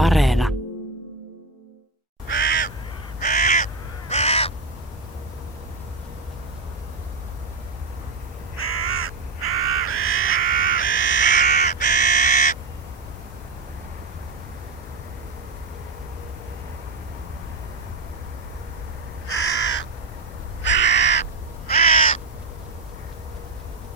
Areena.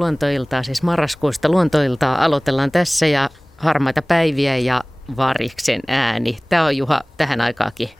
Luontoiltaa, siis marraskuusta luontoiltaa aloitellaan tässä ja harmaita päiviä ja variksen ääni. Tämä on Juha tähän aikaakin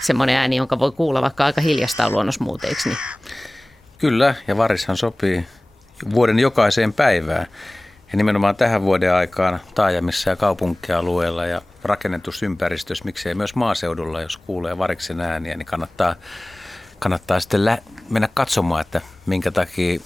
semmoinen ääni, jonka voi kuulla vaikka aika hiljasta luonnossa muuteiksi. Niin. Kyllä, ja varishan sopii vuoden jokaiseen päivään. Ja nimenomaan tähän vuoden aikaan taajamissa ja kaupunkialueilla ja rakennetusympäristössä, miksei myös maaseudulla, jos kuulee variksen ääniä, niin kannattaa, kannattaa sitten lä- mennä katsomaan, että minkä takia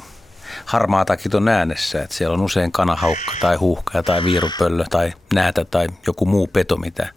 harmaatakin on äänessä. Että siellä on usein kanahaukka tai huuhka tai viirupöllö tai näätä tai joku muu peto, mitä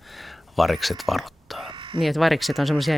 varikset varoittaa. Niin, että varikset on semmoisia,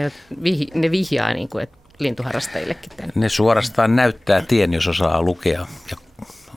ne vihjaa niin kuin, että lintuharrastajillekin. Tämän. Ne suorastaan näyttää tien, jos osaa lukea ja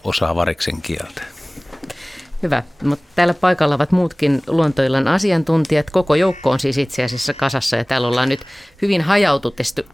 osaa variksen kieltä. Hyvä, mutta täällä paikalla ovat muutkin luontoillan asiantuntijat. Koko joukko on siis itse asiassa kasassa ja täällä ollaan nyt hyvin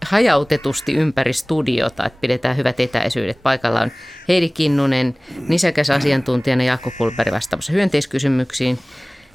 hajautetusti ympäri studiota, että pidetään hyvät etäisyydet. Paikalla on Heidi Kinnunen, nisäkäs asiantuntijana Jaakko Kulberg vastaamassa hyönteiskysymyksiin.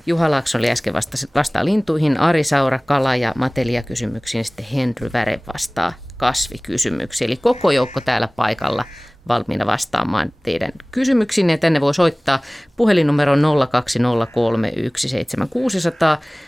Juha Laakson äsken vasta, vastaa lintuihin, Ari Saura kala- ja matelia-kysymyksiin, sitten Henry Väre vastaa kasvikysymyksiin. Eli koko joukko täällä paikalla valmiina vastaamaan teidän kysymyksiin. Tänne voi soittaa puhelinnumero 020317600.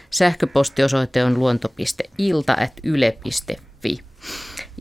Sähköpostiosoite on luonto.ilta.yle.fi.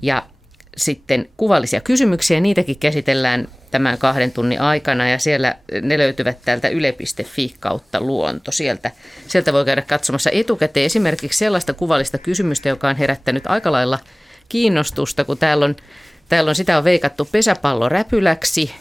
Ja sitten kuvallisia kysymyksiä, niitäkin käsitellään tämän kahden tunnin aikana ja siellä ne löytyvät täältä yle.fi kautta luonto. Sieltä, sieltä voi käydä katsomassa etukäteen esimerkiksi sellaista kuvallista kysymystä, joka on herättänyt aika lailla kiinnostusta, kun täällä on Täällä on sitä on veikattu pesäpalloräpyläksi,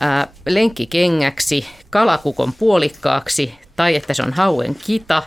ää, lenkkikengäksi, kalakukon puolikkaaksi tai että se on hauen kita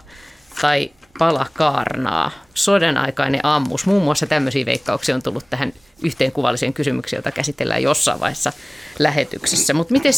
tai palakaarnaa. Sodan aikainen ammus. Muun muassa tämmöisiä veikkauksia on tullut tähän yhteen kuvalliseen kysymykseen, jota käsitellään jossain vaiheessa lähetyksessä. Mutta miten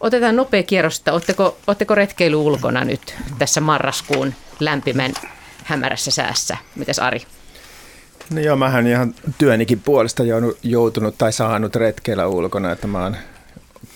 otetaan nopea kierros, että ootteko, ootteko retkeily ulkona nyt tässä marraskuun lämpimän hämärässä säässä? Mites Ari? No joo, mähän ihan työnikin puolesta joutunut tai saanut retkeillä ulkona, että mä oon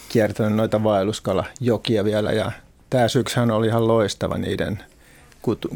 kiertänyt noita vaelluskalajokia vielä ja tämä syksyhän oli ihan loistava niiden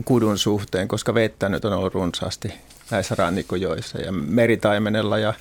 kudun suhteen, koska vettä nyt on ollut runsaasti näissä rannikkojoissa ja meritaimenella ja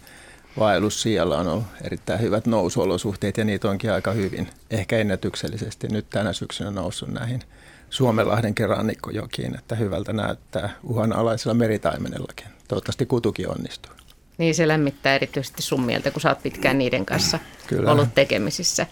vaellussijalla on ollut erittäin hyvät nousuolosuhteet ja niitä onkin aika hyvin, ehkä ennätyksellisesti nyt tänä syksynä noussut näihin Suomenlahden rannikkojokiin, että hyvältä näyttää uhanalaisella meritaimenellakin toivottavasti kutukin onnistuu. Niin se lämmittää erityisesti sun mieltä, kun sä oot pitkään niiden kanssa Kyllä. ollut tekemisissä.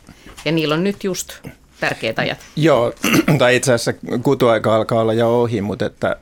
Ja niillä on nyt just tärkeät ajat. Joo, tai itse asiassa kutuaika alkaa olla jo ohi, mutta että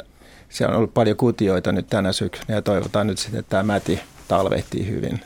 se on ollut paljon kutioita nyt tänä syksynä ja toivotaan nyt sitten, että tämä mäti talvehtii hyvin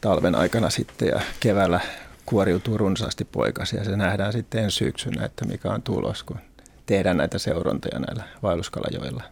talven aikana sitten ja keväällä kuoriutuu runsaasti poikasia ja se nähdään sitten ensi syksynä, että mikä on tulos, kun tehdään näitä seurontoja näillä vaelluskalajoilla.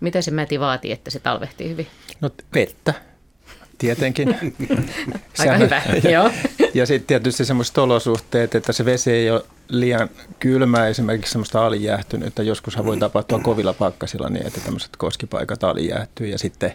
Mitä se mäti vaatii, että se talvehtii hyvin? No vettä, tietenkin. Aika hyvä, joo. Ja sitten tietysti semmoiset olosuhteet, että se vesi ei ole liian kylmää, esimerkiksi semmoista alijäähtynyttä. Joskushan voi tapahtua kovilla pakkasilla niin, että tämmöiset koskipaikat alijäähtyy ja sitten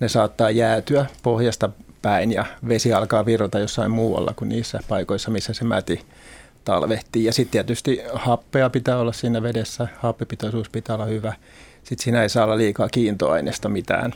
ne saattaa jäätyä pohjasta päin ja vesi alkaa virrata jossain muualla kuin niissä paikoissa, missä se mäti talvehtii. Ja sitten tietysti happea pitää olla siinä vedessä, happipitoisuus pitää olla hyvä. Sitten siinä ei saa olla liikaa kiintoaineesta mitään,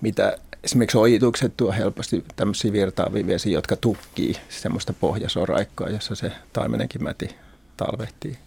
mitä esimerkiksi ojitukset tuo helposti tämmöisiä virtaavia vesiä, jotka tukkii semmoista pohjasoraikkoa, jossa se taimenenkin mäti talvehtii.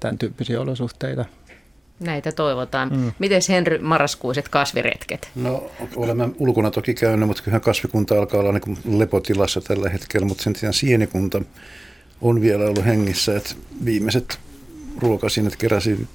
Tämän tyyppisiä olosuhteita. Näitä toivotaan. Mm. Miten Henry marraskuiset kasviretket? No olemme ulkona toki käynyt, mutta kyllähän kasvikunta alkaa olla niin lepotilassa tällä hetkellä, mutta sen sijaan sienikunta on vielä ollut hengissä. Että viimeiset ruokasinet keräsin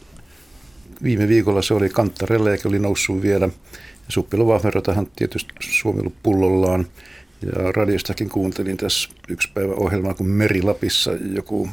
viime viikolla, se oli Kanttarelle, joka oli noussut vielä. Ja suppilovahverotahan tietysti Suomi ollut pullollaan. Ja radiostakin kuuntelin tässä yksi päivä ohjelmaa, kun Merilapissa joku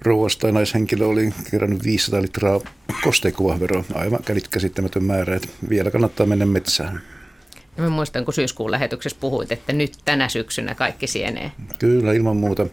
rouvas tai naishenkilö oli kerännyt 500 litraa kosteikkovahveroa. Aivan käsittämätön määrä, että vielä kannattaa mennä metsään. Ja mä muistan, kun syyskuun lähetyksessä puhuit, että nyt tänä syksynä kaikki sienee. Kyllä, ilman muuta.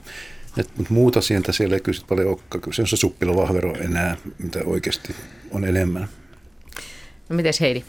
Et, mutta muuta sientä siellä ei kyllä paljon olekaan. Kyllä se on se suppilovahvero enää, mitä oikeasti on enemmän. No miten Heidi?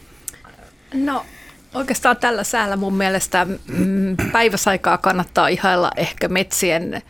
No oikeastaan tällä säällä mun mielestä mm, päiväsaikaa kannattaa ihailla ehkä metsien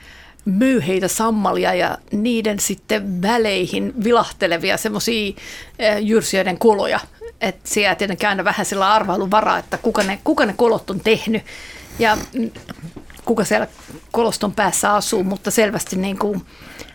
myyheitä sammalia ja niiden sitten väleihin vilahtelevia semmoisia jyrsijöiden koloja. Että siellä tietenkin aina vähän sillä arvailun varaa, että kuka ne, kuka ne kolot on tehnyt ja mm, kuka siellä koloston päässä asuu, mutta selvästi niin kuin,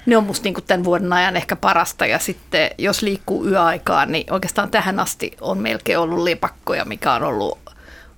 ne on musta niin kuin tämän vuoden ajan ehkä parasta. Ja sitten jos liikkuu yöaikaan, niin oikeastaan tähän asti on melkein ollut lepakkoja, mikä on ollut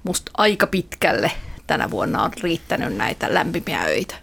musta aika pitkälle tänä vuonna on riittänyt näitä lämpimiä öitä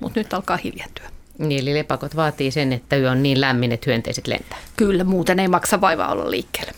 mutta nyt alkaa hiljentyä. Niin, eli lepakot vaatii sen, että yö on niin lämmin, että hyönteiset lentää. Kyllä, muuten ei maksa vaivaa olla liikkeelle.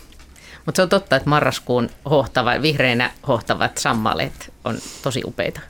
Mutta se on totta, että marraskuun hohtava, vihreinä hohtavat sammaleet on tosi upeita.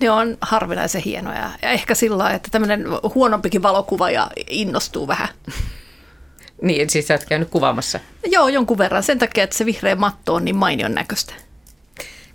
Ne on harvinaisen hienoja ja ehkä sillä että tämmöinen huonompikin valokuva ja innostuu vähän. niin, siis sä oot käynyt kuvaamassa. Joo, jonkun verran. Sen takia, että se vihreä matto on niin mainion näköistä.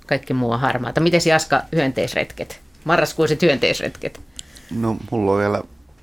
Kaikki muu on harmaata. Miten Jaska hyönteisretket? Marraskuiset hyönteisretket? No mulla on vielä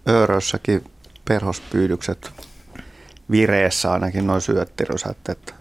Öörössäkin perhospyydykset vireessä ainakin noin syöttirysät, että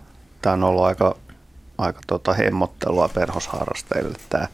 tämä on ollut aika, aika tota hemmottelua perhosharrastajille tämä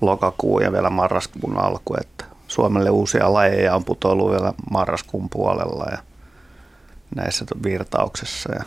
lokakuu ja vielä marraskuun alku, että Suomelle uusia lajeja on putoillut vielä marraskuun puolella ja näissä virtauksessa ja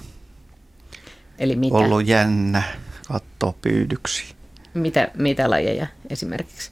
Eli mitä? ollut jännä katsoa pyydyksiä. Mitä, mitä lajeja esimerkiksi?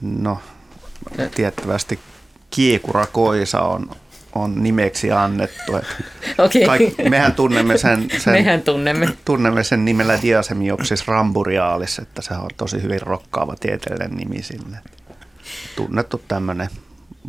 No, tiettävästi kiekurakoisa on, on nimeksi annettu. okay. Kaik, mehän tunnemme sen, sen, mehän tunnemme. tunnemme sen nimellä Diasemiopsis ramburiaalis, että se on tosi hyvin rokkaava tieteellinen nimi sille. Tunnettu tämmöinen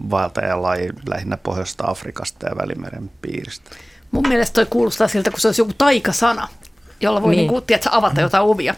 vaeltajalaji lähinnä Pohjoista Afrikasta ja Välimeren piiristä. Mun mielestä toi kuulostaa siltä, kun se olisi joku taikasana, jolla voi niin. Niin kuin, tiedätkö, avata jotain ovia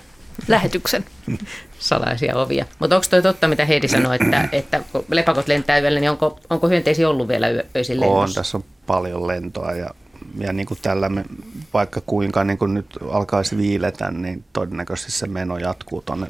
lähetyksen. Salaisia ovia. Mutta onko toi totta, mitä Heidi sanoi, että, että kun lepakot lentää yöllä, niin onko, onko hyönteisiä ollut vielä öisin lennossa? On, tässä on paljon lentoa ja, ja niin kuin tällä me, vaikka kuinka niin kuin nyt alkaisi viiletä, niin todennäköisesti se meno jatkuu tuonne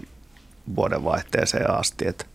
vuodenvaihteeseen asti, että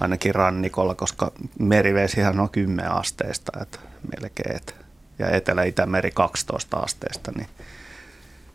ainakin rannikolla, koska merivesihän on 10 asteista, että melkein, että, ja Etelä-Itämeri 12 asteista, niin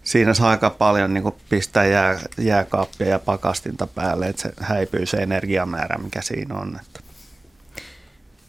siinä saa aika paljon niin pistää jää, jääkaappia ja pakastinta päälle, että se häipyy se energiamäärä, mikä siinä on. Että.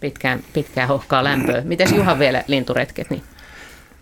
Pitkään, pitkään hohkaa lämpöä. Mites Juha vielä linturetket? Niin?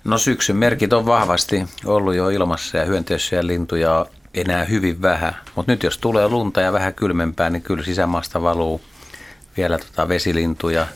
No syksyn merkit on vahvasti ollut jo ilmassa ja hyönteisiä lintuja enää hyvin vähän. Mutta nyt jos tulee lunta ja vähän kylmempää, niin kyllä sisämaasta valuu vielä tota vesilintuja,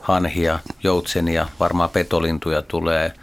hanhia, joutsenia, varmaan petolintuja tulee –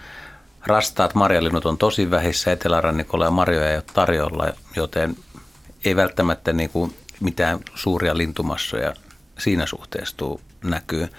rastaat marjalinnut on tosi vähissä etelärannikolla ja marjoja ei ole tarjolla, joten ei välttämättä niin kuin mitään suuria lintumassoja siinä suhteessa tuu näkyy.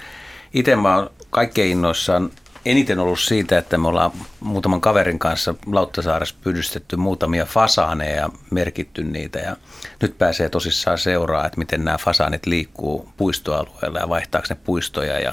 Itse mä oon kaikkein innoissaan eniten ollut siitä, että me ollaan muutaman kaverin kanssa Lauttasaaressa pyydystetty muutamia fasaaneja ja merkitty niitä. Ja nyt pääsee tosissaan seuraa, että miten nämä fasaanit liikkuu puistoalueella ja vaihtaako ne puistoja ja,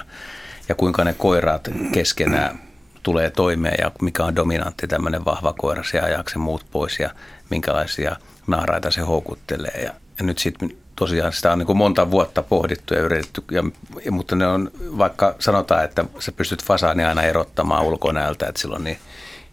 ja kuinka ne koiraat keskenään tulee toimeen ja mikä on dominantti tämmöinen vahva koira, se ajaako se muut pois ja minkälaisia naaraita se houkuttelee. Ja, ja nyt sitten tosiaan sitä on niin kuin monta vuotta pohdittu ja yritetty, ja, mutta ne on, vaikka sanotaan, että sä pystyt fasaani aina erottamaan ulkonäöltä, että sillä on niin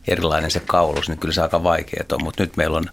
erilainen se kaulus, niin kyllä se aika vaikeaa on, mutta nyt meillä on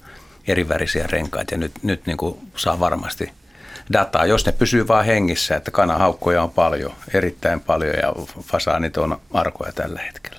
erivärisiä renkaita ja nyt, nyt niin kuin saa varmasti dataa, jos ne pysyy vaan hengissä, että kanahaukkoja on paljon, erittäin paljon ja fasaanit on arkoja tällä hetkellä.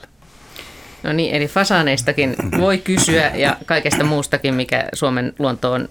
No niin, eli fasaaneistakin voi kysyä ja kaikesta muustakin, mikä Suomen luontoon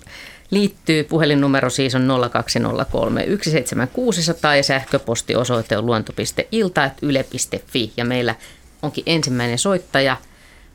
liittyy. Puhelinnumero siis on 0203 17600 ja sähköpostiosoite on luonto.ilta.yle.fi. Ja meillä onkin ensimmäinen soittaja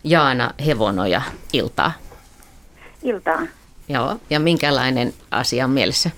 Jaana Hevonoja. Iltaa. Iltaa. Joo, ja minkälainen asia on mielessä?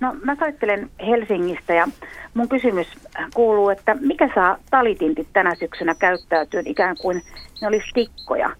No mä soittelen Helsingistä ja mun kysymys kuuluu, että mikä saa talitintit tänä syksynä käyttäytyä ikään kuin ne olisi tikkoja.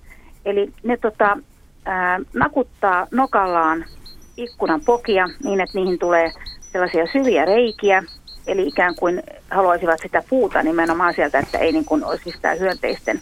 Eli ne tota, ää, nakuttaa nokallaan ikkunan pokia niin, että niihin tulee sellaisia syviä reikiä Eli ikään kuin haluaisivat sitä puuta nimenomaan sieltä, että ei niin kuin olisi sitä hyönteisten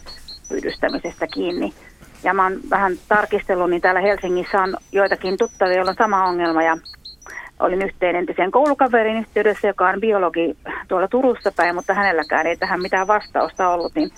pyydystämisestä kiinni. Ja mä oon vähän tarkistellut, niin täällä Helsingissä on joitakin tuttavia, joilla on sama ongelma. Ja olin yhteen entisen koulukaverin yhteydessä, joka on biologi tuolla Turussa päin, mutta hänelläkään ei tähän mitään vastausta ollut. Niin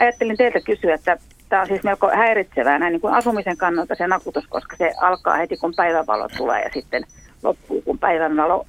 ajattelin teiltä kysyä, että tämä on siis melko häiritsevää näin niin kuin asumisen kannalta se nakutus, koska se alkaa heti kun päivänvalo tulee ja sitten loppuu kun päivänvalo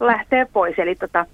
lähtee pois. Eli tota,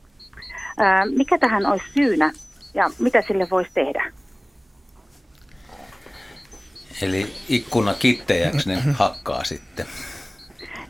ää, mikä tähän olisi syynä ja mitä sille voisi tehdä? Eli ikkuna kittejäksi ne hakkaa sitten.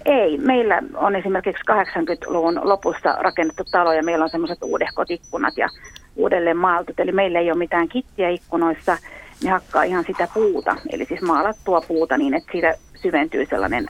Ei, meillä on esimerkiksi 80-luvun lopussa rakennettu talo ja meillä on semmoiset uudehkot ikkunat ja uudelleen maaltut. Eli meillä ei ole mitään kittiä ikkunoissa, ne hakkaa ihan sitä puuta, eli siis maalattua puuta niin, että siitä syventyy sellainen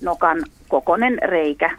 nokan kokonen reikä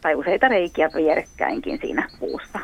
tai useita reikiä vierekkäinkin siinä puussa.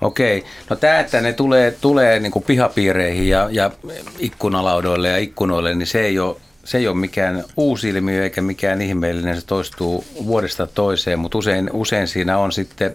Okei, no tämä, että ne tulee, tulee niin kuin pihapiireihin ja, ja ikkunalaudoille ja ikkunoille, niin se ei ole se ei ole mikään uusi ilmiö eikä mikään ihmeellinen, se toistuu vuodesta toiseen, mutta usein, usein siinä on sitten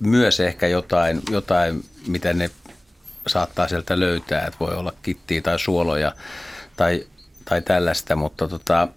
myös ehkä jotain, jotain, mitä ne saattaa sieltä löytää, että voi olla kittiä tai suoloja tai, tai tällaista, mutta tota,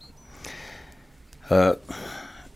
ö,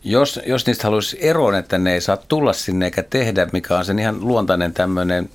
jos, jos niistä haluaisi eroon, että ne ei saa tulla sinne eikä tehdä, mikä on sen ihan luontainen tämmöinen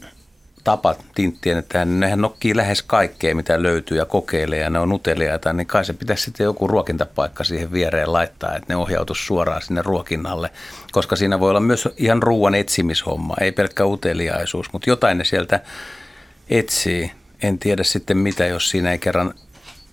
tapa tinttien, että nehän nokkii lähes kaikkea, mitä löytyy ja kokeilee ja ne on uteliaita, niin kai se pitäisi sitten joku ruokintapaikka siihen viereen laittaa, että ne ohjautus suoraan sinne ruokinnalle, koska siinä voi olla myös ihan ruoan etsimishomma, ei pelkkä uteliaisuus, mutta jotain ne sieltä etsii. En tiedä sitten mitä, jos siinä ei kerran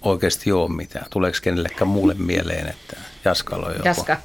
oikeasti ole mitään. Tuleeko kenellekään muulle mieleen, että Jaskalo on joku? Jaska.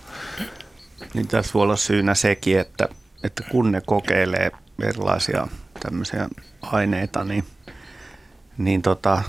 Niin tässä voi olla syynä sekin, että, että kun ne kokeilee erilaisia tämmöisiä aineita, niin, niin tota,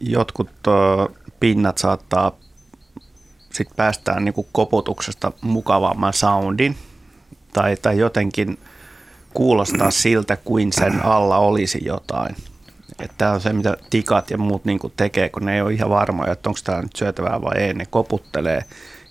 jotkut ö, pinnat saattaa sitten päästään niin kuin koputuksesta mukavamman soundin tai, tai jotenkin kuulostaa siltä, kuin sen alla olisi jotain. Tämä on se, mitä tikat ja muut niin tekee, kun ne ei ole ihan varmoja, että onko tämä nyt syötävää vai ei. Ne koputtelee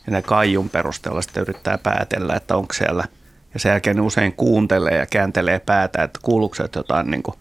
ja ne kaijun perusteella sitten yrittää päätellä, että onko siellä – ja sen jälkeen usein kuuntelee ja kääntelee päätä, että kuuluuko jotain niin kuin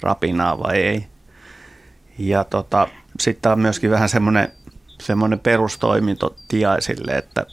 rapinaa vai ei. Ja tota, sitten on myöskin vähän semmoinen, semmoinen perustoiminto tiaisille, että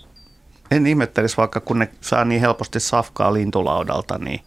en ihmettelisi vaikka kun ne saa niin helposti safkaa lintulaudalta, niin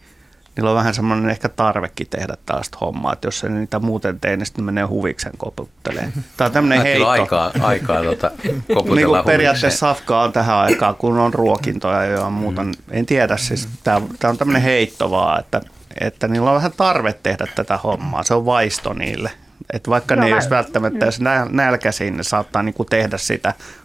niillä on vähän semmoinen ehkä tarvekin tehdä tällaista hommaa, että jos se niitä muuten tee, niin sitten menee huviksen koputtelee. Tämä on tämmöinen heitto. aikaa, aikaa tuota, koputella niin kuin periaatteessa safka on tähän aikaan, kun on ruokintoja ja muuta. Mm. En tiedä, siis tämä, tämä on tämmöinen heitto vaan, että, että niillä on vähän tarve tehdä tätä hommaa. Se on vaisto niille. Että vaikka no, ne ei olisi välttämättä edes nälkäisiin, ne saattaa niin kuin tehdä sitä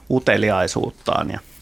uteliaisuuttaan ja –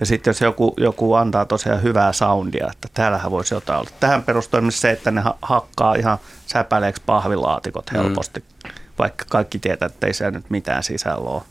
ja sitten jos joku, joku antaa tosiaan hyvää soundia, että täällähän voisi jotain olla. Tähän perustuu myös se, että ne hakkaa ihan säpäleeksi pahvilaatikot mm. helposti, mm. vaikka kaikki tietää, että ei siellä nyt mitään sisällä ole.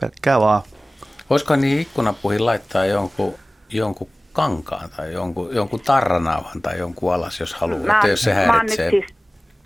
Pelkkää vaan. Voisiko niihin ikkunapuihin laittaa jonkun, jonkun kankaan tai jonkun, jonkun tarranaavan tai jonkun alas, jos haluaa, mä, että jos se häiritsee. Mä oon, nyt siis,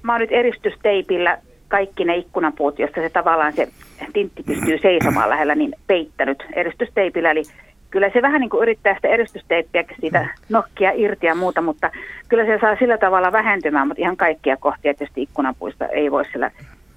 mä oon nyt eristysteipillä kaikki ne ikkunapuut, joista se tavallaan se tintti pystyy seisomaan lähellä, niin peittänyt eristysteipillä. Eli kyllä se vähän niin kuin yrittää sitä eristysteippiäkin siitä nokkia irti ja muuta, mutta kyllä se saa sillä tavalla vähentymään, mutta ihan kaikkia kohtia tietysti ikkunapuista ei voi sillä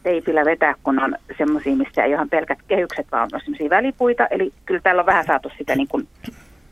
teipillä vetää, kun on semmoisia, missä ei ole pelkät kehykset, vaan on semmoisia välipuita. Eli kyllä täällä on vähän saatu sitä niin kuin,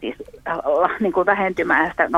siis, niin kuin vähentymään sitä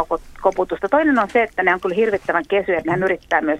koputusta. Toinen on se, että ne on kyllä hirvittävän kesyjä, että ne yrittää myös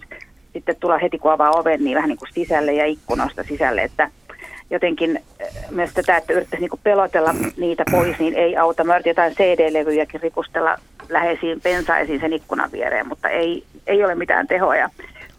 sitten tulla heti kun avaa oven, niin vähän niin kuin sisälle ja ikkunoista sisälle, että – jotenkin eh, myös tätä, että yrittäisi niin pelotella niitä pois, niin ei auta. Mä jotain CD-levyjäkin ripustella läheisiin pensaisiin sen ikkunan viereen, mutta ei, ei ole mitään tehoa.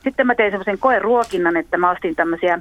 Sitten mä tein semmoisen koeruokinnan, että mä ostin tämmöisiä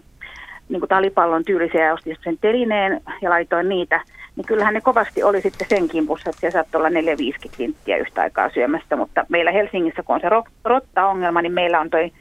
niin kuin talipallon tyylisiä ja ostin sen telineen ja laitoin niitä. Niin kyllähän ne kovasti oli sitten sen kimpussa, että se saattoi olla 4 5 kinttiä yhtä aikaa syömästä. Mutta meillä Helsingissä, kun on se rotta-ongelma, niin meillä on toi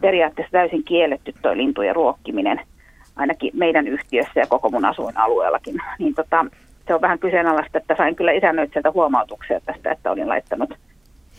periaatteessa täysin kielletty toi lintujen ruokkiminen – ainakin meidän yhtiössä ja koko mun asuinalueellakin. Niin tota, se on vähän kyseenalaista, että sain kyllä isännöitsijältä huomautuksia tästä, että olin laittanut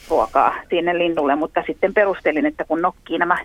ruokaa sinne linnulle, mutta sitten perustelin, että kun nokkii nämä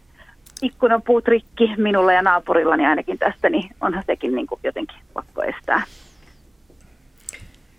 ikkunanpuut rikki minulla ja naapurilla, niin ainakin tästä, niin onhan sekin niin kuin jotenkin pakko estää.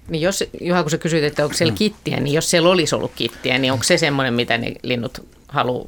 Niin jos, Juha, kun sä kysyit, että onko siellä kittiä, niin jos siellä olisi ollut kittiä, niin onko se semmoinen, mitä ne linnut haluaa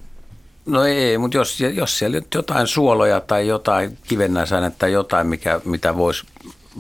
No ei, mutta jos, jos siellä nyt jotain suoloja tai jotain kivennäisainetta tai jotain, mikä, mitä voisi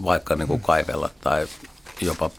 vaikka niin kuin kaivella tai jopa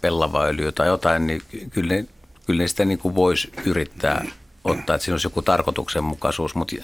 pellavaöljyä tai jotain, niin kyllä ne, kyllä ne sitä niin kuin voisi yrittää ottaa, että siinä olisi joku tarkoituksenmukaisuus. Mutta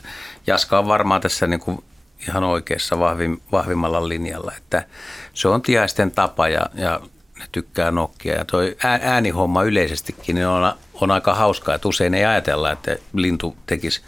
Jaska on varmaan tässä niin kuin ihan oikeassa vahvim, vahvimmalla linjalla, että se on tiaisten tapa ja, ja ne tykkää nokkia. Ja toi äänihomma yleisestikin niin on, on aika hauskaa, että usein ei ajatella, että lintu tekisi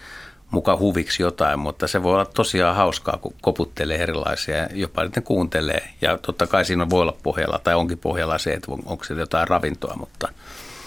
muka huviksi jotain, mutta se voi olla tosiaan hauskaa, kun koputtelee erilaisia ja jopa ne kuuntelee. Ja totta kai siinä voi olla pohjalla tai onkin pohjalla se, että onko se jotain ravintoa, mutta –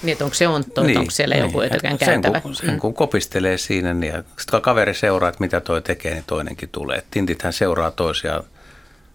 niin, onko se ontto, niin, onko siellä niin, joku etukään käytävä? Sen kun, sen kun kopistelee siinä, niin sitten kaveri seuraa, että mitä toi tekee, niin toinenkin tulee. Tintithän seuraa toisiaan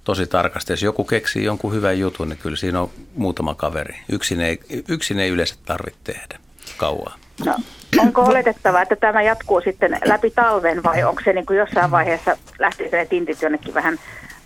tosi tarkasti. Jos joku keksii jonkun hyvän jutun, niin kyllä siinä on muutama kaveri. Yksin ei, yksin ei yleensä tarvitse tehdä kauaa. No, onko oletettava, että tämä jatkuu sitten läpi talven vai onko se niin kuin jossain vaiheessa, lähteekö ne tintit jonnekin vähän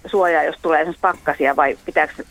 suojaa, jos tulee esimerkiksi pakkasia vai pitääkö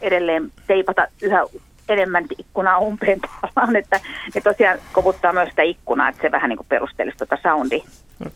edelleen teipata yhä enemmän ikkunaa umpeen tavallaan, että ne tosiaan koputtaa myös sitä ikkunaa, että se vähän niin kuin perustelisi tuota soundi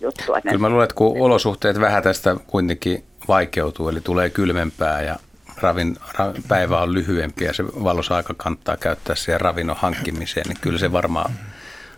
juttua. Kyllä mä luulen, että kun olosuhteet vähän tästä kuitenkin vaikeutuu, eli tulee kylmempää ja ravin, ra, päivä on lyhyempi ja se valosaika kannattaa käyttää siihen ravinnon hankkimiseen, niin kyllä se varmaan,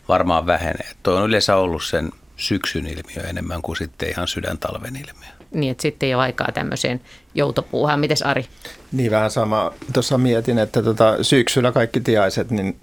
varmaan vähenee. Tuo on yleensä ollut sen syksyn ilmiö enemmän kuin sitten ihan sydäntalven ilmiö niin että sitten ei ole aikaa tämmöiseen joutopuuhaan. Mites Ari? Niin vähän sama. Tuossa mietin, että tota, syksyllä kaikki tiaiset, niin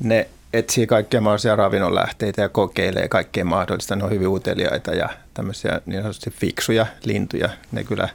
ne etsii kaikkia mahdollisia ravinnonlähteitä ja kokeilee kaikkea mahdollista. Ne on hyvin uteliaita ja tämmöisiä niin sanotusti fiksuja lintuja. Ne kyllä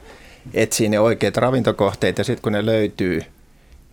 etsii ne oikeat ravintokohteet ja sitten kun ne löytyy,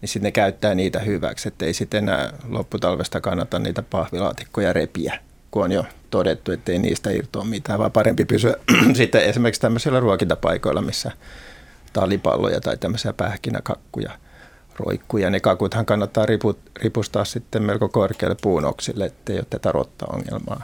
niin sitten ne käyttää niitä hyväksi. Että ei sitten enää lopputalvesta kannata niitä pahvilaatikkoja repiä kun on jo todettu, että ei niistä irtoa mitään, vaan parempi pysyä sitten esimerkiksi tämmöisillä ruokintapaikoilla, missä talipalloja tai tämmöisiä pähkinäkakkuja roikkuja. Ne kakuthan kannattaa riput, ripustaa sitten melko korkealle puunoksille, ettei ole tätä rotta-ongelmaa.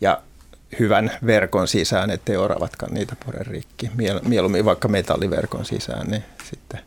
Ja hyvän verkon sisään, ettei oravatkaan niitä pure rikki. Mieluummin vaikka metalliverkon sisään, niin sitten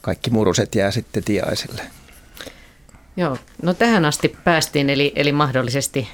kaikki muruset jää sitten tiaisille. Joo, no tähän asti päästiin, eli, eli mahdollisesti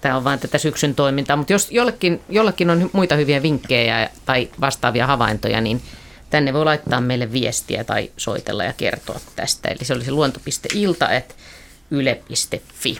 tämä on vain tätä syksyn toimintaa, mutta jos jollekin, jollekin on muita hyviä vinkkejä tai vastaavia havaintoja, niin tänne voi laittaa meille viestiä tai soitella ja kertoa tästä. Eli se olisi luonto.ilta.yle.fi.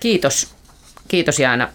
Kiitos, kiitos Jaana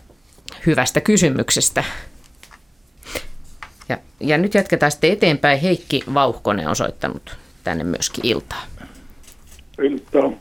hyvästä kysymyksestä. Ja, ja nyt jatketaan sitten eteenpäin. Heikki Vauhkonen on soittanut tänne myöskin iltaa iltaa.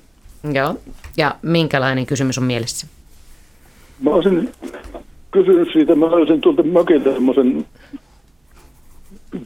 Joo, ja minkälainen kysymys on mielessä? Mä olisin kysynyt siitä, mä löysin tuolta mökiltä semmoisen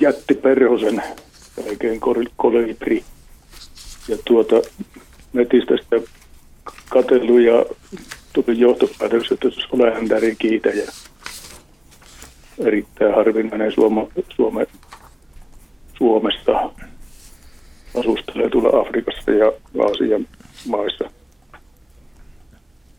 jättiperhosen, oikein kolibri. Ja tuota, netistä sitä katsellut ja tuli johtopäätökset, että se on häntärin kiitäjä. Erittäin harvinainen Suoma, Suome, Suomesta asustelee tuolla Afrikassa ja Aasian maissa.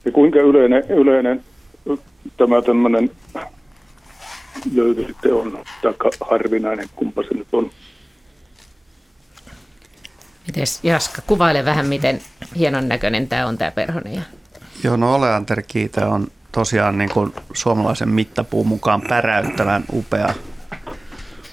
Ja kuinka yleinen, yleinen tämä tämmöinen sitten on, tai harvinainen, kumpa se nyt on. Mites Jaska, kuvaile vähän, miten hienon näköinen tämä on tämä perhonen. Joo, no oleanterkiitä on tosiaan niin kuin suomalaisen mittapuun mukaan päräyttävän upea,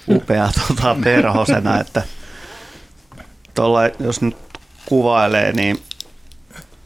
upea tota, perhosena, että – tuolla, jos nyt kuvailee, niin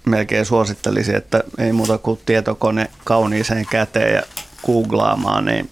melkein suosittelisin, että ei muuta kuin tietokone kauniiseen käteen ja googlaamaan, niin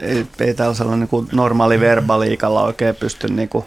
ei, ei tällaisella niin kuin normaali verbaliikalla oikein pysty niin kuin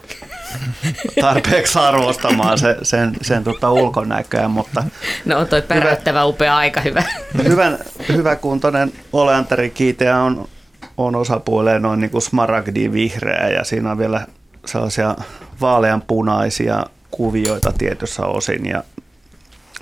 tarpeeksi arvostamaan se, sen, sen tota ulkonäköä, mutta... No on toi päräyttävä upea aika hyvä. Hyvän, hyväkuntoinen oleantarikiiteä on, on osapuoleen noin niin kuin smaragdi vihreä ja siinä on vielä sellaisia vaaleanpunaisia kuvioita tietyssä osin ja,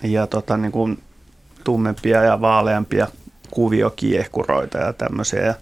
ja tota, niin kuin tummempia ja vaaleampia kuviokiehkuroita ja tämmöisiä. Ja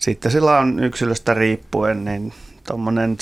sitten sillä on yksilöstä riippuen niin tuommoinen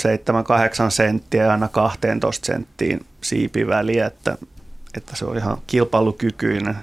7-8 senttiä aina 12 senttiin siipiväliä, että, että se on ihan kilpailukykyinen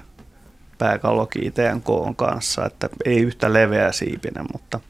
pääkallokiiteen koon kanssa, että ei yhtä leveä siipinen, mutta –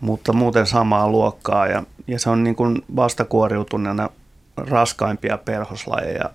mutta muuten samaa luokkaa ja, ja se on niin kuin vastakuoriutuneena raskaimpia perhoslajeja,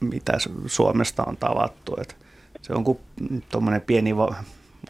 mitä Suomesta on tavattu. Et se on kuin tuommoinen pieni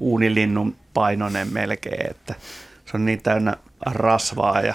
uunilinnun painoinen melkein, että se on niin täynnä rasvaa ja,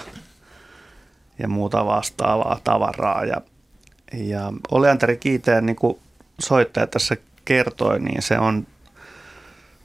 ja muuta vastaavaa tavaraa. Ja, ja Oleanteri Kiiteen, niin kuin soittaja tässä kertoi, niin se on,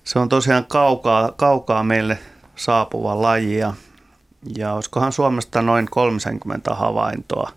se on tosiaan kaukaa, kaukaa meille saapuva laji ja, ja olisikohan Suomesta noin 30 havaintoa.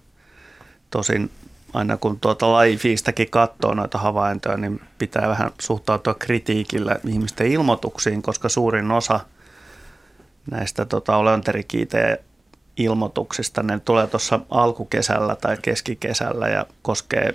Tosin aina kun tuota lajifiistäkin katsoo noita havaintoja, niin pitää vähän suhtautua kritiikillä ihmisten ilmoituksiin, koska suurin osa näistä tota, olenterikiitejä ilmoituksista, ne tulee tuossa alkukesällä tai keskikesällä ja koskee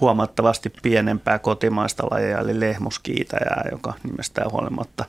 huomattavasti pienempää kotimaista lajia, eli lehmuskiitäjää, joka nimestään huolimatta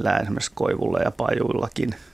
elää esimerkiksi koivulla ja pajuillakin –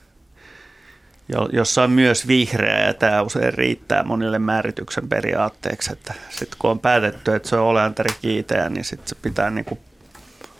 jossa on myös vihreä ja tämä usein riittää monille määrityksen periaatteeksi, että sitten kun on päätetty, että se on oleanteri kiiteä, niin sitten se pitää niinku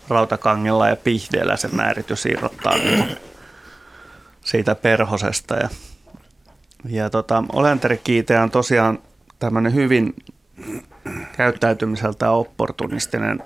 rautakangella ja pihdeellä se määritys irrottaa niinku siitä perhosesta. Ja, ja tota, oleanterikiiteä on tosiaan tämmöinen hyvin käyttäytymiseltä opportunistinen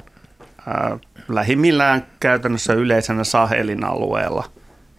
ää, lähimmillään käytännössä yleisenä Sahelin alueella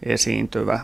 esiintyvä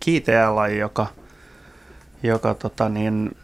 kiiteälaji, joka, joka tota niin,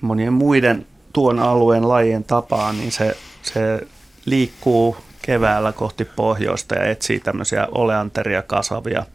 monien muiden tuon alueen lajien tapaan, niin se, se liikkuu keväällä kohti pohjoista ja etsii tämmöisiä oleanteria kasvavia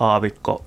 aavikko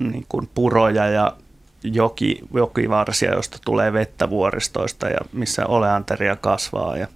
niin kuin puroja ja joki, jokivarsia, joista tulee vettä vuoristoista ja missä oleanteria kasvaa. Ja,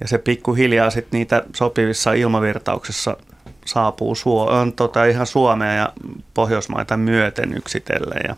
ja se pikkuhiljaa sitten niitä sopivissa ilmavirtauksissa saapuu Suo, on tota ihan Suomea ja Pohjoismaita myöten yksitellen ja,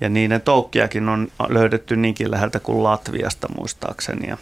ja niiden toukkiakin on löydetty niinkin läheltä kuin Latviasta muistaakseni ja,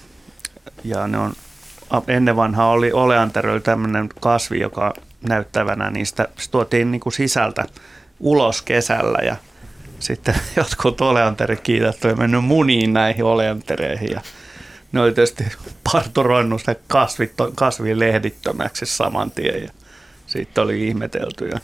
ja ne on ennen vanhaa oli oleanteröllä tämmöinen kasvi, joka näyttävänä niistä se tuotiin niin kuin sisältä ulos kesällä ja sitten jotkut oleanterikiitat on mennyt muniin näihin oleantereihin ja ne oli tietysti parturoinut sitä kasvit, kasvin lehdittömäksi saman tien ja siitä oli ihmetelty. Ja,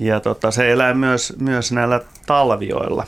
ja tota, se elää myös, myös näillä talvioilla.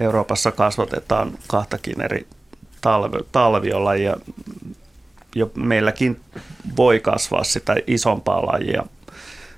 Euroopassa kasvatetaan kahtakin eri talvi, talviolla ja jo meilläkin voi kasvaa sitä isompaa lajia.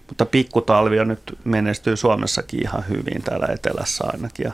Mutta pikkutalvio nyt menestyy Suomessakin ihan hyvin täällä etelässä ainakin. Ja,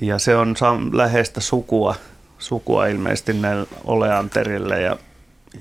ja se on läheistä sukua sukua ilmeisesti näille oleanterille ja,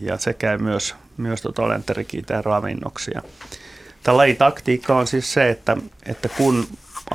ja se käy myös, myös tuota oleanterikiiteen ravinnoksi. Tämä lajitaktiikka on siis se, että, että kun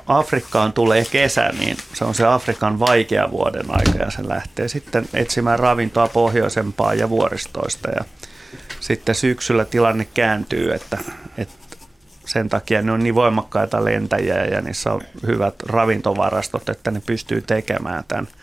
Afrikkaan tulee kesä, niin se on se Afrikan vaikea vuoden aika ja se lähtee sitten etsimään ravintoa pohjoisempaa ja vuoristoista ja sitten syksyllä tilanne kääntyy, että, että sen takia ne on niin voimakkaita lentäjiä ja niissä on hyvät ravintovarastot, että ne pystyy tekemään tämän –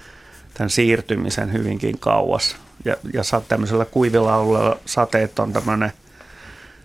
tämän siirtymisen hyvinkin kauas. Ja, ja tämmöisellä kuivilla alueella sateet on tämmöinen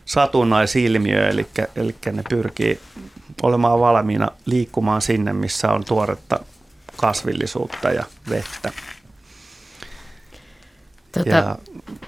satunnaisilmiö, eli, eli ne pyrkii olemaan valmiina liikkumaan sinne, missä on tuoretta kasvillisuutta ja vettä. Tota... Ja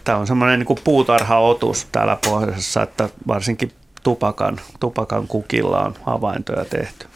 tämä on semmoinen niin puutarhaotus täällä pohjoisessa, että varsinkin tupakan, tupakan kukilla on havaintoja tehty.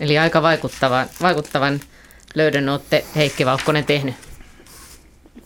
Eli aika vaikuttavan, vaikuttavan löydön olette Heikki Valkkonen tehnyt?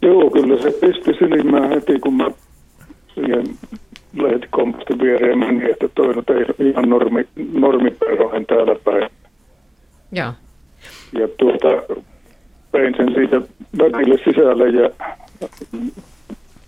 Joo, kyllä se pisti silmään heti, kun mä siihen lehtikompostin viereen menin, että toi nyt ei ihan normi, normiperhoen täällä päin. Joo. Ja tuota, pein sen siitä välille sisälle ja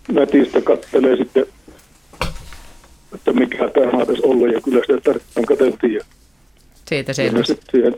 nätistä kattelee sitten, että mikä tämä olisi ollut ja kyllä sitä tarkkaan katseltiin. Ja siitä selvisi. Siihen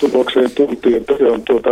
tulokseen tultiin, että se on tuota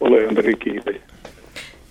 oleanteri kiinni.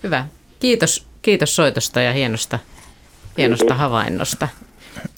Hyvä. Kiitos, kiitos soitosta ja hienosta, hienosta havainnosta.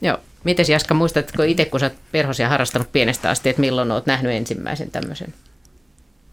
Joo. Miten Jaska, muistatko itse, kun sä perhosia harrastanut pienestä asti, että milloin olet nähnyt ensimmäisen tämmöisen?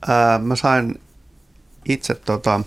Ää, mä sain itse tota,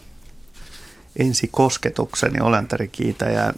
ensi kosketukseni olentarikiitäjään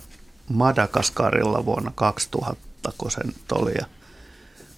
Madagaskarilla vuonna 2000, kun sen oli. Ja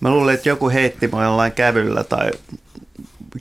mä luulen, että joku heitti mua jollain kävyllä tai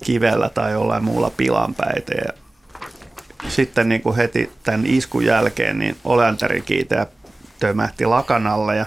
kivellä tai jollain muulla pilanpäitä. Ja sitten niin kuin heti tämän iskun jälkeen niin olentarikiiteä tömähti lakanalle ja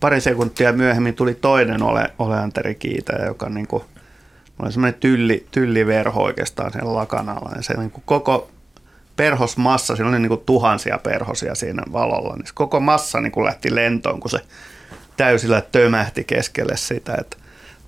pari sekuntia myöhemmin tuli toinen ole, oleanterikiitäjä, joka niin kuin, oli semmoinen tylli, tylliverho oikeastaan sen lakan alla. Ja se niin kuin koko perhosmassa, siinä oli niin kuin tuhansia perhosia siinä valolla, niin se koko massa niin kuin lähti lentoon, kun se täysillä tömähti keskelle sitä. Että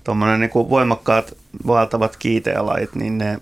tuommoinen niin kuin voimakkaat valtavat kiiteälajit, niin ne,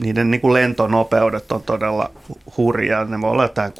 niiden niin kuin lentonopeudet on todella hurjaa. Ne voi olla jotain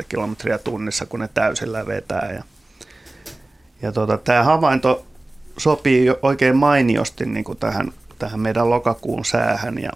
6-70 kilometriä tunnissa, kun ne täysillä vetää. Ja, ja tota, tämä havainto sopii oikein mainiosti niin kuin tähän, tähän meidän lokakuun säähän ja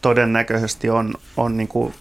todennäköisesti on, on niin kuin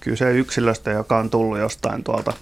kyse yksilöstä, joka on tullut jostain tuolta.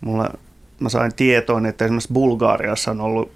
Mulla, mä sain tietoon, että esimerkiksi Bulgaariassa on ollut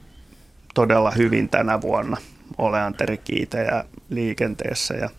todella hyvin tänä vuonna oleanterikiitejä liikenteessä ja,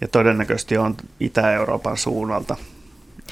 ja todennäköisesti on Itä-Euroopan suunnalta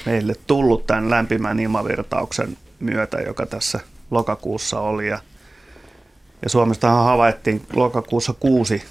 meille tullut tämän lämpimän ilmavirtauksen myötä, joka tässä lokakuussa oli. Ja, ja Suomestahan havaittiin lokakuussa kuusi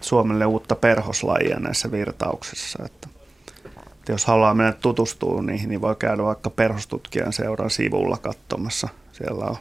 Suomelle uutta perhoslajia näissä virtauksissa. Että, että jos haluaa mennä tutustua niihin, niin voi käydä vaikka perhostutkijan seuran sivulla katsomassa. Siellä on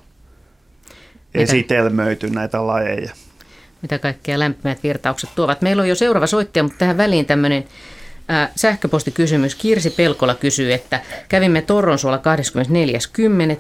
esitelmöity näitä lajeja. Mitä kaikkea lämpimät virtaukset tuovat. Meillä on jo seuraava soittaja, mutta tähän väliin tämmöinen äh, sähköpostikysymys. Kirsi Pelkola kysyy, että kävimme Torronsuolla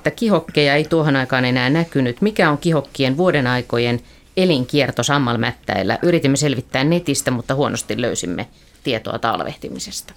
24.10. Kihokkeja ei tuohon aikaan enää näkynyt. Mikä on kihokkien vuoden aikojen elinkierto sammalmättäillä? Yritimme selvittää netistä, mutta huonosti löysimme tietoa talvehtimisesta.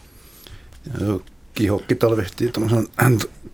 Kihokki talvehtii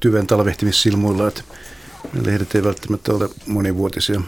tyven talvehtimissilmuilla, että lehdet ei välttämättä ole monivuotisia.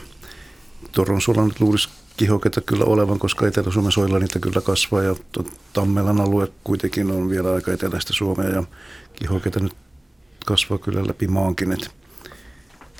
Suolla nyt luulisi kihoketa kyllä olevan, koska Etelä-Suomen soilla niitä kyllä kasvaa ja Tammelan alue kuitenkin on vielä aika eteläistä Suomea ja kihoketa nyt kasvaa kyllä läpi maankin. Et,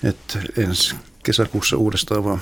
et ensi kesäkuussa uudestaan vaan.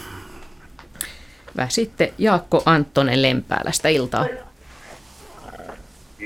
Hyvä. Sitten Jaakko Anttonen Lempäälästä iltaa.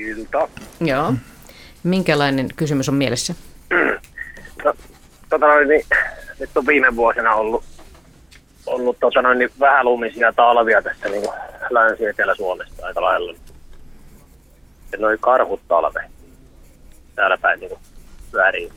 Ilta. Joo. Minkälainen kysymys on mielessä? No, tota noin, niin, nyt on viime vuosina ollut, ollut tota noin, niin vähän lumisia talvia tässä niin länsi-etelä-Suomesta aika lailla. Ja noin karhut talve täällä päin niin väriin.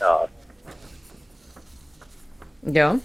Ja Joo.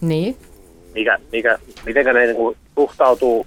Niin. mikä, mikä, miten ne niin kuin suhtautuu,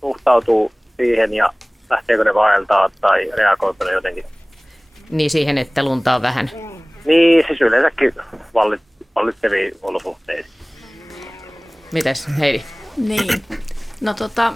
suhtautuu siihen ja lähteekö ne vaeltaa tai reagoiko ne jotenkin Niin siihen, että lunta on vähän. Niin, siis yleensäkin vallit, vallitseviin olosuhteisiin. Mitäs Heidi? Niin. No tota,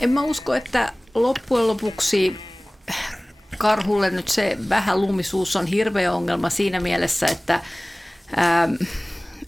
en mä usko, että loppujen lopuksi karhulle nyt se vähän lumisuus on hirveä ongelma siinä mielessä, että, ähm,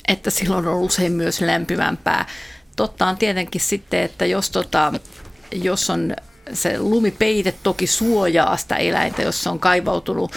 että silloin on usein myös lämpimämpää. Totta on tietenkin sitten, että jos, tota, jos on se lumipeite toki suojaa sitä eläintä, jos se on kaivautunut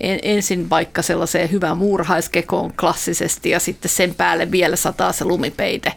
en- ensin vaikka sellaiseen hyvään muurahaiskekoon klassisesti ja sitten sen päälle vielä sataa se lumipeite,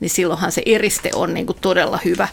niin silloinhan se eriste on niin kuin todella hyvä.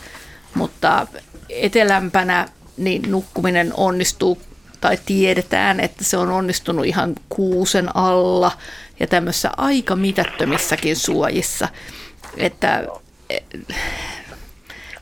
Mutta etelämpänä niin nukkuminen onnistuu tai tiedetään, että se on onnistunut ihan kuusen alla ja tämmöisissä aika mitättömissäkin suojissa. Että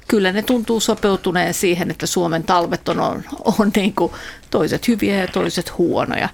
kyllä ne tuntuu sopeutuneen siihen, että Suomen talvet on, on, on niin kuin toiset hyviä ja toiset huonoja.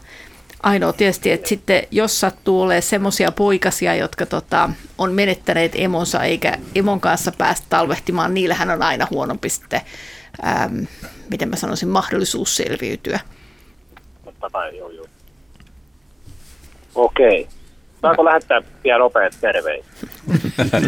Ainoa tietysti, että sitten jos sattuu olemaan semmoisia poikasia, jotka tota, on menettäneet emonsa eikä emon kanssa päästä talvehtimaan, niillähän on aina huonompi sitten, äm, miten mä sanoisin, mahdollisuus selviytyä. Totta kai, joo, joo. Okei. Saanko lähettää vielä nopeat terveiset?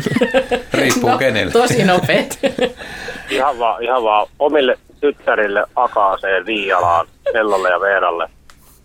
Riippuu no, kenelle. Tosi nopeet. Ihan vaan, ihan vaan omille tyttärille, Akaaseen, Viialaan, Ellalle ja Veeralle.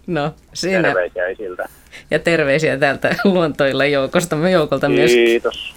No, siinä. Terveisiä isiltä. Ja terveisiä täältä luontoilla joukosta, joukolta myös. Kiitos.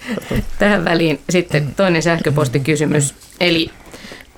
Tähän väliin sitten toinen sähköpostikysymys. Eli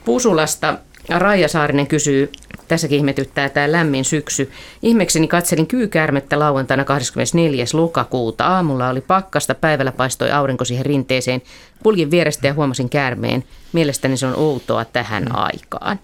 Pusulasta Raija Saarinen kysyy, tässäkin ihmetyttää tämä lämmin syksy. Ihmekseni katselin kyykäärmettä lauantaina 24. lokakuuta. Aamulla oli pakkasta, päivällä paistoi aurinko siihen rinteeseen. Puljin vierestä ja huomasin käärmeen. Mielestäni se on outoa tähän aikaan.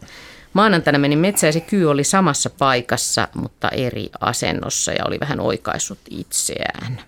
Maanantaina menin metsään ja se kyy oli samassa paikassa, mutta eri asennossa ja oli vähän oikaissut itseään.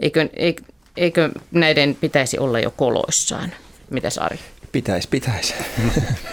Eikö, eikö, eikö näiden pitäisi olla jo koloissaan? Mitäs Ari? Pitäisi, pitäisi.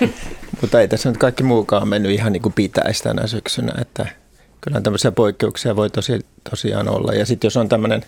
Mutta ei tässä nyt kaikki muukaan mennyt ihan niin kuin pitäisi tänä syksynä, että kyllä tämmöisiä poikkeuksia voi tosi, tosiaan olla. Ja sitten jos on tämmöinen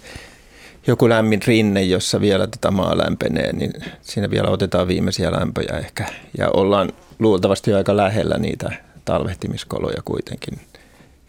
joku lämmin rinne, jossa vielä tätä maa lämpenee, niin siinä vielä otetaan viimeisiä lämpöjä ehkä. Ja ollaan luultavasti jo aika lähellä niitä talvehtimiskoloja kuitenkin.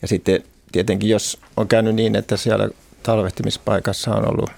Ja sitten tietenkin, jos on käynyt niin, että siellä talvehtimispaikassa on ollut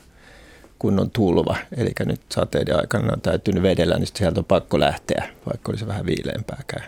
kunnon tulva, eli nyt sateiden aikana on täytynyt vedellä, niin sieltä on pakko lähteä, vaikka olisi vähän viileämpääkään.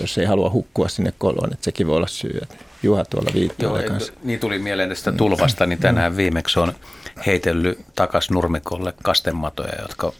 Jos ei halua hukkua sinne koloon, että sekin voi olla syy. Juha tuolla viittoilla kanssa. Niin tuli mieleen tästä tulvasta, niin tänään viimeksi on heitellyt takas nurmikolle kastematoja, jotka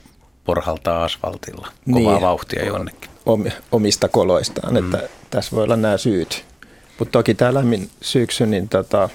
porhaltaa asfaltilla kovaa niin, vauhtia jonnekin. Omista koloistaan, mm. että tässä voi olla nämä syyt. Mutta toki tämä lämmin syksy, niin tota,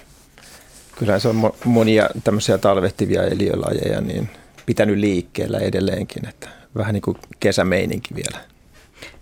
kyllähän se on monia tämmöisiä talvehtivia eliölajeja niin pitänyt liikkeellä edelleenkin, että vähän niin kuin kesämeininki vielä.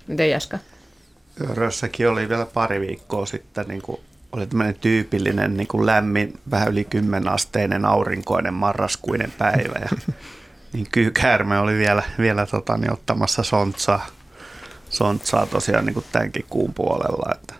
Miten Jaska? Rössäkin oli vielä pari viikkoa sitten, niin kuin oli tämmöinen tyypillinen niin kuin lämmin, vähän yli 10 asteinen aurinkoinen marraskuinen päivä. Ja, niin kyykäärme oli vielä, vielä tota, niin, ottamassa sontsaa, sontsaa tosiaan niin kuin tämänkin kuun puolella. Että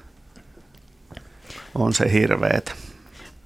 on se hirveetä.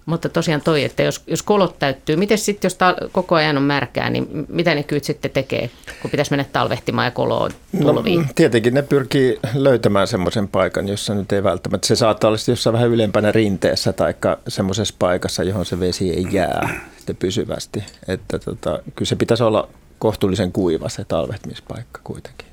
Mutta tosiaan toi, että jos, jos kolot täyttyy, miten sitten, jos ta- koko ajan on märkää, niin mitä ne kyyt sitten tekee, kun pitäisi mennä talvehtimaan ja koloon tulviin? No, tietenkin ne pyrkii löytämään semmoisen paikan, jossa nyt ei välttämättä, se saattaa olla jossain vähän ylempänä rinteessä tai semmoisessa paikassa, johon se vesi ei jää sitten pysyvästi. Että tota, kyllä se pitäisi olla kohtuullisen kuiva se talvehtimispaikka kuitenkin.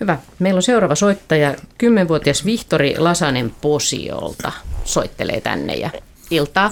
Hyvä. Meillä on seuraava soittaja, 10-vuotias Vihtori Lasanen Posiolta soittelee tänne ja iltaa.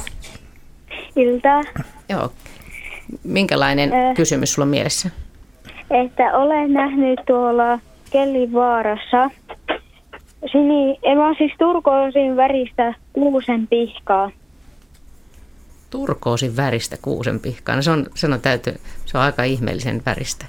Iltaa. Joo. Minkälainen äh, kysymys sulla on mielessä? Että olen nähnyt tuolla Kellivaarassa Sini, mä siis turkoosin väristä kuusen pihkaa. Turkoosin väristä kuusen pihkaa. No se on, se on, täyty, se on aika ihmeellisen väristä.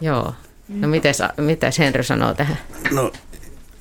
Joo. No mites, mitäs Henry sanoo tähän? No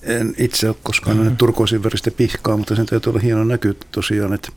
en itse ole koskaan nähnyt turkoosin väristä pihkaa, mutta sen täytyy olla hieno näky tosiaan, että,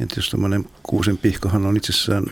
että jos tämmöinen kuusen pihkahan on itsessään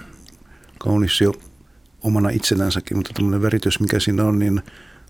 kaunis jo omana itsenänsäkin, mutta tämmöinen väritys, mikä siinä on, niin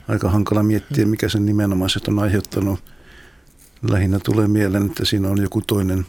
aika hankala miettiä, mikä sen nimenomaiset on aiheuttanut. Lähinnä tulee mieleen, että siinä on joku toinen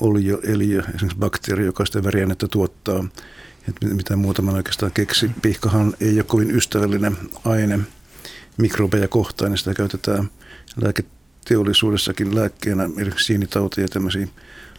olio, eliö, esimerkiksi bakteeri, joka sitä väriainetta tuottaa. Että mitä muuta mä oikeastaan keksi. Pihkahan ei ole kovin ystävällinen aine mikrobeja kohtaan, niin sitä käytetään lääketeollisuudessakin lääkkeenä, esimerkiksi siinitautia ja tämmöisiä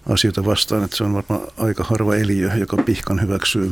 asioita vastaan, että se on varmaan aika harva eliö, joka pihkan hyväksyy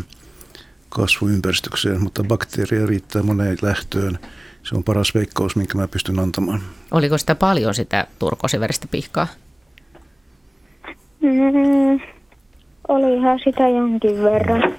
kasvuympäristökseen, mutta bakteeria riittää moneen lähtöön. Se on paras veikkaus, minkä mä pystyn antamaan. Oliko sitä paljon sitä turkosiväristä pihkaa? Mm, olihan sitä jonkin verran.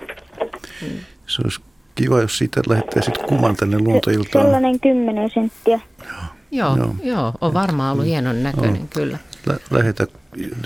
Se olisi kiva, jos siitä lähettäisit kuvan tänne luontoiltaan. Sellainen kymmenen senttiä. Joo, joo, joo, on varmaan ollut hienon näköinen, joo. kyllä. Lä- lähetä,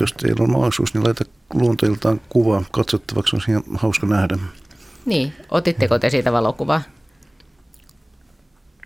jos teillä on mahdollisuus, niin lähetä luontoiltaan kuva katsottavaksi, on ihan hauska nähdä. Niin, otitteko te siitä valokuvaa?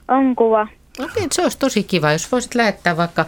On kuva. Okei, se olisi tosi kiva, jos voisit lähettää vaikka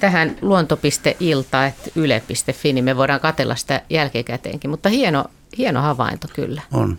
tähän luonto.ilta.yle.fi, niin me voidaan katella sitä jälkikäteenkin. Mutta hieno, hieno havainto kyllä. On.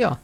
Joo.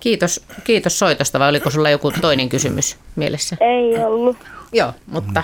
Kiitos, kiitos soitosta, vai oliko sulla joku toinen kysymys mielessä? Ei ollut. Joo, mutta,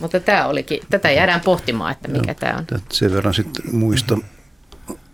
mutta tämä olikin, tätä jäädään pohtimaan, että mikä tämä on. Sen verran sitten muista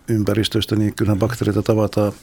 ympäristöistä, niin kyllähän bakteereita tavataan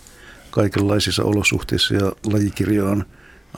kaikenlaisissa olosuhteissa ja lajikirjo on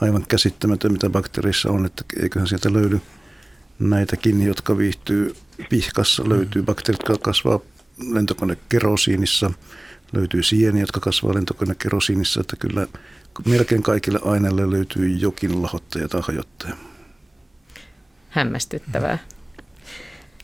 aivan käsittämätön, mitä bakteereissa on, että eiköhän sieltä löydy näitäkin, jotka viihtyy pihkassa, löytyy bakteerit, jotka kasvaa lentokonekerosiinissa, löytyy sieni, jotka kasvaa lentokonekerosiinissa, että kyllä melkein kaikille aineille löytyy jokin lahottaja tai hajottaja. Hämmästyttävää.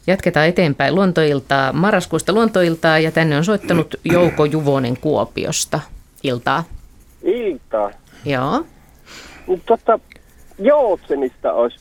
Jatketaan eteenpäin luontoiltaa, marraskuusta luontoiltaa ja tänne on soittanut Jouko Juvonen Kuopiosta. Iltaa. Iltaa. Joo. Tota, joutsenista olisi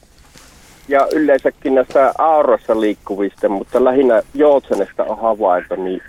ja yleensäkin näistä aurossa liikkuvista, mutta lähinnä joutsenesta on havainto niin,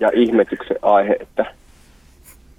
ja ihmetyksen aihe, että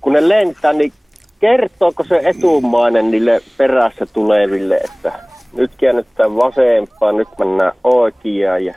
kun ne lentää, niin kertooko se etumainen niille perässä tuleville, että nyt käännetään vasempaan, nyt mennään oikeaan ja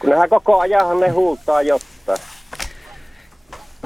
kun nehän koko ajan ne huutaa jotain.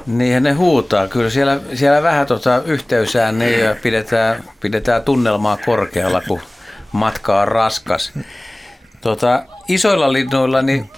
Niin ne huutaa. Kyllä siellä, siellä vähän tota yhteysään niin ja pidetään, pidetään tunnelmaa korkealla, kun matka on raskas. Tota, isoilla linnuilla niin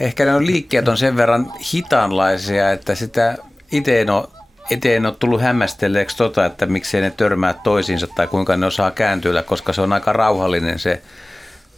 ehkä ne on liikkeet on sen verran hitaanlaisia, että sitä itse en ole, itse en ole tullut hämmästelleeksi tota, että miksei ne törmää toisiinsa tai kuinka ne osaa kääntyä, koska se on aika rauhallinen se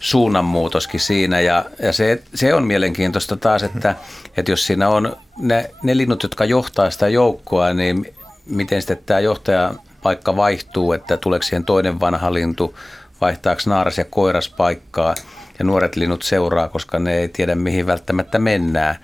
suunnanmuutoskin siinä. Ja, ja se, se on mielenkiintoista taas, että, että jos siinä on ne, ne linnut, jotka johtaa sitä joukkoa, niin miten sitten tämä johtaja paikka vaihtuu, että tuleeko siihen toinen vanha lintu, vaihtaako naaras ja koiras paikkaa ja nuoret linnut seuraa, koska ne ei tiedä mihin välttämättä mennään.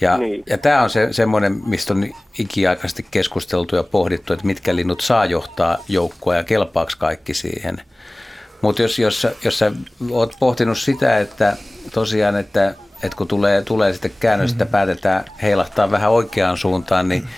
Ja, niin. ja tämä on se, semmoinen, mistä on ikiaikaisesti keskusteltu ja pohdittu, että mitkä linnut saa johtaa joukkoa ja kelpaako kaikki siihen. Mutta jos, jos, jos sä oot pohtinut sitä, että tosiaan, että, että kun tulee, tulee sitten käännös, mm-hmm. että päätetään heilahtaa vähän oikeaan suuntaan, niin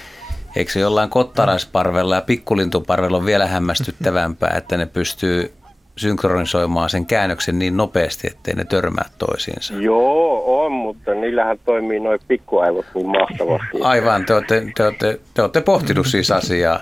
eikö se jollain kottaraisparvella ja pikkulintuparvella on vielä hämmästyttävämpää, että ne pystyy synkronisoimaan sen käännöksen niin nopeasti, ettei ne törmää toisiinsa. Joo, on, mutta niillähän toimii noin pikkuaivot niin mahtavasti. Aivan, te olette, te olette, te olette pohtinut siis asiaa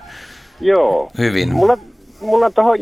Joo. hyvin. Mulla, mulla tohon,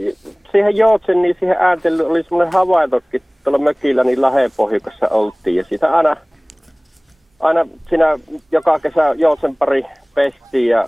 siihen joutsen, niin siihen ääntelyyn oli semmoinen havaintokin tuolla mökillä, niin Lahepohjukassa oltiin. Ja siitä aina, aina siinä joka kesä joutsen pari pestiin ja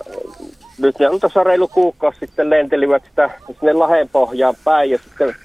nyt ne on tuossa reilu kuukausi sitten lentelivät sitä sinne Lahepohjaan päin ja sitten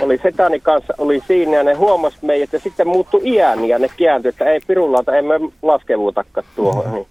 oli setani kanssa, oli siinä ja ne huomasi meidät ja sitten muuttui iän ja ne kääntyi, että ei pirulauta, emme laskevuutakaan tuohon. Mm-hmm.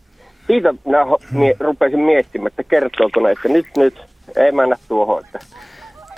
Siitä minä mie- rupesin miettimään, että kertooko ne, että nyt, nyt, ei mennä tuohon. Että.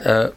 Ö,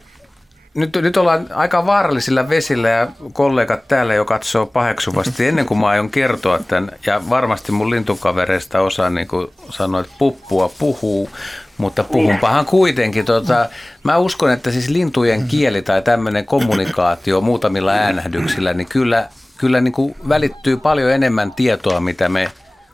nyt, nyt ollaan aika vaarallisilla vesillä ja kollegat täällä jo katsoo paheksuvasti ennen kuin mä aion kertoa tämän. Ja varmasti mun lintukavereista osa niin kuin sanoi, että puppua puhuu, mutta puhunpahan kuitenkin. Tota, mä uskon, että siis lintujen kieli tai tämmöinen kommunikaatio muutamilla äänähdyksillä, niin kyllä, kyllä niin kuin välittyy paljon enemmän tietoa, mitä me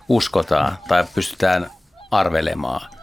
uskotaan tai pystytään arvelemaan.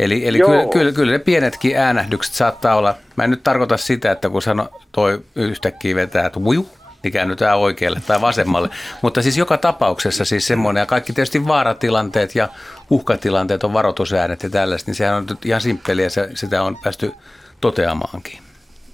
Eli, eli kyllä, kyllä, kyllä ne pienetkin äänähdykset saattaa olla, mä en nyt tarkoita sitä, että kun sano, toi yhtäkkiä vetää, että wiu, niin käännytään oikealle tai vasemmalle. Mutta siis joka tapauksessa siis semmoinen, ja kaikki tietysti vaaratilanteet ja uhkatilanteet on varoitusäänet ja tällaista, niin sehän on nyt ihan simppeliä ja se, sitä on päästy toteamaankin.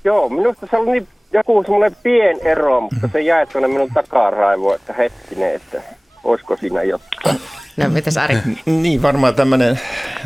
Joo, minusta se oli niin joku semmoinen pien ero, mutta se jäi tuonne minun takaraivoon, että hetkinen, että olisiko siinä jotain. No, mitäs Ari? Niin, varmaan tämmöinen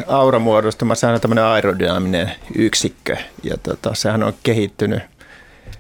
auramuodostuma, sehän on tämmöinen aerodynaaminen yksikkö. Ja tota, sehän on kehittynyt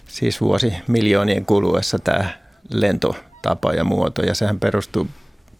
siis vuosi miljoonien kuluessa tämä lentotapa ja muoto. Ja sehän perustuu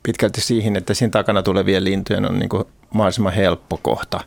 pitkälti siihen, että siinä takana tulevien lintujen on niin kuin mahdollisimman helppo kohta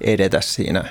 edetä siinä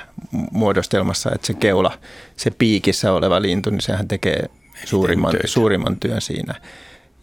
muodostelmassa, että se keula, se piikissä oleva lintu, niin sehän tekee suurimman, suurimman työn siinä.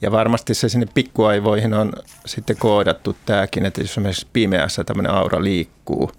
Ja varmasti se sinne pikkuaivoihin on sitten koodattu tämäkin, että jos esimerkiksi pimeässä tämmöinen aura liikkuu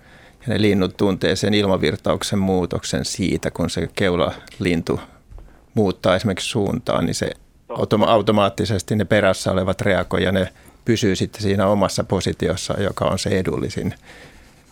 ja ne linnut tuntee sen ilmavirtauksen muutoksen siitä, kun se keulalintu muuttaa esimerkiksi suuntaan, niin se automaattisesti ne perässä olevat reagoi ja ne pysyy sitten siinä omassa positiossa, joka on se edullisin.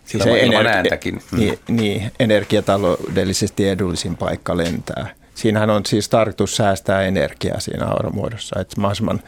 Siis se energi- Niin, niin, energiataloudellisesti edullisin paikka lentää siinähän on siis tarkoitus säästää energiaa siinä auramuodossa, että mahdollisimman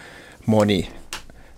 moni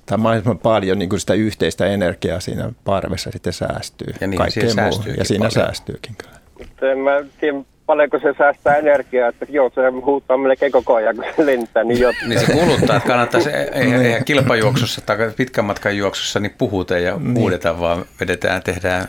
tai mahdollisimman paljon niin kuin sitä yhteistä energiaa siinä parvessa sitten säästyy. Ja niin, siinä säästyykin Ja siinä paljon. säästyykin kyllä. Mutta en mä tiedä, paljonko se säästää energiaa, että joo, se huuttaa melkein koko ajan, kun se lentää. Niin, jotta. niin se kuluttaa, että kannattaisi, ei, ei kilpajuoksussa tai pitkän matkan juoksussa, niin puhuta ja niin. huudetaan, vaan vedetään, tehdään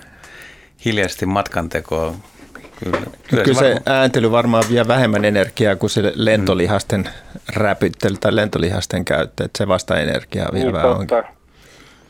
hiljaisesti matkantekoa Kyllä, kyllä, kyllä se, varma... ääntely varmaan vie vähemmän energiaa kuin se lentolihasten mm. räpyttely tai lentolihasten käyttö, että se vasta energiaa vie niin, vähän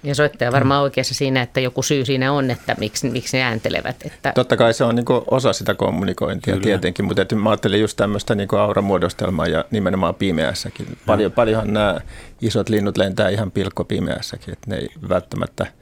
Ja soittaja varmaan oikeassa siinä, että joku syy siinä on, että miksi, miksi ne ääntelevät. Että... Totta kai se on niin osa sitä kommunikointia Kyllä. tietenkin, mutta että mä ajattelin just tämmöistä niin auramuodostelmaa ja nimenomaan pimeässäkin. Paljon, paljonhan nämä isot linnut lentää ihan pilkkopimeässäkin, että ne ei välttämättä –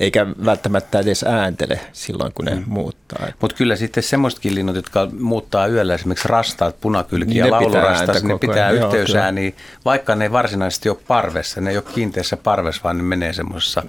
eikä välttämättä edes ääntele silloin, kun ne mm. muuttaa. Mutta kyllä sitten semmoistakin linnut, jotka muuttaa yöllä, esimerkiksi rastaat, punakylki niin ja laulurastas, ne pitää yhteysääniä, vaikka ne ei varsinaisesti ole parvessa, ne ei ole kiinteässä parvessa, vaan ne menee semmoisessa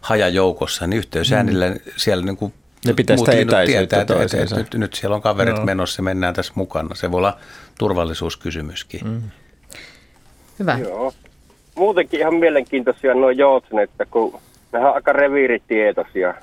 hajajoukossa, niin yhteysäänillä mm. siellä niin kuin ne pitää sitä etäisyyttä tietää, että, että nyt, nyt siellä on kaverit no. menossa ja mennään tässä mukana. Se voi olla turvallisuuskysymyskin. Mm. Hyvä. Joo. Muutenkin ihan mielenkiintoisia nuo joutsen, että kun nehän on aika reviiritietoisia.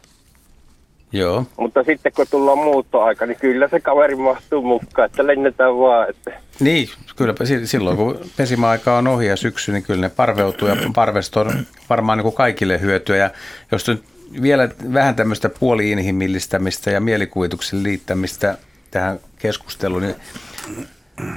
Joo. Mutta sitten kun tullaan muuttoaika, niin kyllä se kaveri mahtuu mukaan, että lennetään vaan. Että. Niin, kyllä silloin kun pesimäaika on ohi ja syksy, niin kyllä ne parveutuu ja parvesta on varmaan niin kuin kaikille hyötyä. Ja jos nyt vielä vähän tämmöistä puoli-inhimillistämistä ja mielikuvituksen liittämistä tähän keskusteluun, niin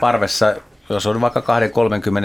parvessa, jos on vaikka 2-30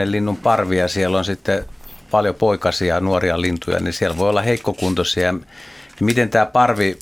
linnun parvia, siellä on sitten paljon poikasia nuoria lintuja, niin siellä voi olla heikkokuntoisia. Ja miten tämä parvi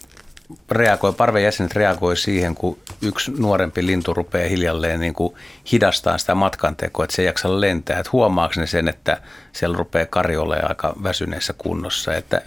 reagoi, parven jäsenet reagoi siihen, kun yksi nuorempi lintu rupeaa hiljalleen niin kuin hidastaa sitä matkantekoa, että se ei jaksa lentää. Että huomaako ne sen, että siellä rupeaa karjolle aika väsyneessä kunnossa. Että,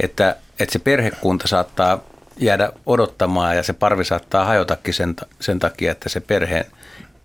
että, että se perhekunta saattaa jäädä odottamaan ja se parvi saattaa hajotakin sen, sen takia, että se perheen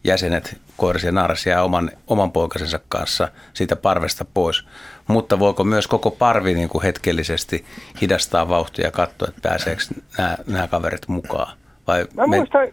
jäsenet, koiras ja naaras jää oman, oman poikasensa kanssa siitä parvesta pois. Mutta voiko myös koko parvi niin kuin hetkellisesti hidastaa vauhtia ja katsoa, että pääseekö nämä, nämä kaverit mukaan? Vai mä, me... muistan,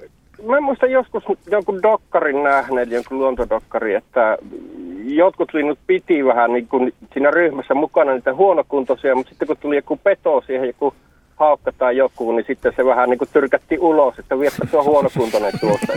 mä muistan joskus jonkun dokkarin nähneet, jonkun luontodokkari, että jotkut linnut piti vähän niin kuin siinä ryhmässä mukana niitä huonokuntoisia, mutta sitten kun tuli joku peto siihen, joku haukka tai joku, niin sitten se vähän niin kuin tyrkätti ulos, että viepä tuo huonokuntoinen tuosta.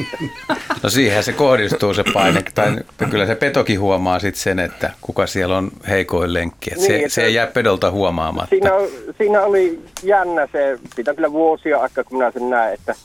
No siihen se kohdistuu se paine, tai kyllä se petokin huomaa sitten sen, että kuka siellä on heikoin lenkki. Että niin, se, se ei jää pedolta huomaamatta. Siinä, siinä oli jännä se, siitä kyllä vuosia aikaa, kun minä sen näen, että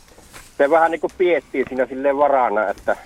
se vähän niin kuin piettiin siinä silleen varana, että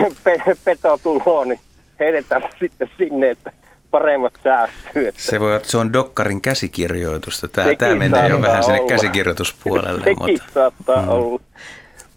peto tuloo, niin heitetään sitten sinne, että paremmat säästyy. Että. Se voi olla, että se on Dokkarin käsikirjoitusta. Tämä, tämä menee jo vähän sinne käsikirjoituspuolelle. Sekin mutta... saattaa mm. olla.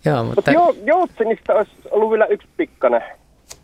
Joo, mutta... mutta jo, Joutsenista olisi ollut vielä yksi pikkainen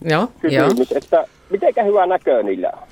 Joo, kysymys, jo. että miten hyvä näkö niillä on?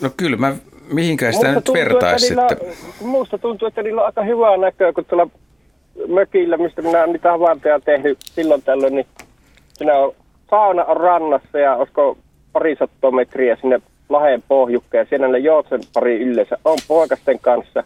No kyllä mä mihinkään sitä nyt vertaisi sitten. Minusta tuntuu, että niillä on aika hyvää näköä, kun tuolla mökillä, mistä minä olen niitä havaintoja tehnyt silloin tällöin, niin siinä on sauna on rannassa ja olisiko parisattoa metriä sinne laheen pohjukkeen. Siellä ne joutsen pari yleensä on poikasten kanssa.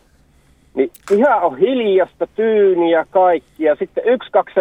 Niin ihan on hiljasta, tyyniä kaikki. Ja sitten yksi, kaksi se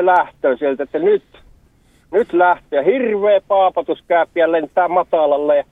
sieltä, että nyt, nyt lähtee. Hirveä paapatus ja lentää matalalle. Ja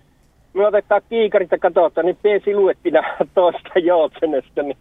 me otetaan kiikarit ja katsotaan, niin pieni luettina toista joutsenesta. Niin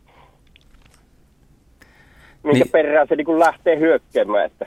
minkä niin, perään se niin lähtee hyökkäämään. Että.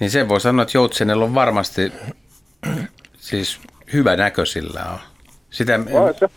Niin sen voi sanoa, että joutsenella on varmasti siis hyvä näkö sillä on. Sitä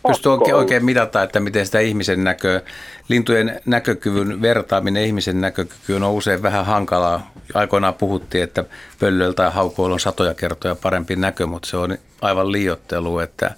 pystyy oikein, oikein mitata, että miten sitä ihmisen näköä, lintujen näkökyvyn vertaaminen ihmisen näkökykyyn on usein vähän hankalaa. Aikoinaan puhuttiin, että pöllöiltä ja haukoilla on satoja kertoja parempi näkö, mutta se on aivan liiottelu, että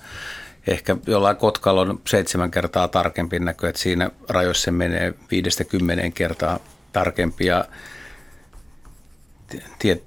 ehkä jollain kotkalla on seitsemän kertaa tarkempi näkö, että siinä rajoissa menee viidestä kymmeneen kertaa tarkempi ja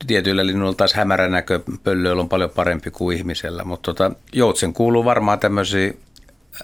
tietyillä linnuilla taas hämärä näkö pöllöillä on paljon parempi kuin ihmisellä, mutta tota, joutsen kuuluu varmaan tämmöisiä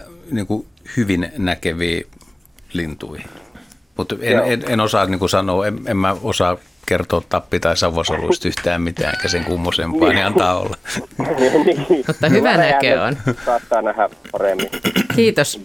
äh, niin kuin hyvin näkeviä lintuihin. Mutta en, en, en, osaa niin kuin sanoa, en, en mä osaa kertoa tappi- tai savosoluista yhtään mitään, eikä sen kummosempaa, niin antaa olla. Mutta hyvä näkö on. Saattaa nähdä paremmin. Kiitos.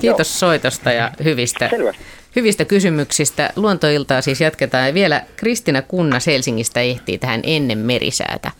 Kiitos soitosta ja hyvistä Selvä hyvistä kysymyksistä. Luontoiltaa siis jatketaan. Ja vielä Kristina Kunnas Helsingistä ehtii tähän ennen merisäätä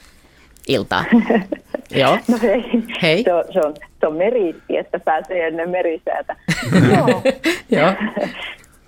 iltaa. Joo. No hei. hei. Se, on, se, on, se on meriitti, että pääsee ennen merisäätä. joo. joo.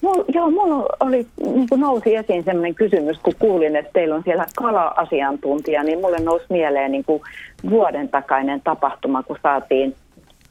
Mul, joo, mulla oli, niin kuin nousi esiin sellainen kysymys, kun kuulin, että teillä on siellä kala-asiantuntija, niin mulle nousi mieleen niin kuin vuoden takainen tapahtuma, kun saatiin,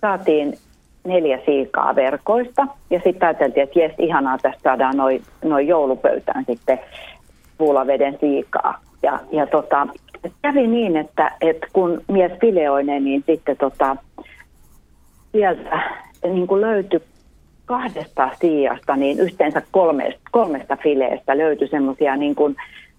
saatiin neljä siikaa verkoista. Ja sitten ajateltiin, että jes, ihanaa, tästä saadaan noin noi joulupöytään sitten puulaveden siikaa. Ja, ja tota, kävi niin, että, että kun mies fileoinen, niin sitten tota, sieltä niin kuin löytyi kahdesta siijasta, niin yhteensä kolmesta, kolmesta fileestä löytyi semmoisia niin kuin,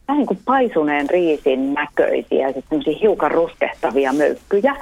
niin kuin paisuneen riisin näköisiä, semmoisia hiukan ruskehtavia möykkyjä.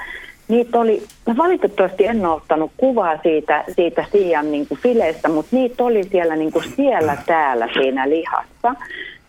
Niitä oli, mä valitettavasti en ole ottanut kuvaa siitä, siitä siian niin kuin fileistä, mutta niitä oli siellä, niin kuin siellä täällä siinä lihassa.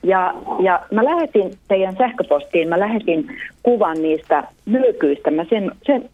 Ja, ja mä lähetin teidän sähköpostiin, mä lähetin kuvan niistä myykyistä. Mä sen, sen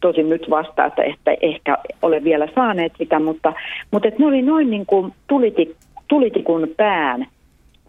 tosi nyt vastaa, että, että ehkä ole vielä saaneet sitä, mutta, mutta että ne oli noin niin kuin tuliti, tulitikun pään,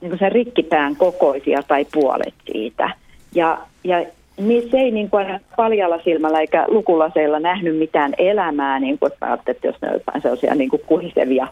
niin kuin sen rikkipään kokoisia tai puolet siitä. Ja, ja niissä ei niin kuin paljalla silmällä eikä lukulaseilla nähnyt mitään elämää, niin kuin että jos ne on jotain sellaisia niin kuin kuhisevia,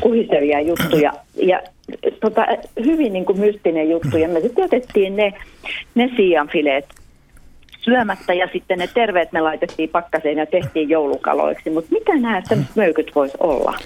kuhisevia juttuja. Ja tota, hyvin niin kuin mystinen juttu. Ja me sitten jätettiin ne, ne siianfileet syömättä ja sitten ne terveet me laitettiin pakkaseen ja tehtiin joulukaloiksi. Mutta mitä nämä möykyt voisi olla?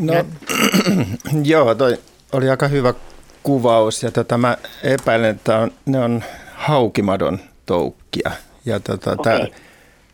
No, joo, toi oli aika hyvä kuvaus ja tota, mä epäilen, että on, ne on haukimadon toukkia. Ja tota, okay.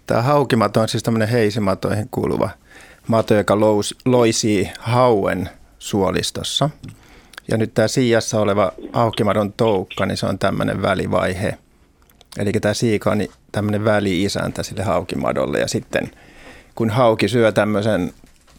tämä haukimato on siis tämmöinen heisimatoihin kuuluva mato, joka lous, loisii hauen suolistossa. Ja nyt tämä siijassa oleva haukimadon toukka, niin se on tämmöinen välivaihe. Eli tämä siika on tämmöinen väli-isäntä sille haukimadolle. Ja sitten kun hauki syö tämmöisen,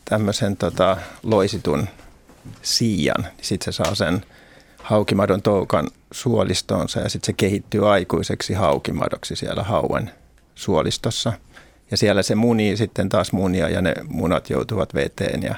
tämmöisen tota, loisitun siian, niin sitten se saa sen haukimadon toukan suolistoonsa ja sitten se kehittyy aikuiseksi haukimadoksi siellä hauen suolistossa. Ja siellä se munii sitten taas munia ja ne munat joutuvat veteen ja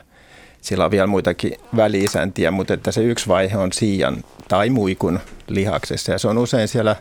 sillä on vielä muitakin väliisäntiä, mutta että se yksi vaihe on siian tai muikun lihaksessa ja se on usein siellä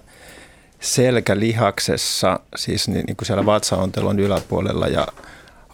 selkälihaksessa, siis niin, niin kuin siellä vatsaontelon yläpuolella ja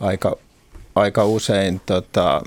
aika, aika usein tota,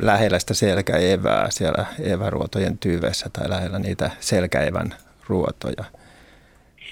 lähellä sitä selkäevää siellä eväruotojen tyvessä tai lähellä niitä selkäevän ruotoja.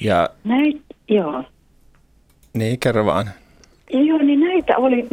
Ja, Näin, joo. Niin, kerro vaan. Joo, niin näitä oli,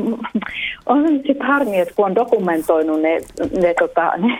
on sitten harmi, että kun on dokumentoinut ne, ne, tota, ne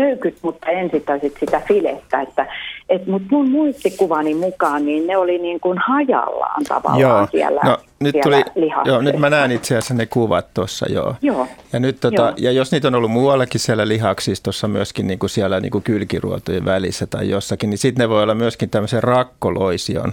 möykyt, mutta en sitä, sit sitä filettä, että et, mutta mun muistikuvani mukaan, niin ne oli niin kuin hajallaan tavallaan joo. siellä, no, nyt siellä tuli, joo, nyt mä näen itse asiassa ne kuvat tuossa, joo. Joo. Ja, nyt, tota, joo. ja jos niitä on ollut muuallakin siellä lihaksistossa myöskin niin kuin siellä niin kuin kylkiruotojen välissä tai jossakin, niin sitten ne voi olla myöskin tämmöisen rakkoloision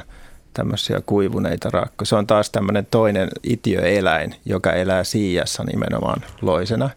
tämmöisiä kuivuneita rakkoja. Se on taas tämmöinen toinen itiöeläin, joka elää siijassa nimenomaan loisena.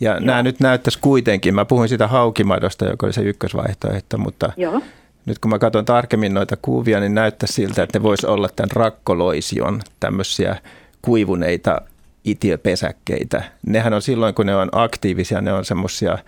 Ja Joo. nämä nyt näyttäisi kuitenkin, mä puhuin sitä haukimadosta, joka oli se ykkösvaihtoehto, mutta Joo. nyt kun mä katson tarkemmin noita kuvia, niin näyttää siltä, että ne voisi olla tämän rakkoloision tämmöisiä kuivuneita itiöpesäkkeitä. Nehän on silloin, kun ne on aktiivisia, ne on semmoisia,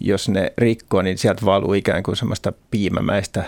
jos ne rikkoo, niin sieltä valuu ikään kuin semmoista piimämäistä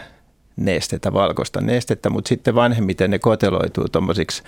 nestettä, valkoista nestettä, mutta sitten vanhemmiten ne koteloituu tuommoisiksi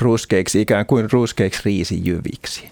ruskeiksi, ikään kuin ruskeiksi riisijyviksi.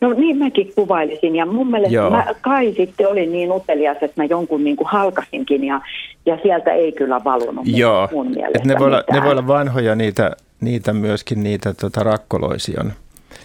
No niin mäkin kuvailisin ja mun mielestä Joo. mä kai sitten olin niin utelias, että mä jonkun niin kuin halkasinkin ja, ja sieltä ei kyllä valunut Joo. mun mielestä Et ne, voi olla, ne voi olla vanhoja niitä, niitä myöskin niitä tota, rakkoloision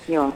Joo.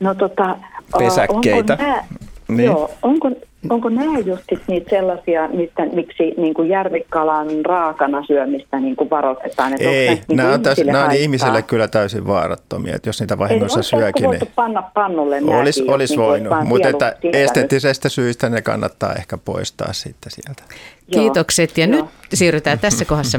No tota, pesäkkeitä. Onko nää, niin. Joo, onko, onko nämä just niitä sellaisia, mistä, miksi niin kuin järvikalan raakana syömistä niin kuin varoitetaan? Että Ei, nämä, niin nämä, on, täs, nämä on ihmiselle kyllä täysin vaarattomia, että jos niitä vahingossa syökin. Ei panna pannulle Olisi olis niin voinut, mutta että esteettisestä syistä ne kannattaa ehkä poistaa sitten sieltä. Kiitokset ja Joo. nyt siirrytään tässä kohdassa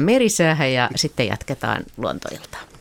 merisäähän ja sitten jatketaan luontoiltaan.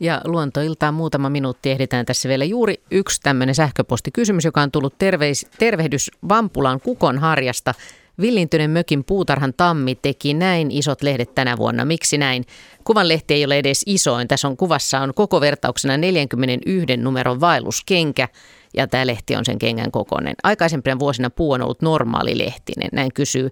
Ja luontoiltaan muutama minuutti ehditään tässä vielä juuri yksi tämmöinen sähköpostikysymys, joka on tullut terveis, tervehdys Vampulan Kukon harjasta. Villintyneen mökin puutarhan tammi teki näin isot lehdet tänä vuonna. Miksi näin? Kuvan lehti ei ole edes isoin. Tässä on kuvassa on koko vertauksena 41 numeron vaelluskenkä ja tämä lehti on sen kengän kokoinen. Aikaisempina vuosina puu on ollut normaali lehtinen. Näin kysyy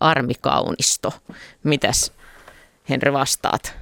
Armi Kaunisto. Mitäs Henri vastaat?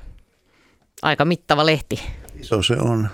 Aika mittava lehti. Iso se on.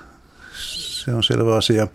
Se on selvä asia.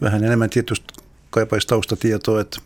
Vähän enemmän tietysti kaipaisi taustatietoa, että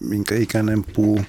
minkä ikäinen puu,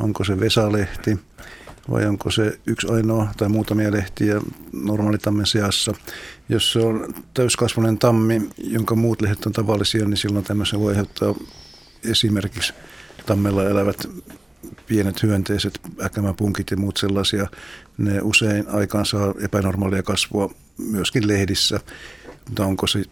onko se Vesalehti vai onko se yksi ainoa tai muutamia lehtiä normaalitammen seassa. Jos se on täyskasvunen tammi, jonka muut lehdet on tavallisia, niin silloin tämmöisen voi aiheuttaa esimerkiksi tammella elävät pienet hyönteiset, äkämäpunkit ja muut sellaisia, ne usein aikaan saa epänormaalia kasvua myöskin lehdissä. Mutta onko se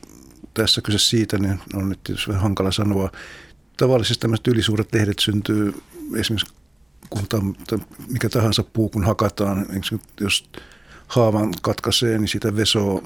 tässä kyse siitä, niin on nyt tietysti vähän hankala sanoa. Tavallisesti tämmöiset ylisuuret lehdet syntyy esimerkiksi kun mikä tahansa puu kun hakataan, jos haavan katkaisee, niin siitä vesoo,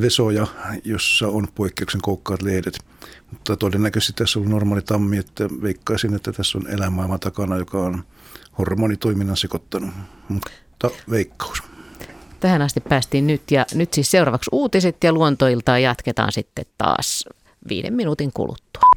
vesoja, jossa on poikkeuksen koukkaat lehdet. Mutta todennäköisesti tässä on normaali tammi, että veikkaisin, että tässä on elämaailma takana, joka on hormonitoiminnan sekoittanut. Mutta veikkaus. Tähän asti päästiin nyt ja nyt siis seuraavaksi uutiset ja luontoiltaa jatketaan sitten taas viiden minuutin kuluttua.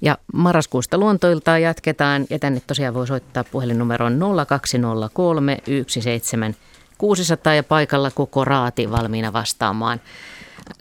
Ja marraskuusta luontoiltaa jatketaan ja tänne tosiaan voi soittaa puhelinnumeron 0203 17600 ja paikalla koko raati valmiina vastaamaan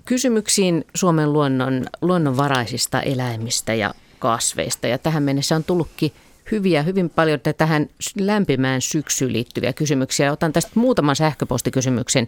kysymyksiin Suomen luonnon, luonnonvaraisista eläimistä ja kasveista. Ja tähän mennessä on tullutkin hyviä, hyvin paljon tähän lämpimään syksyyn liittyviä kysymyksiä. Otan tästä muutaman sähköpostikysymyksen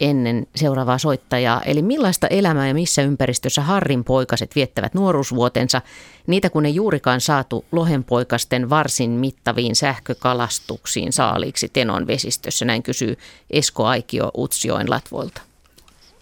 ennen seuraavaa soittajaa. Eli millaista elämää ja missä ympäristössä Harrin poikaset viettävät nuoruusvuotensa, niitä kun ei juurikaan saatu lohenpoikasten varsin mittaviin sähkökalastuksiin saaliiksi Tenon vesistössä, näin kysyy Esko Aikio Utsjoen Latvolta.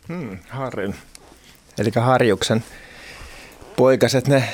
Hmm, Harrin, eli Harjuksen poikaset, ne,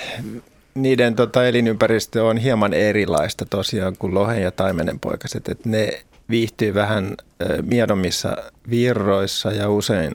niiden tota, elinympäristö on hieman erilaista tosiaan kuin lohen ja taimenen poikaset. Et ne viihtyy vähän miedommissa virroissa ja usein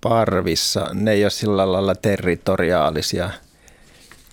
parvissa. Ne ei ole sillä lailla territoriaalisia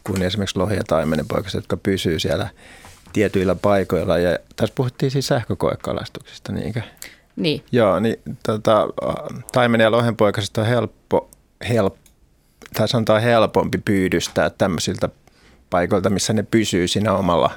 kuin esimerkiksi lohi- ja taimenenpoikaset, jotka pysyy siellä tietyillä paikoilla. Ja tässä puhuttiin siis sähkökoekalastuksesta, niinkö? Niin. Joo, niin tota, taimenen ja lohenpoikasesta on helppo, helppo tai sanotaan helpompi pyydystää tämmöisiltä paikoilta, missä ne pysyy siinä omalla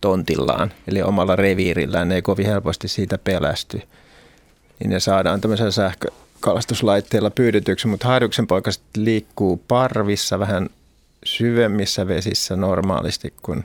tontillaan, eli omalla reviirillään, ne ei kovin helposti siitä pelästy. Niin ne saadaan tämmöisellä sähkökalastuslaitteella pyydetyksi, mutta harjuksen poikaset liikkuu parvissa vähän syvemmissä vesissä normaalisti kuin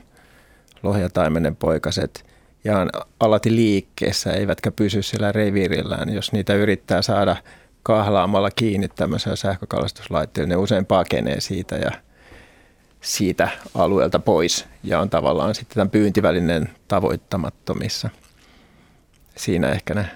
lohjataimenen poikaset ja on alati liikkeessä, eivätkä pysy siellä reviirillään. Jos niitä yrittää saada kahlaamalla kiinni tämmöisellä sähkökalastuslaitteella, ne usein pakenee siitä ja siitä alueelta pois ja on tavallaan sitten tämän pyyntivälinen tavoittamattomissa. Siinä ehkä ne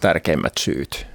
tärkeimmät syyt.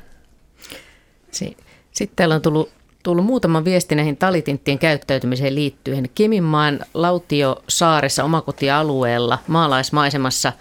Sitten täällä on tullut, tullut muutama viesti näihin talitinttien käyttäytymiseen liittyen. Keminmaan Lautio-saaressa omakotialueella maalaismaisemassa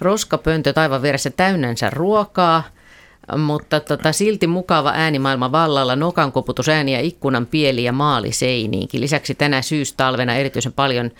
roskapöntö taivan vieressä täynnänsä ruokaa – mutta tota, silti mukava äänimaailma vallalla, nokan ääni ja ikkunan pieli ja maaliseiniinkin. Lisäksi tänä syystalvena erityisen paljon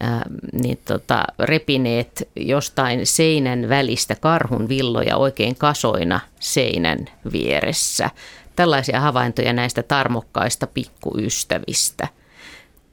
ää, niin tota, repineet jostain seinän välistä karhun villoja oikein kasoina seinän vieressä. Tällaisia havaintoja näistä tarmokkaista pikkuystävistä –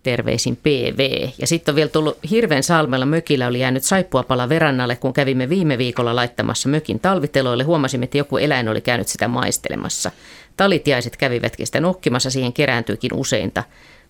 terveisin PV. Ja sitten on vielä tullut Hirven salmella mökillä oli jäänyt saippuapala verannalle, kun kävimme viime viikolla laittamassa mökin talviteloille. Huomasimme, että joku eläin oli käynyt sitä maistelemassa. Talitiaiset kävivätkin sitä nokkimassa, siihen kerääntyykin useinta.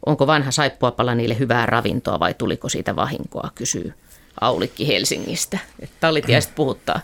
Onko vanha saippuapala niille hyvää ravintoa vai tuliko siitä vahinkoa, kysyy Aulikki Helsingistä. Talitiaiset puhuttaa.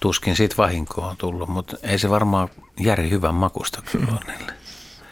Tuskin siitä vahinkoa on tullut, mutta ei se varmaan Jari hyvän makusta kyllä ole niille.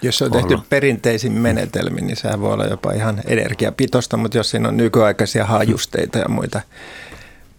Jos se on tehty ollut. perinteisin menetelmin, niin sehän voi olla jopa ihan energiapitosta, mutta jos siinä on nykyaikaisia hajusteita ja muita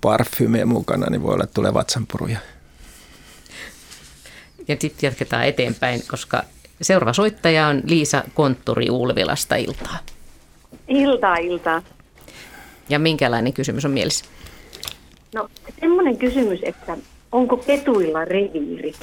parfymeja mukana, niin voi olla, että tulee vatsanpuruja. Ja sitten jatketaan eteenpäin, koska seuraava soittaja on Liisa Konttori Ulvilasta iltaa. Iltaa, iltaa. Ja minkälainen kysymys on mielessä? No semmoinen kysymys, että onko ketuilla reviirit?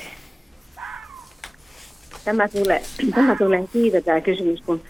tämä tulee, tämä tulee siitä tämä kysymys, kun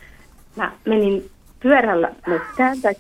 mä menin pyörällä mettään tai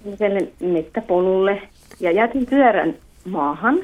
mettäpolulle ja jätin pyörän maahan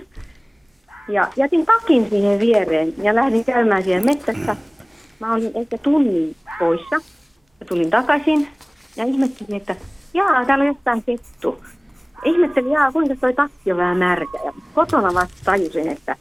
ja jätin takin siihen viereen ja lähdin käymään siellä metsässä. Mä olin ehkä tunnin poissa ja tulin takaisin ja ihmettelin, että jaa, täällä on jotain kettu. Ihmettelin, jaa, kuinka toi takki on vähän märkä. Ja kotona vasta tajusin, että,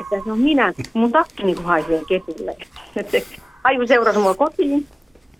että se on minä, mun takki niin haisee ketulle. Aju seurasi mua kotiin.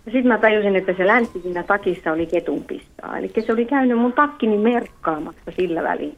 Ja sitten mä tajusin, että se länsi siinä takissa oli ketunpistaa. Eli se oli käynyt mun takkini merkkaamassa sillä väliin,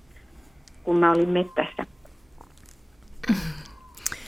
kun mä olin mettässä.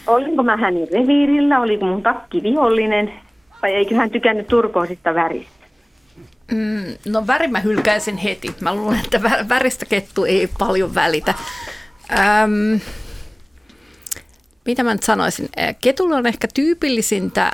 Olinko mä hänen reviirillä, oliko mun takki vihollinen, vai eikö hän tykännyt turkoosista väristä? Mm, no väri mä hylkäisin heti. Mä luulen, että väristä kettu ei paljon välitä. Öm, mitä mä nyt sanoisin? Ketulle on ehkä tyypillisintä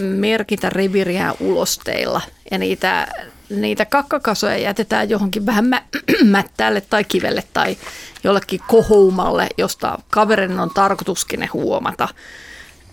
merkitä reviriä ulosteilla ja niitä, niitä kakkakasoja jätetään johonkin vähän mä, mättäälle tai kivelle tai jollekin kohoumalle, josta kaverin on tarkoituskin ne huomata.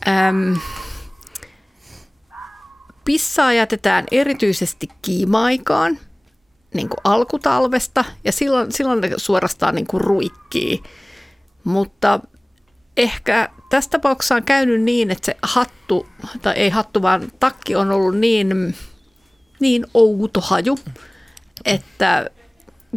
Öm, pissaa jätetään erityisesti kiimaikaan, niin kuin alkutalvesta, ja silloin, silloin ne suorastaan niin kuin ruikkii. Mutta ehkä tässä tapauksessa on käynyt niin, että se hattu, tai ei hattu, vaan takki on ollut niin niin outo haju, että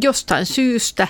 jostain syystä,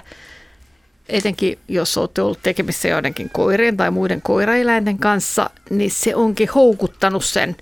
etenkin jos olette ollut tekemissä joidenkin koirien tai muiden koiraeläinten kanssa, niin se onkin houkuttanut sen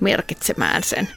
merkitsemään sen.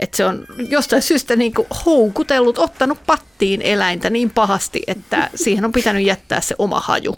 Että se on jostain syystä niin kuin houkutellut, ottanut pattiin eläintä niin pahasti, että siihen on pitänyt jättää se oma haju.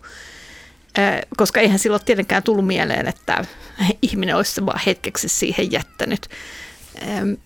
Koska eihän silloin tietenkään tullut mieleen, että ihminen olisi vaan hetkeksi siihen jättänyt.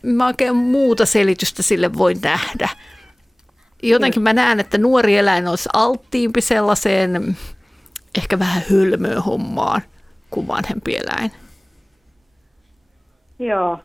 Mä oikein muuta selitystä sille voi nähdä. Jotenkin mä näen, että nuori eläin olisi alttiimpi sellaiseen ehkä vähän hölmöön hommaan kuin vanhempi eläin. Joo.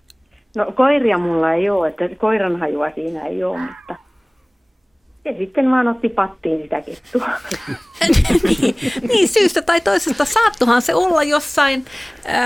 No koiria mulla ei ole, että koiranhajua siinä ei ole, mutta ja sitten vaan otti pattiin sitä kettua. niin, niin, syystä tai toisesta saattohan se olla jossain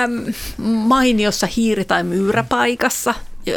äm, mainiossa hiiri- tai myyräpaikassa,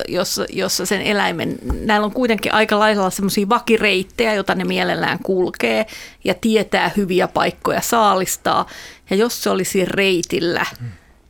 jossa, jossa sen eläimen, näillä on kuitenkin aika lailla semmoisia vakireittejä, joita ne mielellään kulkee ja tietää hyviä paikkoja saalistaa. Ja jos se olisi reitillä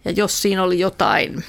ja jos siinä oli jotain,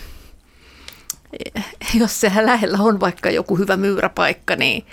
jos sehän lähellä on vaikka joku hyvä myyräpaikka, niin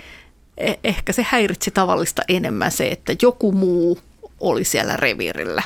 ehkä se häiritsi tavallista enemmän se, että joku muu oli siellä revirillä.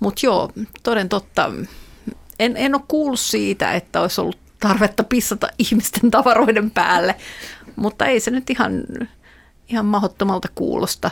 Mutta joo, toden totta, en, en ole kuullut siitä, että olisi ollut tarvetta pissata ihmisten tavaroiden päälle, mutta ei se nyt ihan, ihan mahdottomalta kuulosta.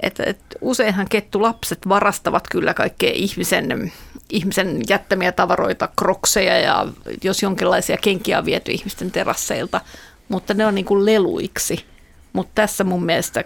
Et, et useinhan kettulapset varastavat kyllä kaikkea ihmisen, ihmisen jättämiä tavaroita, krokseja ja jos jonkinlaisia kenkiä on viety ihmisten terasseilta – mutta ne on niin kuin leluiksi. Mutta tässä mun mielestä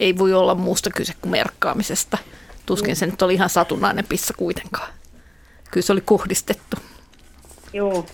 ei voi olla muusta kyse kuin merkkaamisesta. Tuskin se nyt oli ihan satunnainen pissa kuitenkaan. Kyllä se oli kohdistettu. Joo.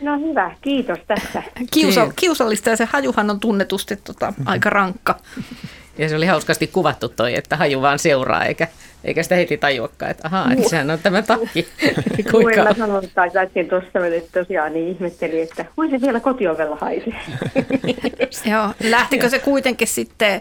No hyvä, kiitos tässä. Kiusa, kiusallista ja se hajuhan on tunnetusti tota, aika rankka. Ja se oli hauskasti kuvattu toi, että haju vaan seuraa, eikä, eikä sitä heti tajuakaan, että ahaa, että sehän on tämä takki. Kuinka? Mä sanoin, tai äsken tuossa, että tosiaan niin ihmetteli, että voi se vielä kotiovella haisi. Joo, lähtikö se kuitenkin sitten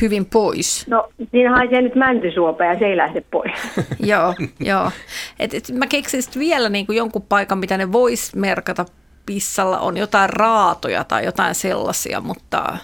hyvin pois? No, siinä haisee nyt mäntysuopa ja se ei lähde pois. joo, joo. Et, et mä keksin vielä niin kuin jonkun paikan, mitä ne vois merkata pissalla, on jotain raatoja tai jotain sellaisia, mutta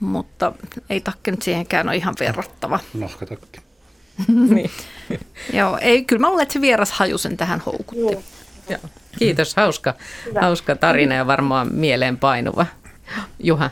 mutta ei takki nyt siihenkään ole ihan verrattava. Nahkatakki. niin. Joo, ei, kyllä mä luulen, että se vieras haju sen tähän houkutti. Joo. Kiitos, hauska, hauska tarina ja varmaan mieleen painuva. Juha.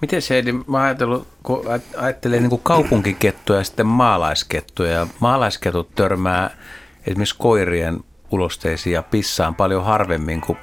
Miten se, mä ajatellut, kun ajattelee niin kuin kaupunkikettuja ja sitten maalaiskettuja. Maalaisketut törmää esimerkiksi koirien ulosteisiin ja pissaan paljon harvemmin kuin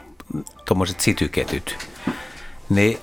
tuommoiset sityketyt. Niin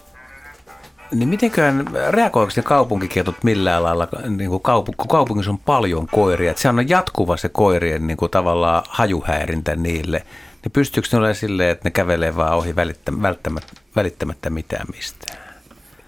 niin mitenkään reagoiko ne kaupunkiketut millään lailla, niin kuin kaup- kun kaupungissa on paljon koiria, että se on jatkuva se koirien niin kuin tavallaan hajuhäirintä niille, niin pystyykö ne olemaan silleen, että ne kävelee vaan ohi välittämättä, välittämättä mitään mistään?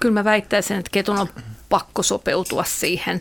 Kyllä mä väittäisin, että ketun on pakko sopeutua siihen.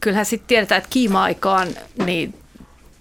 Kyllähän sitten tiedetään, että kiima-aikaan niin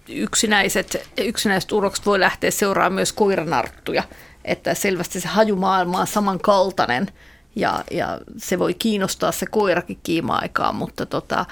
yksinäiset, yksinäiset urokset voi lähteä seuraamaan myös koiranarttuja, että selvästi se hajumaailma on samankaltainen – ja, ja se voi kiinnostaa se koirakin kiima-aikaa, mutta tota,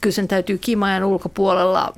kyllä sen täytyy kiima ulkopuolella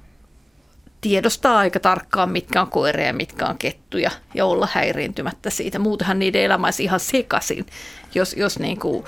tiedostaa aika tarkkaan, mitkä on koireja ja mitkä on kettuja ja olla häiriintymättä siitä. Muutenhan niiden elämä olisi ihan sekaisin, jos, jos niin kuin,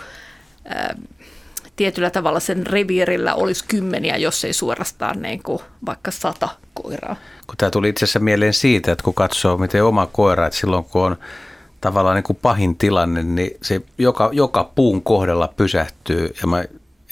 ää, tietyllä tavalla sen reviirillä olisi kymmeniä, jos ei suorastaan niin kuin vaikka sata koiraa. Kun tämä tuli itse asiassa mieleen siitä, että kun katsoo miten oma koira, että silloin kun on tavallaan niin kuin pahin tilanne, niin se joka, joka puun kohdalla pysähtyy ja mä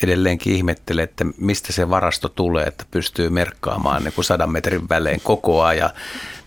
edelleenkin ihmettelen, että mistä se varasto tulee, että pystyy merkkaamaan niin kuin sadan metrin välein koko ajan.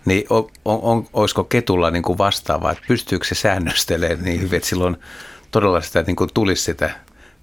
Niin on, on, olisiko ketulla niin kuin vastaavaa, että pystyykö se säännöstelemään niin hyvin, että silloin todella sitä niin kuin tulisi sitä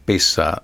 pissaa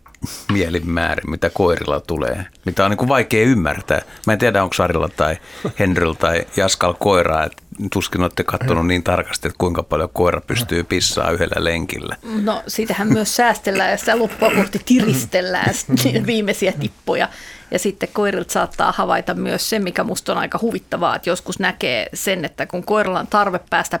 mielinmäärin, mitä koirilla tulee, mitä on niin kuin vaikea ymmärtää. Mä en tiedä, onko Sarilla tai Henryllä tai Jaskal koiraa, että tuskin olette katsonut niin tarkasti, että kuinka paljon koira pystyy pissaa yhdellä lenkillä. No sitähän myös säästellään ja sitä loppua kohti tiristellään viimeisiä tippoja. Ja sitten koirilta saattaa havaita myös se, mikä musta on aika huvittavaa, että joskus näkee sen, että kun koiralla on tarve päästä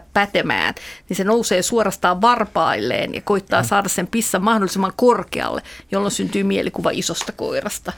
pätemään, niin se nousee suorastaan varpailleen ja koittaa saada sen pissan mahdollisimman korkealle, jolloin syntyy mielikuva isosta koirasta.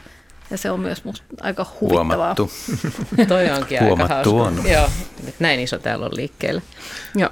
Ja se on myös musta aika huvittavaa. Huomattu. Toi onkin Huomattu aika hauska. on. Joo, näin iso täällä on liikkeellä. Joo.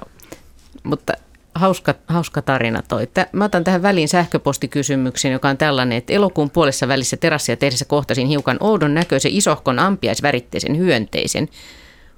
mutta hauska, hauska tarina toi. Mä otan tähän väliin sähköpostikysymyksen, joka on tällainen, että elokuun puolessa välissä terassia tehdessä kohtasin hiukan oudon näköisen isohkon ampiaisväritteisen hyönteisen.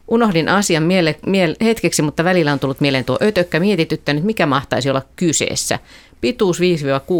Unohdin asian miele, miele, hetkeksi, mutta välillä on tullut mieleen tuo ötökkä mietityttänyt, mikä mahtaisi olla kyseessä. Pituus 5-6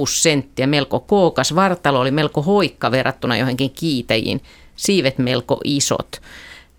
senttiä, melko kookas, vartalo oli melko hoikka verrattuna johonkin kiitäjiin, siivet melko isot.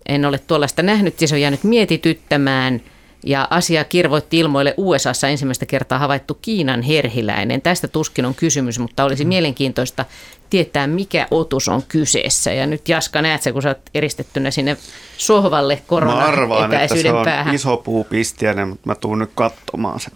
En ole tuollaista nähnyt se on jäänyt mietityttämään – ja asia kirvoitti ilmoille USAssa ensimmäistä kertaa havaittu Kiinan herhiläinen. Tästä tuskin on kysymys, mutta olisi mm. mielenkiintoista tietää, mikä otus on kyseessä. Ja nyt Jaska, näet sä, kun sä oot eristettynä sinne sohvalle korona arvaan, että se on päähän. iso puupistiäinen, mutta mä tuun nyt katsomaan sen.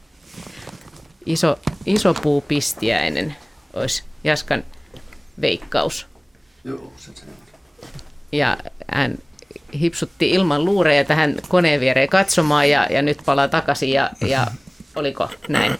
Iso, iso puupistiäinen olisi Jaskan veikkaus. Joo, se se on. Ja hän hipsutti ilman luureja tähän koneen viereen katsomaan ja, ja nyt palaa takaisin ja, ja oliko näin?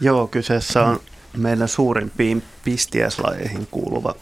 Joo, kyseessä on meidän suurimpiin pistiäislajeihin kuuluva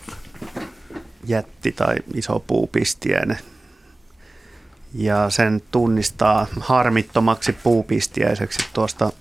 jätti tai iso puupistiäinen. Ja sen tunnistaa harmittomaksi puupistiäiseksi tuosta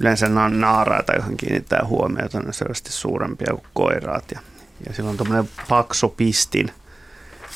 yleensä naaraita, johon kiinnittää huomiota, ne selvästi suurempia kuin koiraat. Ja, ja sillä on tuommoinen paksu pistin –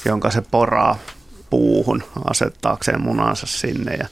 jonka se poraa puuhun asettaakseen munansa sinne ja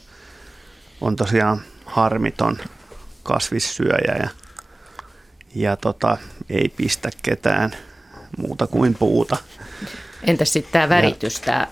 on tosiaan harmiton kasvissyöjä ja, ja tota, ei pistä ketään muuta kuin puuta. Entäs sitten tämä väritys, tämä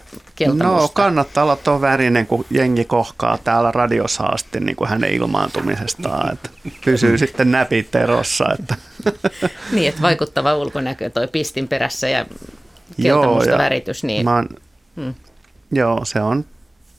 No kannattaa olla tuo värinen, kun jengi kohkaa täällä radiossa asti niin kuin hänen ilmaantumisestaan, että pysyy sitten näpit erossa. Että. Niin, että vaikuttava ulkonäkö toi pistin perässä ja keltamusta väritys. Niin... Mä oon, hmm. Joo, se on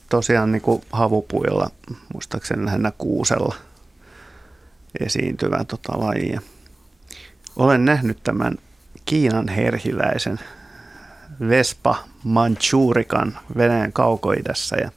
tosiaan niin kuin havupuilla, muistaakseni lähinnä kuusella esiintyvä tota lajia. Olen nähnyt tämän Kiinan herhiläisen Vespa manchurikan Venäjän kaukoidassa ja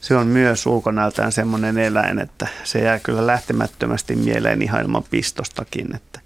se on myös ulkonäöltään semmoinen eläin, että se jää kyllä lähtemättömästi mieleen ihan ilman pistostakin, että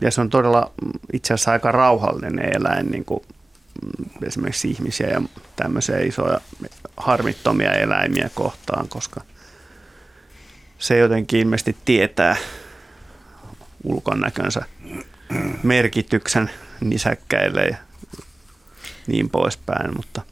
ja se on todella itse asiassa aika rauhallinen eläin, niin kuin esimerkiksi ihmisiä ja tämmöisiä isoja harmittomia eläimiä kohtaan, koska se jotenkin ilmeisesti tietää ulkonäkönsä merkityksen nisäkkäille ja niin poispäin, mutta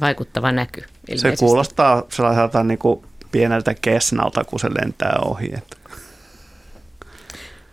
vaikuttava näky. Ilmeisesti. Se kuulostaa sellaiselta niin kuin pieneltä kesnalta, kun se lentää ohi. Että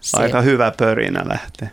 se. Aika hyvä pörinä lähtee.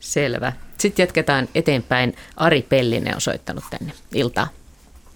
Selvä. Sitten jatketaan eteenpäin. Ari Pellinen on soittanut tänne. Iltaa.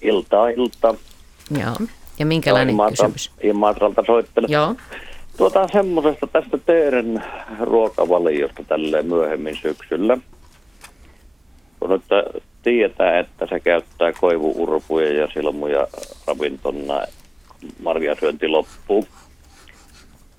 Iltaa, iltaa. Joo. Ja minkälainen Imatralta, kysymys? Imatralta soittelen. Joo. Tuota semmoisesta tästä teidän ruokavaliosta tälle myöhemmin syksyllä. Kun nyt tietää, että se käyttää koivuurpuja ja silmuja ravintona marjasyönti loppuu.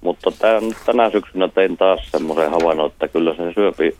Mutta tämän, tänä syksynä tein taas semmoisen havainnon, että kyllä se syöpi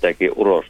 teki uros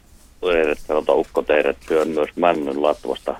sanotaan ukkoteeret syön myös männyn latvasta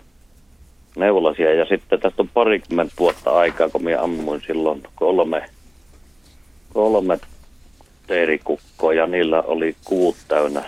neulasia. Ja sitten tästä on parikymmentä vuotta aikaa, kun minä ammuin silloin kolme, kolme teerikukkoa ja niillä oli kuut täynnä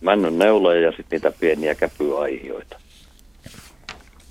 männyn neuloja ja sitten niitä pieniä käpyaihioita.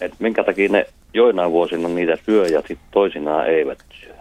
Et minkä takia ne joinain vuosina niitä syö ja sitten toisinaan eivät syö.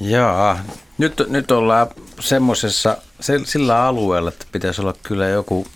Joo, nyt, nyt ollaan semmoisessa, sillä alueella, että pitäisi olla kyllä joku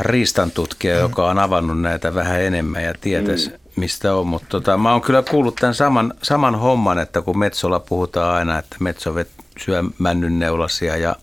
riistantutkija, mm. joka on avannut näitä vähän enemmän ja tietäisi, mm. mistä on. Mutta tota, mä oon kyllä kuullut tämän saman, saman homman, että kun Metsolla puhutaan aina, että Metso syö männynneulasia ja,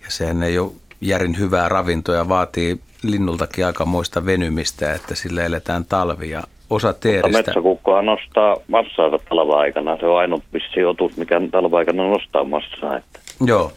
ja sehän ei ole järin hyvää ravintoa ja vaatii linnultakin aikamoista venymistä, että sillä eletään talvia osa teeristä. Mutta metsäkukkoa nostaa massaa talva-aikana. Se on ainut vissi otus, mikä talva-aikana nostaa massaa. Että. Joo,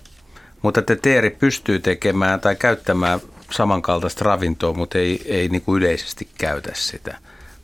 mutta te teeri pystyy tekemään tai käyttämään samankaltaista ravintoa, mutta ei, ei niin kuin yleisesti käytä sitä,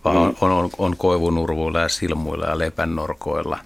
vaan mm. on, on, on koivunurvuilla ja silmuilla ja lepännorkoilla.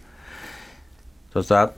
Tota,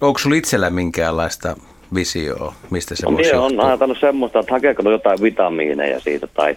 onko sinulla itsellä minkäänlaista visioa, mistä se no, voisi on ajatellut semmoista, että hakeeko jotain vitamiineja siitä tai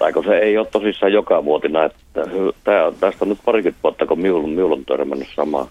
tai kun se ei ole tosissaan joka vuotina, että tää, tästä on nyt parikymmentä vuotta, kun miulun, miulun törmännyt sama,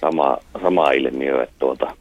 sama, sama ilmiö, että tuota,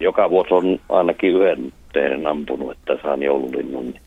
joka vuosi on ainakin yhden teidän ampunut, että saan joululinnun. Niin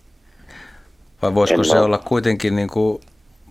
Vai voisiko en se olla kuitenkin niin kuin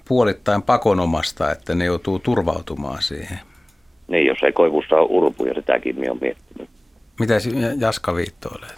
puolittain pakonomasta, että ne joutuu turvautumaan siihen. Niin, jos ei koivussa ole urpuja, sitäkin minä olen miettinyt. Mitä Jaska viittoilee?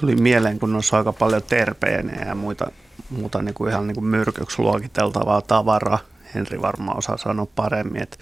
Tuli mieleen, kun noissa aika paljon terpeenejä ja muita, muuta niin kuin ihan niin kuin myrkyksi luokiteltavaa tavaraa. Henri varmaan osaa sanoa paremmin, että,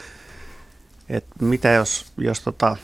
että mitä jos, jos tota,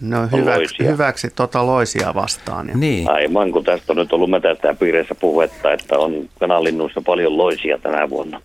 ne on, hyvä, hyväksi tota loisia vastaan. Ja. Niin. Aivan, kun tästä on nyt ollut metästää piireissä puhetta, että on kanalinnuissa paljon loisia tänä vuonna.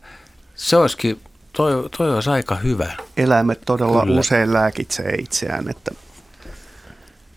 Se olisikin, toi, toi olisi aika hyvä. Eläimet todella Kyllä. usein lääkitsee itseään, että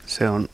se on,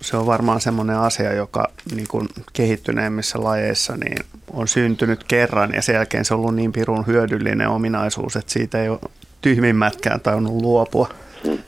se on varmaan semmoinen asia, joka niin kuin kehittyneemmissä lajeissa niin on syntynyt kerran ja sen jälkeen se on ollut niin pirun hyödyllinen ominaisuus, että siitä ei ole tyhmimmätkään tainnut luopua.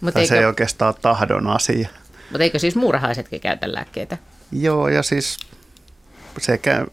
Mut eikö, se ei oikeastaan ole tahdon asia. Mutta eikö siis muurahaisetkin käytä lääkkeitä? Joo, ja siis sekä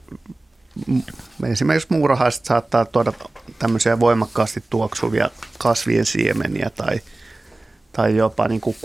esimerkiksi muurahaiset saattaa tuoda tämmöisiä voimakkaasti tuoksuvia kasvien siemeniä tai, tai jopa niin kuin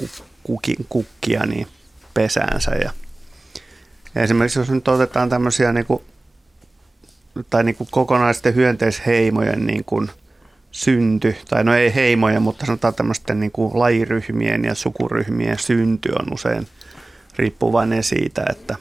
kukin, kukkia niin pesäänsä. Ja, esimerkiksi jos nyt otetaan tämmöisiä niin kuin, tai niin kuin kokonaisten hyönteisheimojen niin kuin – synty, tai no ei heimoja, mutta sanotaan tämmöisten niin kuin lajiryhmien ja sukuryhmien synty on usein riippuvainen siitä, että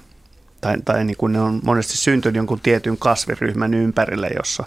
tai, tai niin kuin ne on monesti syntynyt jonkun tietyn kasviryhmän ympärille, jossa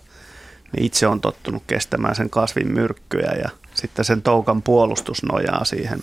ne itse on tottunut kestämään sen kasvin myrkkyjä ja sitten sen toukan puolustus nojaa siihen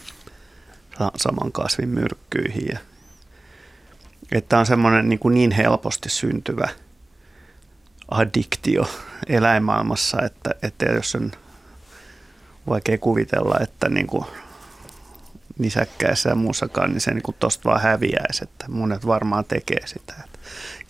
saman kasvin myrkkyihin. Ja, että on semmoinen niin, kuin niin helposti syntyvä addiktio eläinmaailmassa, että, että jos on vaikea kuvitella, että niin kuin nisäkkäissä ja muussakaan, niin se niin kuin tosta vaan häviäisi, että monet varmaan tekee sitä.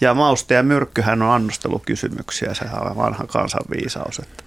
Ja mauste ja myrkkyhän on annostelukysymyksiä, se on vanha kansanviisaus. Että.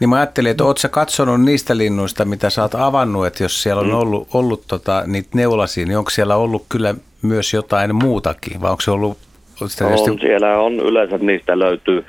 Niin mä ajattelin, että ootko katsonut niistä linnuista, mitä sä oot avannut, että jos siellä on mm. ollut, ollut tota, niitä neulasia, niin onko siellä ollut kyllä myös jotain muutakin, vai onko se ollut... On, tietysti... siellä on yleensä, niistä löytyy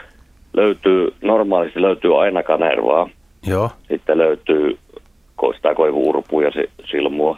löytyy, normaalisti löytyy aina kanervaa. Joo. Sitten löytyy sitä koivuurpua ja silmua.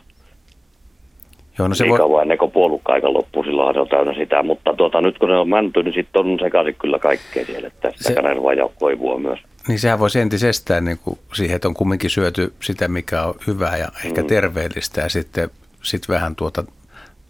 Joo, no se niin voi... kauan ennen kuin puolukka aika loppuu, silloin se on täynnä sitä. Mutta tuota, nyt kun ne on mänty, niin sitten on sekaisin kyllä kaikkea siellä, että sitä se... kanervaa ja koivua myös. Niin sehän voisi entisestään niin kuin siihen, että on kumminkin syöty sitä, mikä on hyvää ja ehkä mm. terveellistä ja sitten sit vähän tuota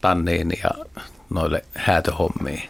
tanniin ja noille häätöhommiin.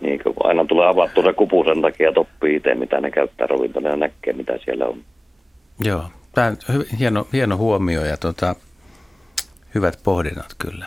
Niin, kun aina tulee avattu se kupu sen takia, että oppii itse, mitä ne käyttää ravintona ja näkee, mitä siellä on. Joo, tämä on hieno, hieno huomio ja tota, hyvät pohdinnat kyllä.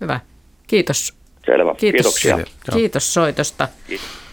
Hyvä. Kiitos. Selvä. Kiitos, Kiitoksia. Kiitos soitosta. Kiitos.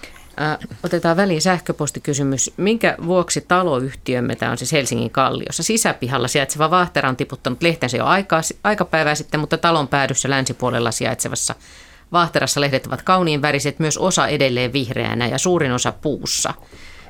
Otetaan väliin sähköpostikysymys. Minkä vuoksi taloyhtiömme, tämä on siis Helsingin Kalliossa, sisäpihalla sijaitseva Vahtera on tiputtanut lehtensä jo aikaa, aikapäivää sitten, mutta talon päädyssä länsipuolella sijaitsevassa Vahterassa lehdet ovat kauniin väriset, myös osa edelleen vihreänä ja suurin osa puussa.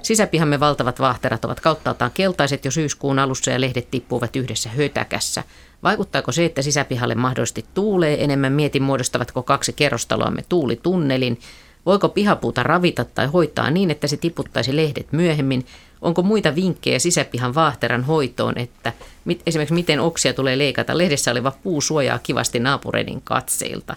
Sisäpihamme valtavat vahterat ovat kauttaaltaan keltaiset jo syyskuun alussa ja lehdet tippuvat yhdessä hötäkässä. Vaikuttaako se, että sisäpihalle mahdollisesti tuulee enemmän? Mietin, muodostavatko kaksi kerrostaloamme tuulitunnelin. Voiko pihapuuta ravita tai hoitaa niin, että se tiputtaisi lehdet myöhemmin? Onko muita vinkkejä sisäpihan vaahteran hoitoon, että mit, esimerkiksi miten oksia tulee leikata? Lehdessä oleva puu suojaa kivasti naapureiden katseilta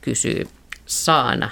kysyy Saana,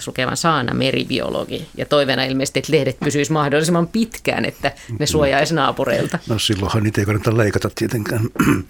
sukevan Saana meribiologi. Ja toiveena ilmeisesti, että lehdet pysyisivät mahdollisimman pitkään, että ne suojaisi naapureilta. No silloinhan niitä ei kannata leikata tietenkään.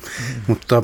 Mutta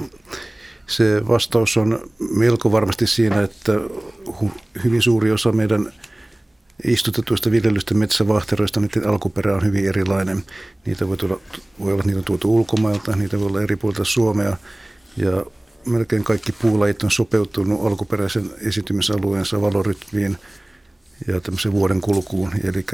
se vastaus on melko varmasti siinä, että hyvin suuri osa meidän istutetuista viljelystä metsävahteroista, niiden alkuperä on hyvin erilainen. Niitä voi, tulla, voi olla, niitä on tuotu ulkomailta, niitä voi olla eri puolilta Suomea. Ja melkein kaikki puulajit on sopeutunut alkuperäisen esitymisalueensa valorytmiin ja tämmöisen vuoden kulkuun. Eli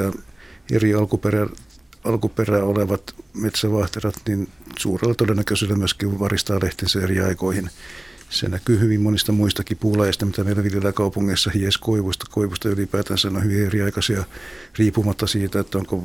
eri alkuperä, alkuperää olevat metsävahterat, niin suurella todennäköisyydellä myöskin varistaa lehtensä eri aikoihin. Se näkyy hyvin monista muistakin puulajista, mitä meillä viljellään kaupungeissa, hies koivusta. Ylipäätänsä on hyvin eriaikaisia riippumatta siitä, että onko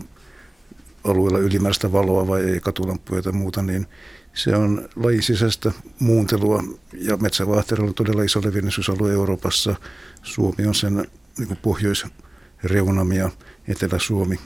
alueella ylimääräistä valoa vai ei, katulampuja tai muuta, niin se on lajisisäistä muuntelua ja metsävahterolla on todella iso levinneisyysalue Euroopassa. Suomi on sen niin pohjoisreunam ja Etelä-Suomi,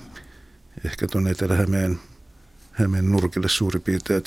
ehkä tuonne Etelä-Hämeen Hämeen nurkille suurin piirtein.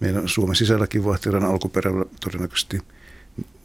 Meidän Suomen sisälläkin vaihteran alkuperällä todennäköisesti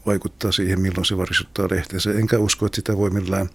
vaikuttaa siihen, milloin se varisuttaa lehteensä. Enkä usko, että sitä voi millään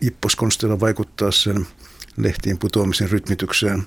ipposkonsteilla vaikuttaa sen lehtien putoamisen rytmitykseen.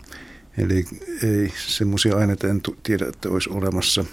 Eli ei semmoisia aineita en tiedä, että olisi olemassa.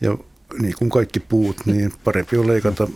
Ja niin kuin kaikki puut, niin parempi on leikata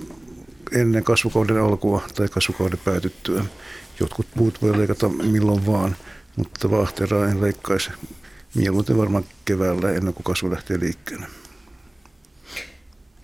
ennen kasvukauden alkua tai kasvukauden päätyttyä. Jotkut puut voi leikata milloin vaan, mutta vaahteraa en leikkaisi mieluiten varmaan keväällä ennen kuin kasvu lähtee liikkeelle.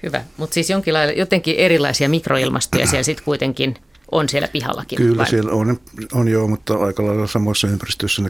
Hyvä, mutta siis jonkinlailla, jotenkin erilaisia mikroilmastoja siellä sitten kuitenkin on siellä pihallakin. Kyllä vai? siellä on, on joo, mutta aika lailla samoissa ympäristöissä ne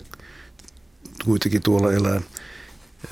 kuitenkin tuolla elää.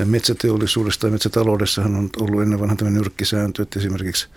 Metsäteollisuudessa ja metsätaloudessahan on ollut ennen vanhan tämmöinen nyrkkisääntö, että esimerkiksi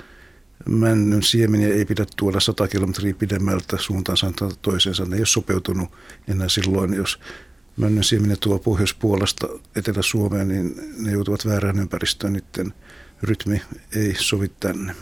männyn siemeniä ei pidä tuoda 100 kilometriä pidemmältä suuntaansa toiseensa. Ne ei ole sopeutunut enää silloin, jos männyn siemeniä tuo Pohjoispuolesta Etelä-Suomeen, niin ne joutuvat väärään ympäristöön. Niiden rytmi ei sovi tänne.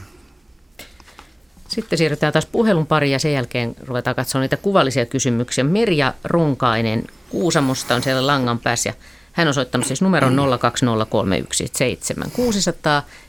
Sitten siirrytään taas puhelun pariin ja sen jälkeen ruvetaan katsomaan niitä kuvallisia kysymyksiä. Merja Runkainen Kuusamosta on siellä langan päässä hän on soittanut siis numeron 020317600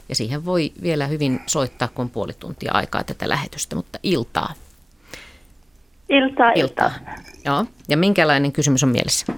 ja siihen voi vielä hyvin soittaa, kun on puoli tuntia aikaa tätä lähetystä, mutta iltaa. Iltaa, iltaa. Joo, ja minkälainen kysymys on mielessä?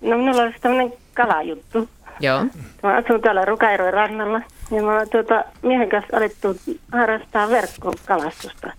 No minulla olisi tämmöinen kalajuttu. Joo. Mä asun täällä Rukairojen rannalla ja mä tuota, miehen kanssa alettu harrastaa verkkokalastusta.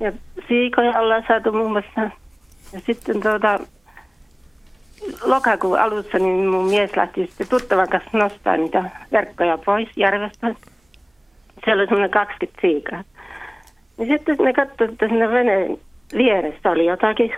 Ja siikoja ollaan saatu muun muassa. Ja sitten tuota, lokakuun alussa niin mun mies lähti sitten tuttavan kanssa nostaa niitä verkkoja pois järvestä. Siellä oli semmoinen 20 siikaa. Ja sitten ne katsoivat, että siinä veneen vieressä oli jotakin.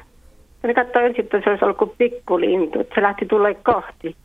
Ja ne katsoivat ensin, että se olisi ollut kuin pikkulintu, että se lähti tulee kohti.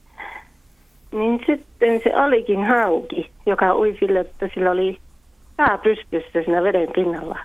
Niin sitten se olikin hauki, joka ui sille, että sillä oli pää pystyssä siinä veden pinnalla.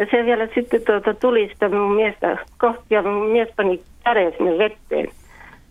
Ja se vielä sitten tuota, tuli sitä mun miestä kohti ja mun mies pani käden sinne vetteen.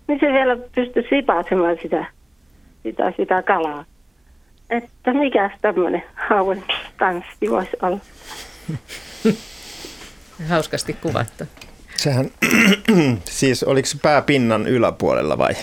Niin se vielä pystyi sipaasemaan sitä, sitä, sitä kalaa. Että mikä tämmöinen hauen tanssi voisi olla. Hauskasti kuvattu. Sehän, siis oliko se pää pinnan yläpuolella vai?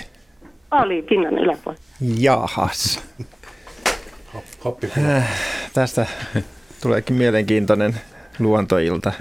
Oli pinnan yläpuolella. Jahas. Äh, tästä tuleekin mielenkiintoinen luontoilta.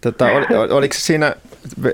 Tota, ol, oliko siinä,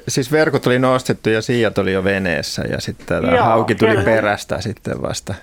siis verkot oli nostettu ja siijat oli jo veneessä ja sitten tämä hauki tuli siellä. perästä sitten vasta.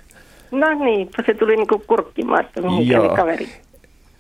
No niin, se tuli niinku kurkkimaan, että Joo. kaveri.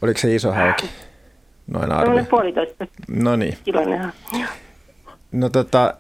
Oliko se iso hauki? Noin arvio. Noin puolitoista. No niin. No tota,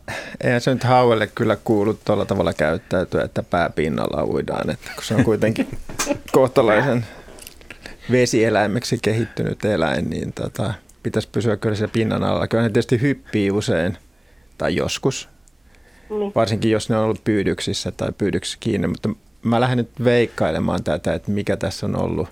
eihän se nyt hauelle kyllä kuulu tuolla tavalla käyttäytyä, että pääpinnalla uidaan, että kun se on kuitenkin kohtalaisen vesieläimeksi kehittynyt eläin, niin tota, pitäisi pysyä kyllä siellä pinnan alla. Kyllä ne tietysti hyppii usein, tai joskus, niin. varsinkin jos ne on ollut pyydyksissä tai pyydyksissä kiinni, mutta mä lähden nyt veikkailemaan tätä, että mikä tässä on ollut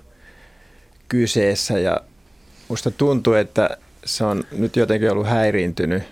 kyseessä ja musta tuntuu, että se on nyt jotenkin ollut häiriintynyt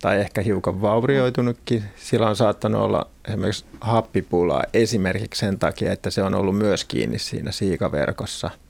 tai ehkä hiukan vaurioitunutkin. Sillä on saattanut olla esimerkiksi happipulaa esimerkiksi sen takia, että se on ollut myös kiinni siinä siikaverkossa –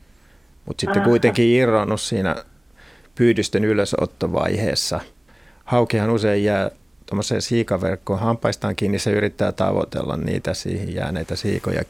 mutta sitten kuitenkin irronnut siinä pyydysten ylösottovaiheessa. Haukihan usein jää tuommoiseen siikaverkkoon hampaistaan kiinni, se yrittää tavoitella niitä siihen jääneitä siikoja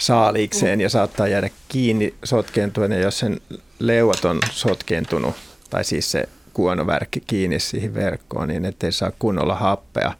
saaliikseen ja saattaa jäädä kiinni sotkentuen, ja jos sen leuat on sotkentunut, tai siis se kuonovärkki kiinni siihen verkkoon, niin ettei saa kunnolla happea.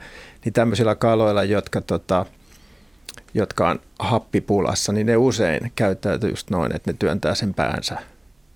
Niin tämmöisillä kaloilla, jotka tota, jotka on happipulassa, niin ne usein käyttäytyy just noin, että ne työntää sen päänsä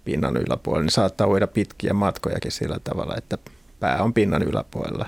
pinnan yläpuolelle. Ne saattaa uida pitkiä matkojakin sillä tavalla, että pää on pinnan yläpuolella.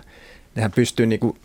Nehän pystyy niin kuin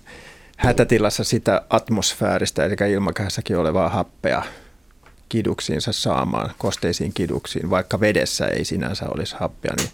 hätätilassa sitä atmosfääristä, eli ilmakehässäkin olevaa happea kiduksiinsa saamaan, kosteisiin kiduksiin, vaikka vedessä ei sinänsä olisi happea, niin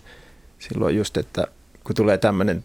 silloin just, että kun tulee tämmöinen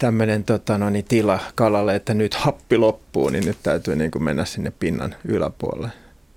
tämmöinen tota, no, niin tila kalalle, että nyt happi loppuu, niin nyt täytyy niin kuin mennä sinne pinnan yläpuolelle.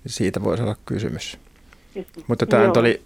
Siitä voisi olla kysymys. Mutta tämä nyt oli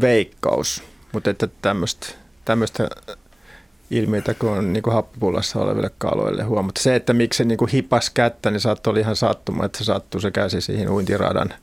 veikkaus, mutta että tämmöistä, tämmöistä ilmiötä, kun on niin kuin happipullassa oleville kaloille huomata. Se, että miksi se niin kuin hipas kättä, niin saattoi olla ihan sattuma, että se sattuu se käsi siihen uintiradan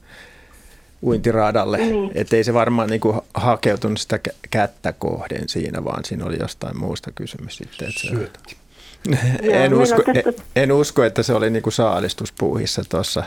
uintiradalle. Niin. Että ei se varmaan niin kuin hakeutunut sitä kättä kohden siinä, vaan siinä oli jostain muusta kysymys sitten. Että se, en, usko, en, en usko, että se oli niin kuin saalistuspuuhissa tuossa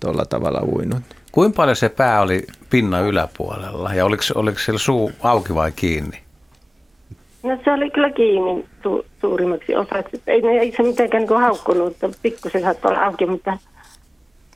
tuolla tavalla uinut. Kuinka paljon se pää oli pinnan yläpuolella ja oliko, oliko siellä suu auki vai kiinni? No se oli kyllä kiinni su- suurimmaksi osaksi. Ei, ei se mitenkään niin haukkunut, pikkusen saattoi olla auki, mutta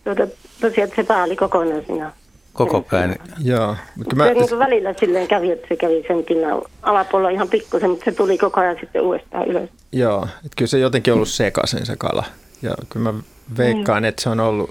tuota, tosiaan että se pää oli kokonaan siinä. Koko pää. Joo, mutta mä... Se niin välillä silleen kävi, että se kävi sen pinnan alapuolella ihan pikkusen, mutta se tuli koko ajan sitten uudestaan ylös. Joo, että kyllä se jotenkin ollut sekaisin se kala. Ja kyllä mä veikkaan, mm. että se on ollut,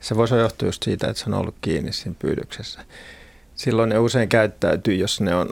se voisi johtua just siitä, että se on ollut kiinni siinä pyydyksessä. Silloin ne usein käyttäytyy, jos ne on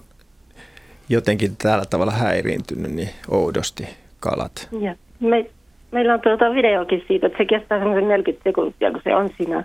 jotenkin tällä tavalla häiriintynyt niin oudosti kalat. Ja. Me, meillä on tuota videokin siitä, että se kestää semmoisen 40 sekuntia, kun se on siinä.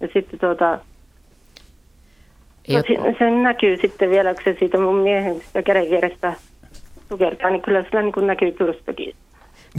Ja sitten tuota, no, se näkyy sitten vielä, kun se siitä mun miehen sitä käden vierestä tukertaa, niin kyllä sillä niin näkyy turustakin.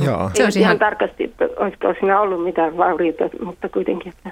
Joo. Ei se on ihan, ihan tarkasti, että olisiko siinä ollut mitään vaurioita, mutta kuitenkin, että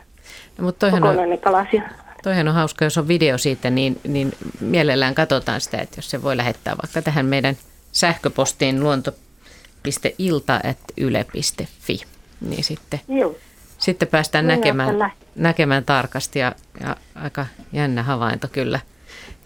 no, mutta kokonainen on... kalasia. Toihan on hauska, jos on video siitä, niin, niin mielellään katsotaan sitä, että jos se voi lähettää vaikka tähän meidän sähköpostiin luonto.ilta.yle.fi, niin sitten, Joo. sitten päästään näkemään, näkemään tarkasti ja, ja aika jännä havainto kyllä.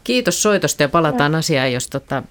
Kiitos soitosta ja palataan no. asiaan, jos tota,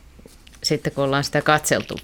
sitten kun ollaan sitä katseltu.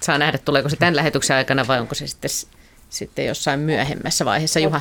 Saa nähdä, tuleeko se tämän lähetyksen aikana vai onko se sitten, sitten jossain myöhemmässä vaiheessa, Juha?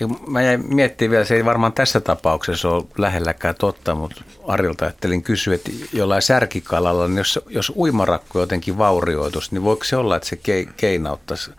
Ja mä jäin miettimään vielä, se ei varmaan tässä tapauksessa ole lähelläkään totta, mutta Arilta ajattelin kysyä, että jollain särkikalalla, niin jos, jos uimarakko jotenkin vaurioitus, niin voiko se olla, että se ke, keinauttaisi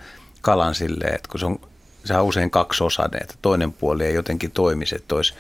kalan silleen, että kun se on, se on usein kaksiosainen, että toinen puoli ei jotenkin toimisi, että olisi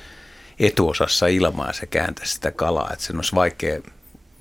etuosassa ilmaa ja se kääntäisi sitä kalaa, että sen olisi vaikea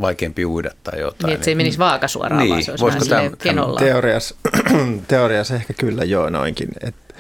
vaikeampi uida tai jotain. Niin, että se ei menisi vaakasuoraan, niin, vaan se olisi vähän tämän, kenolla. Teoriassa, teoriassa ehkä kyllä joo noinkin. että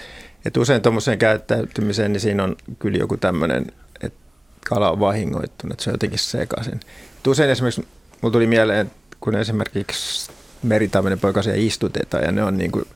et usein tuommoiseen käyttäytymiseen, niin siinä on kyllä joku tämmöinen, että kala on vahingoittunut, että se on jotenkin sekaisin. Et usein esimerkiksi, mulla tuli mieleen, kun esimerkiksi meritaminen poikasia istutetaan ja ne on niin kuin,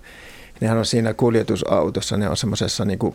nehän on siinä kuljetusautossa, ne on semmoisessa niin kuin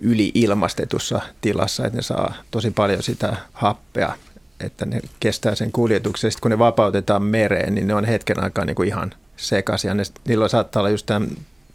yli-ilmastetussa tilassa, että ne saa tosi paljon sitä happea, että ne kestää sen kuljetuksen. Sitten kun ne vapautetaan mereen, niin ne on hetken aikaa niin kuin ihan sekaisin. Ne, niillä saattaa olla just tämän,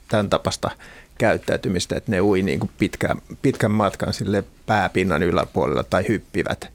tämän tapasta käyttäytymistä, että ne ui niin kuin pitkän, pitkän matkan sille pääpinnan yläpuolella tai hyppivät.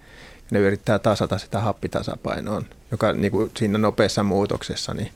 Ne yrittää tasata sitä happitasapainoa, joka niin kuin siinä nopeassa muutoksessa, niin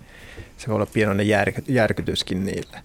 se voi olla pienoinen järky, järkytyskin niille.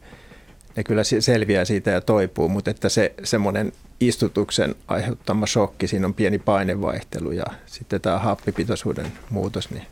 Ne kyllä selviää siitä ja toipuu, mutta että se semmoinen istutuksen aiheuttama shokki, siinä on pieni painevaihtelu ja sitten tämä happipitoisuuden muutos niin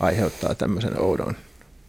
aiheuttaa tämmöisen oudon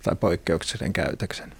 tai poikkeuksellisen käytöksen.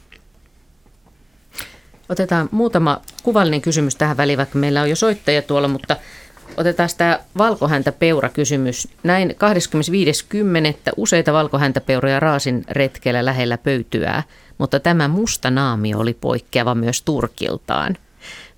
Otetaan muutama kuvallinen kysymys tähän väliin, vaikka meillä on jo soittaja tuolla, mutta otetaan tämä valkohäntäpeura-kysymys. Näin 25.10. useita valkohäntäpeuroja raasin retkellä lähellä pöytyää, mutta tämä musta naami oli poikkeava myös Turkiltaan.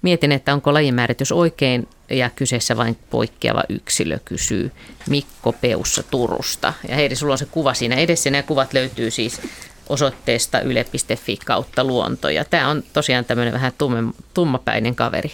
Mietin, että onko lajimääritys oikein ja kyseessä vain poikkeava yksilö, kysyy Mikko Peussa Turusta. Ja Heidi, sulla on se kuva siinä edessä, nämä kuvat löytyy siis osoitteesta yle.fi kautta luonto. Ja tämä on tosiaan tämmöinen vähän tumme, tummapäinen kaveri.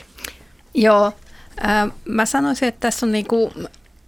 Joo, mä sanoisin, että tässä on niinku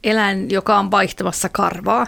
eläin, joka on vaihtamassa karvaa.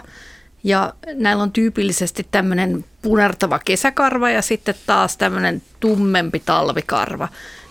Ja näillä on tyypillisesti tämmöinen punertava kesäkarva ja sitten taas tämmöinen tummempi talvikarva.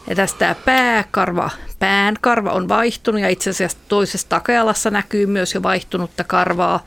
Ja tästä pääkarva, pään karva on vaihtunut ja itse asiassa toisessa takajalassa näkyy myös jo vaihtunutta karvaa.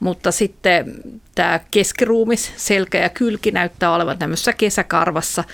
Mutta sitten tämä keskiruumis, selkä ja kylki näyttää olevan tämmöisessä kesäkarvassa.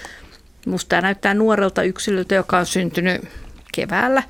Musta tämä näyttää nuorelta yksilöltä, joka on syntynyt keväällä.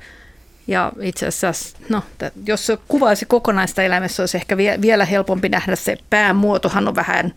Ja itse asiassa, no, jos kuvaisi kokonaista elämässä, olisi ehkä vielä helpompi nähdä se päämuotohan on vähän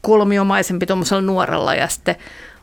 kolmiomaisempi tuommoisella nuorella ja sitten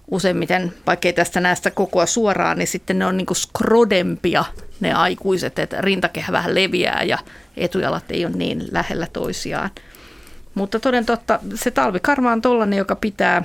useimmiten, vaikka ei tästä näe sitä kokoa suoraan, niin sitten ne on niin skrodempia ne aikuiset, että rintakehä vähän leviää ja etujalat ei ole niin lähellä toisiaan. Mutta toden totta, se talvikarva on tollainen, joka pitää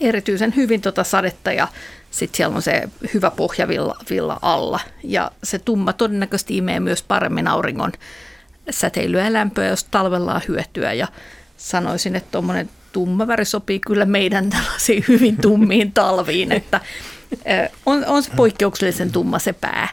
erityisen hyvin tuota sadetta ja sitten siellä on se hyvä pohjavilla villa alla. Ja se tumma todennäköisesti imee myös paremmin auringon säteilyä ja lämpöä, jos talvella on hyötyä. Ja sanoisin, että tuommoinen tumma väri sopii kyllä meidän tällaisiin hyvin tummiin talviin, että on, on se poikkeuksellisen tumma se pää,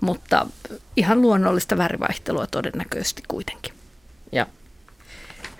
mutta ihan luonnollista värivaihtelua todennäköisesti kuitenkin. Ja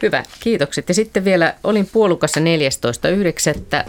Hyvä, kiitokset. Ja sitten vielä olin puolukassa 14.9.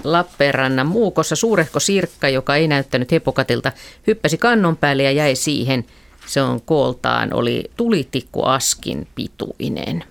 Lappeenrannan muukossa suurehko sirkka, joka ei näyttänyt hepokatilta, hyppäsi kannon päälle ja jäi siihen. Se on kooltaan, oli tulitikkuaskin pituinen.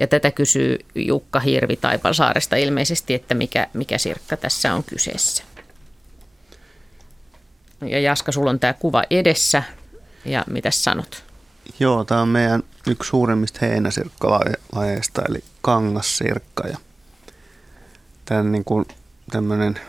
Ja tätä kysyy Jukka Hirvi Taipalsaaresta ilmeisesti, että mikä, mikä sirkka tässä on kyseessä. Ja Jaska, sulla on tämä kuva edessä. Ja mitä sanot? Joo, tämä on meidän yksi suurimmista heinäsirkkalajeista, eli kangassirkka. Ja tämä on niin kuin tämmöinen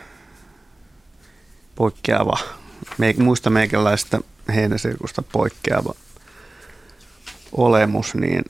poikkeava, muista meikäläistä heinäsirkusta poikkeava olemus, niin,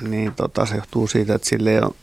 niin tota, se johtuu siitä, että sille ei ole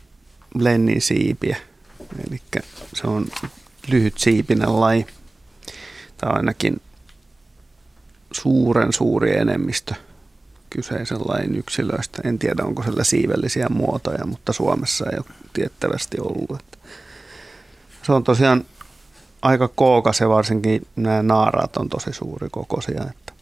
lennin siipiä. Eli se on lyhyt siipinen laji. Tämä on ainakin suuren suuri enemmistö kyseisen lain yksilöistä. En tiedä, onko sillä siivellisiä muotoja, mutta Suomessa ei ole tiettävästi ollut. Se on tosiaan aika kookas ja varsinkin nämä naaraat on tosi suuri kokoisia. Että.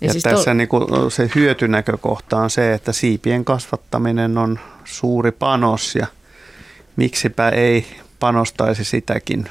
Ja, ja siis tässä to... niin kuin se hyötynäkökohta on se, että siipien kasvattaminen on suuri panos ja miksipä ei panostaisi sitäkin,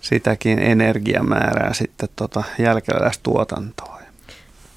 sitäkin energiamäärää sitten tota jälkeläistuotantoon.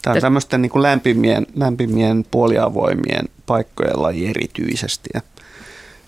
Tämä on tämmöisten niin kuin lämpimien, lämpimien puoliavoimien paikkojen laji erityisesti. Ja,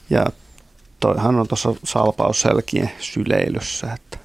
ja toihan on tuossa salpausselkien syleilyssä, että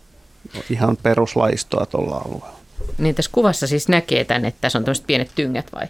ihan peruslaistoa tuolla alueella. Niin tässä kuvassa siis näkee tämän, että tässä on tämmöiset pienet tyngät vai?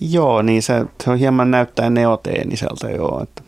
Joo, niin se, se on hieman näyttää neoteeniseltä joo, että,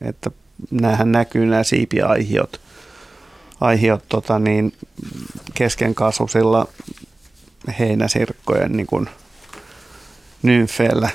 että näähän näkyy nämä siipiaihiot aihiot, tota niin, keskenkasvusilla heinäsirkkojen niin kuin nymfeillä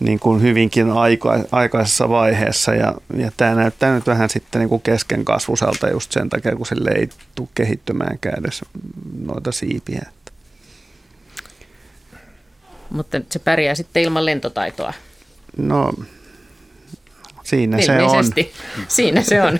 niin kuin hyvinkin aika, aikaisessa vaiheessa ja, ja tämä näyttää nyt vähän sitten niin kuin keskenkasvuselta just sen takia, kun sille ei tule kehittymäänkään edes noita siipiä. Mutta se pärjää sitten ilman lentotaitoa. No Siinä se on. Siinä se on.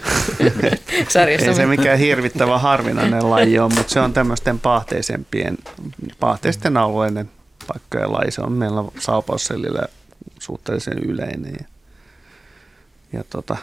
Sarjassa. Ei se mikään hirvittävä harvinainen laji ole, mutta se on tämmöisten pahteisempien, pahteisten alueiden paikkojen laji. Se on meillä saapaussellillä suhteellisen yleinen. Ja, ja tota,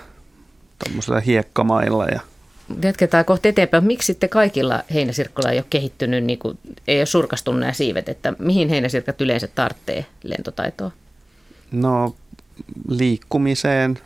hiekkamailla ja Jatketaan kohti eteenpäin. Miksi sitten kaikilla heinäsirkkoilla ei ole kehittynyt, niin kuin, ei ole surkastunut nämä siivet, että mihin heinäsirkat yleensä tarvitsee lentotaitoa? No liikkumiseen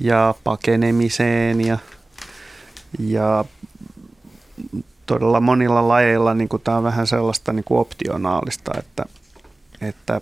ja pakenemiseen ja, ja todella monilla lajeilla niin tämä on vähän sellaista niin kuin optionaalista, että, että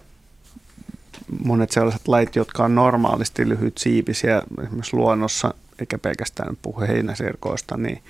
monet sellaiset lajit, jotka on normaalisti lyhyt siipisiä esimerkiksi luonnossa, eikä pelkästään puhu heinäsirkoista, niin,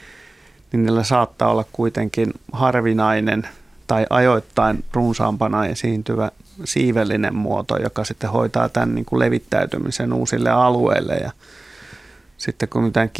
niin niillä saattaa olla kuitenkin harvinainen tai ajoittain runsaampana esiintyvä siivellinen muoto, joka sitten hoitaa tämän niin kuin levittäytymisen uusille alueille. Ja sitten kun mitään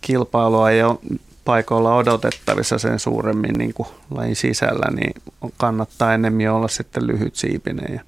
kilpailua ei ole paikoilla odotettavissa sen suuremmin niin kuin lajin sisällä, niin kannattaa enemmän olla sitten lyhyt siipinen ja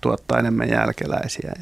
tuottaa enemmän jälkeläisiä.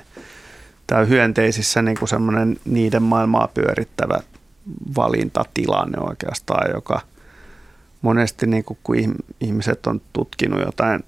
Tämä on hyönteisissä niin kuin semmoinen niiden maailmaa pyörittävä valintatilanne oikeastaan, joka monesti niin kuin, kun ihmiset on tutkinut jotain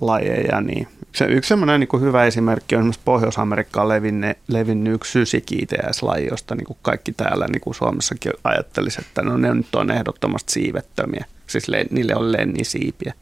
lajeja, niin se, yksi semmoinen niin hyvä esimerkki on esimerkiksi Pohjois-Amerikkaan levinne, levinnyt yksi sysikiiteäislaji, josta niin kuin kaikki täällä niin kuin Suomessakin ajattelisi, että no ne nyt on ehdottomasti siivettömiä, siis le, niille on lennisiipiä.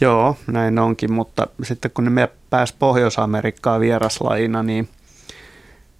Joo, näin onkin, mutta sitten kun ne pääsi Pohjois-Amerikkaan vieraslajina, niin,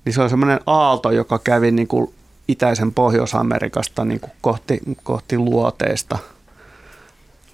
niin se on semmoinen aalto, joka kävi niin kuin itäisen Pohjois-Amerikasta niin kuin kohti, kohti luoteesta –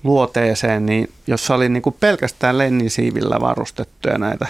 luoteeseen, niin jossa oli niin kuin pelkästään lennisiivillä varustettuja näitä,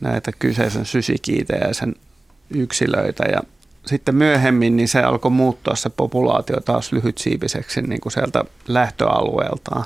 näitä kyseisen sysikiiteäisen yksilöitä. Ja sitten myöhemmin niin se alkoi muuttua se populaatio taas lyhytsiipiseksi niin kuin sieltä lähtöalueeltaan.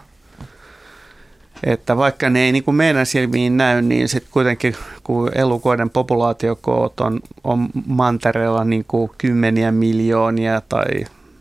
Että vaikka ne ei niin kuin meidän silmiin näy, niin sitten kuitenkin kun elukoiden populaatiokoot on, on mantereella niin kuin kymmeniä miljoonia tai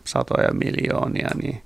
satoja miljoonia, niin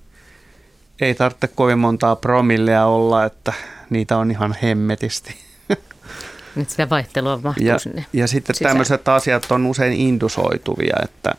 ei tarvitse kovin montaa promillea olla, että niitä on ihan hemmetisti. Nyt sitä vaihtelua mahtuu ja, sinne Ja sitten sisään. tämmöiset asiat on usein indusoituvia, että,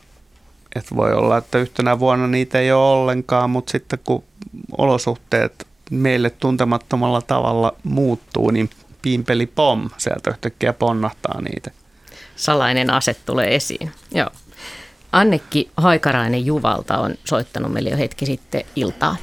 että voi olla, että yhtenä vuonna niitä ei ole ollenkaan, mutta sitten kun olosuhteet meille tuntemattomalla tavalla muuttuu, niin pimpeli pom, sieltä yhtäkkiä ponnahtaa niitä. Salainen ase tulee esiin, joo. Annekki Haikarainen Juvalta on soittanut meille jo hetki sitten iltaa.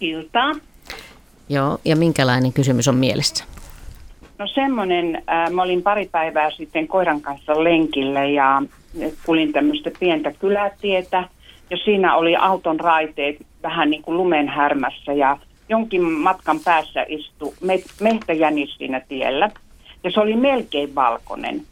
Iltaa. Joo, ja minkälainen kysymys on mielessä? No semmoinen, äh, mä olin pari päivää sitten koiran kanssa lenkillä ja kulin tämmöistä pientä kylätietä ja siinä oli auton raiteet vähän niin kuin lumen härmässä ja jonkin matkan päässä istui mehtäjänis siinä tiellä ja se oli melkein valkoinen.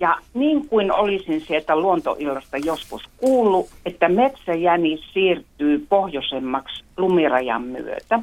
Ja niin kuin olisin sieltä luontoillasta joskus kuullut, että metsäjänis siirtyy pohjoisemmaksi lumirajan myötä,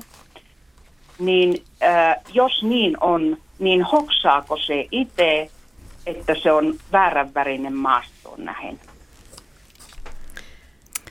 niin äh, jos niin on, niin hoksaako se itse, että se on vääränvärinen maastoon nähen?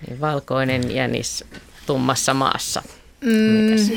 Niin, valkoinen jänis tummassa maassa. Mm. Mitäs?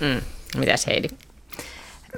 Mm. Mitäs Heidi?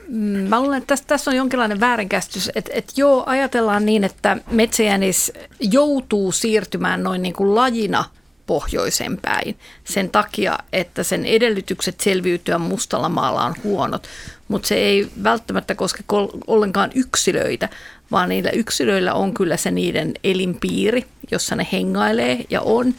Mm, mä luulen, että tässä, tässä on jonkinlainen väärinkäsitys, että, että joo, ajatellaan niin, että metsäjänis joutuu siirtymään noin niin kuin lajina pohjoisen päin sen takia, että sen edellytykset selviytyä mustalla maalla on huonot, mutta se ei välttämättä koske ollenkaan yksilöitä, vaan niillä yksilöillä on kyllä se niiden elinpiiri, jossa ne hengailee ja on,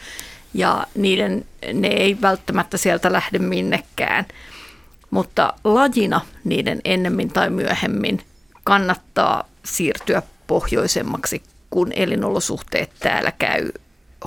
ja niiden, ne ei välttämättä sieltä lähde minnekään – mutta lajina niiden ennemmin tai myöhemmin kannattaa siirtyä pohjoisemmaksi, kun elinolosuhteet täällä käy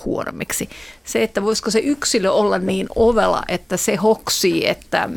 huonommiksi. Se, että voisiko se yksilö olla niin ovela, että se hoksii, että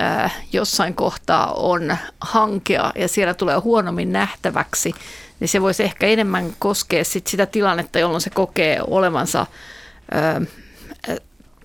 äh, jossain kohtaa on hankea ja siellä tulee huonommin nähtäväksi, niin se voisi ehkä enemmän koskea sit sitä tilannetta, jolloin se kokee olevansa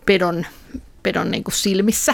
pedon, pedon niin kuin silmissä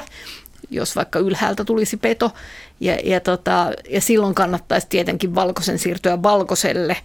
jos vaikka ylhäältä tulisi peto. Ja, ja, tota, ja silloin kannattaisi tietenkin valkoisen siirtyä valkoiselle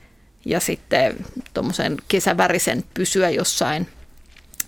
ja sitten tuommoisen kesävärisen pysyä jossain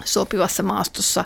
sopivassa maastossa.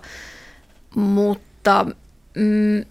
Mutta mm,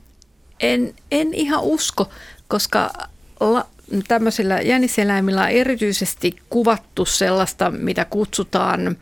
en, en ihan usko, koska la, tämmöisillä jäniseläimillä on erityisesti kuvattu sellaista, mitä kutsutaan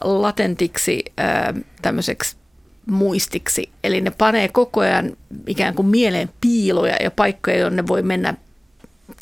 latentiksi tämmöiseksi muistiksi. Eli ne panee koko ajan ikään kuin mieleen piiloja ja paikkoja, jonne voi mennä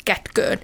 kätköön.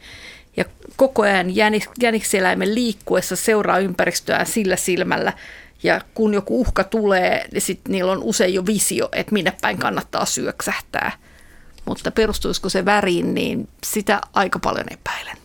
Ja koko ajan jänis, jäniseläimen liikkuessa seuraa ympäristöään sillä silmällä. Ja kun joku uhka tulee, niin sit niillä on usein jo visio, että minne päin kannattaa syöksähtää. Mutta perustuisiko se väriin, niin sitä aika paljon epäilen.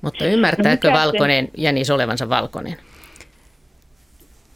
Mutta ymmärtääkö no valkoinen jänis olevansa valkoinen?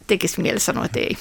Tekisi mieli sanoa, että ei.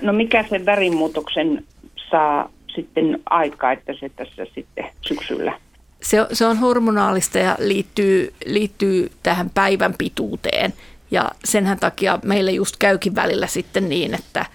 No mikä sen värimuutoksen saa sitten aikaa, että se tässä sitten syksyllä? Se, se on hormonaalista ja liittyy, liittyy tähän päivän pituuteen. Ja senhän takia meille just käykin välillä sitten niin, että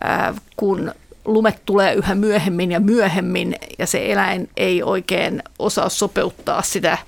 ää, kun lumet tulee yhä myöhemmin ja myöhemmin ja se eläin ei oikein osaa sopeuttaa sitä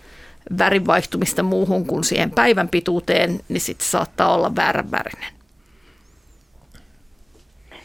värin vaihtumista muuhun kuin siihen päivän pituuteen, niin sitten saattaa olla väärän värinen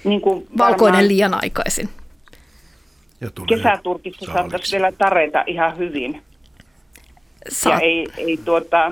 niin kuin Valkoinen liian aikaisin. Kesäturkissa saattaisi vielä tareta ihan hyvin. Saat... Ja ei, ei tuota,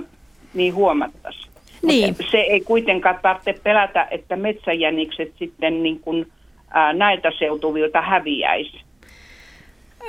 niin huomattaisi. Niin. se ei kuitenkaan tarvitse pelätä, että metsäjänikset sitten niin kuin, ää, näiltä seutuvilta häviäisi.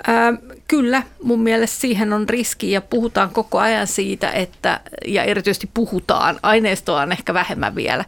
Ää, kyllä, mun mielestä siihen on riski ja puhutaan koko ajan siitä, että, ja erityisesti puhutaan, aineistoa on ehkä vähemmän vielä,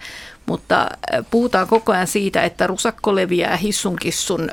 mutta puhutaan koko ajan siitä, että rusakko leviää hissunkissun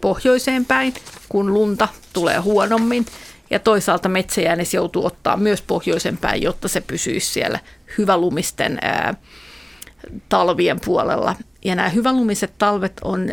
pohjoiseen päin, kun lunta tulee huonommin. Ja toisaalta metsäjäänis joutuu ottaa myös pohjoisen päin, jotta se pysyisi siellä hyvälumisten ää, talvien puolella. Ja nämä hyvälumiset talvet on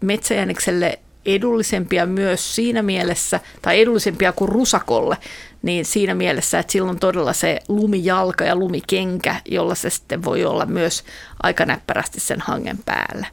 metsäjänikselle edullisempia myös siinä mielessä, tai edullisempia kuin rusakolle, niin siinä mielessä, että silloin todella se lumijalka ja lumikenkä, jolla se sitten voi olla myös aika näppärästi sen hangen päällä.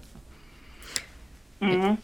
Mm-hmm.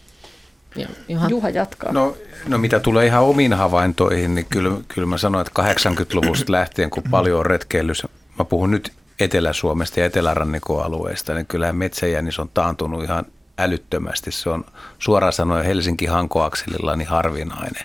Juha. Juha jatkaa. No, no mitä tulee ihan omiin havaintoihin, niin kyllä, kyllä mä sanoin, että 80-luvusta lähtien, kun paljon on retkeillyt, mä puhun nyt Etelä-Suomesta ja Etelärannikon niin kyllähän metsäjännis on taantunut ihan älyttömästi. Se on suoraan sanoen Helsinki-Hankoakselilla niin harvinainen.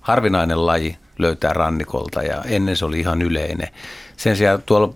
Harvinainen laji löytää rannikolta ja ennen se oli ihan yleinen. Sen sijaan tuolla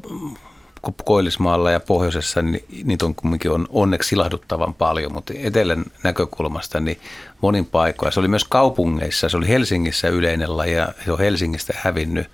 Koillismaalla ja pohjoisessa, niin niitä on kumminkin on onneksi ilahduttavan paljon, mutta etelän näkökulmasta niin monin paikoin. Se oli myös kaupungeissa, se oli Helsingissä yleinen laji ja se on Helsingistä hävinnyt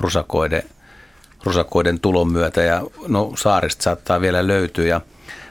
rusakoiden, rusakoiden tulon myötä ja no saarista saattaa vielä löytyä. Ja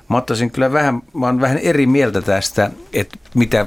mä ottaisin kyllä vähän, mä olen vähän eri mieltä tästä, että mitä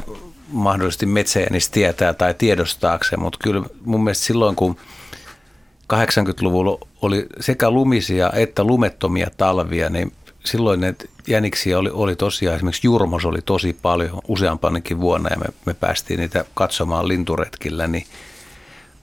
mahdollisesti metsäjänis tietää tai tiedostaakseen, mutta kyllä mun mielestä silloin kun 80-luvulla oli sekä lumisia että lumettomia talvia, niin silloin ne jäniksiä oli, oli tosiaan, esimerkiksi Jurmos oli tosi paljon useampanakin vuonna ja me, me päästiin niitä katsomaan linturetkillä, niin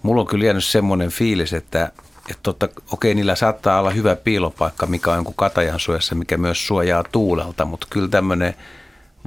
mulla on kyllä jäänyt semmoinen fiilis, että, että totta, okei, niillä saattaa olla hyvä piilopaikka, mikä on jonkun katajan suojassa, mikä myös suojaa tuulelta, mutta kyllä tämmöinen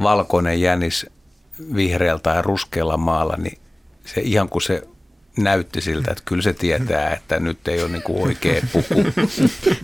valkoinen jänis vihreältä tai ruskealla maalla, niin se ihan kuin se näytti siltä, että kyllä se tietää, että nyt ei ole niin kuin oikea puku.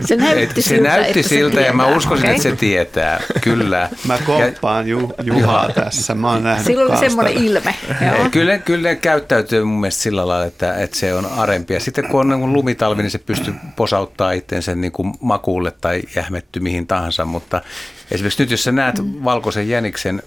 Se näytti se siltä, näytti että se siltä ja mä uskoisin, Okei. että se tietää, kyllä. Mä komppaan Ju, Juhaa tässä. Mä oon nähnyt Silloin oli semmoinen ilme. Ei, Joo. Kyllä, kyllä ne käyttäytyy mun mielestä sillä lailla, että, että se on arempi. Ja sitten kun on niin kuin lumitalvi, niin se pystyy posauttaa itsensä niin kuin makuulle tai jähmetty mihin tahansa. Mutta esimerkiksi nyt, jos sä näet valkoisen jäniksen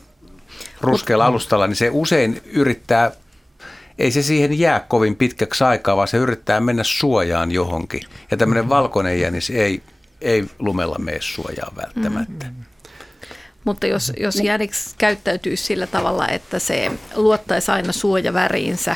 ruskealla alustalla, niin se usein yrittää, ei se siihen jää kovin pitkäksi aikaa, vaan se yrittää mennä suojaan johonkin. Ja tämmöinen valkoinen jänis ei, ei lumella mene suojaan välttämättä. Mutta jos, jos jäniks käyttäytyy sillä tavalla, että se luottaisi aina suojaväriinsä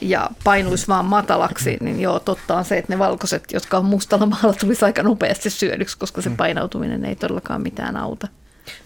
ja painuisi vaan matalaksi, niin joo, totta on se, että ne valkoiset, jotka on mustalla maalla, tulisi aika nopeasti syödyksi, koska se painautuminen ei todellakaan mitään auta.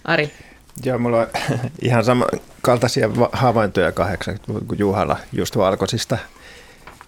Ari. Joo, mulla on ihan samankaltaisia va- havaintoja 80 kuin Juhalla just valkoisista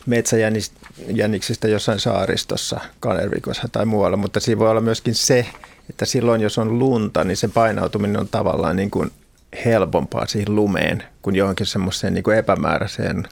metsäjäniksistä jossain saaristossa, Kanervikossa tai muualla, mutta siinä voi olla myöskin se, että silloin jos on lunta, niin se painautuminen on tavallaan niin kuin helpompaa siihen lumeen kuin johonkin semmoiseen niin kuin epämääräiseen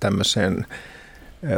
tämmöiseen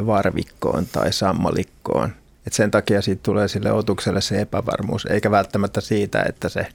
varvikkoon tai sammalikkoon. Et sen takia siitä tulee sille otukselle se epävarmuus, eikä välttämättä siitä, että se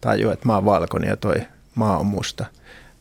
tajuu, että maa on valkoinen ja toi maa on musta,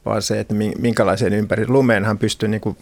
vaan se, että min- minkälaiseen ympäri. Lumeenhan pystyy niin kuin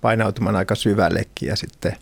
painautumaan aika syvällekin ja sitten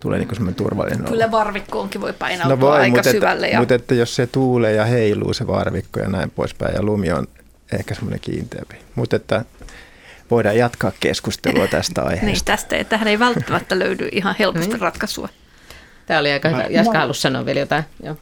tulee niin semmoinen turvallinen olo. Kyllä varvikkoonkin voi painautua no voi, aika mutta syvälle. Että, Ja... mutta että jos se tuulee ja heiluu se varvikko ja näin poispäin ja lumi on ehkä semmoinen kiinteämpi. Mutta että voidaan jatkaa keskustelua tästä aiheesta. Niin, tästä ei, tähän ei välttämättä löydy ihan helposti ratkaisua. Tämä oli aika hyvä. Jaska halusi sanoa vielä jotain. Joo.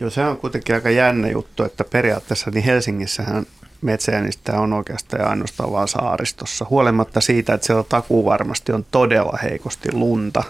Joo, se on kuitenkin aika jännä juttu, että periaatteessa niin Helsingissähän metsäjänistä on oikeastaan ainoastaan vaan saaristossa. Huolimatta siitä, että siellä takuu varmasti on todella heikosti lunta.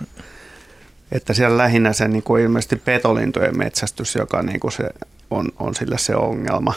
Että siellä lähinnä se niin kuin ilmeisesti petolintujen metsästys, joka niin kuin se on, on sille se ongelma.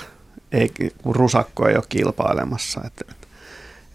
Ei, kun rusakko ei ole kilpailemassa. Että,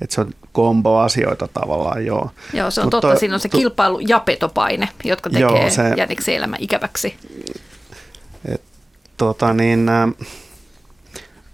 että, se on kombo asioita tavallaan, joo. Joo, se on Mut totta. toi- Siinä on se kilpailu ja petopaine, jotka tekee Joo, se... se- jäniksen elämä ikäväksi. Et, tota niin, ä,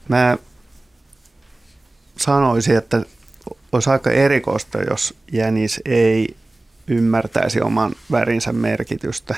mä sanoisin, että olisi aika erikoista, jos jänis ei ymmärtäisi oman värinsä merkitystä.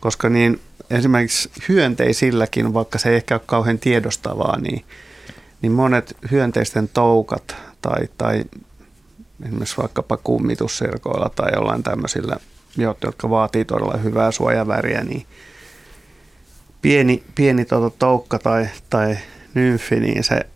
Koska niin esimerkiksi hyönteisilläkin, vaikka se ei ehkä ole kauhean tiedostavaa, niin, niin monet hyönteisten toukat tai, tai esimerkiksi vaikkapa kummitussirkoilla tai jollain tämmöisillä, jotka vaatii todella hyvää suojaväriä, niin pieni, pieni tuota toukka tai, tai nymfi, niin se,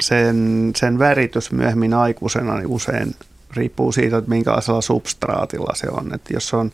sen, sen väritys myöhemmin aikuisena niin usein riippuu siitä, että minkälaisella substraatilla se on. Että jos se on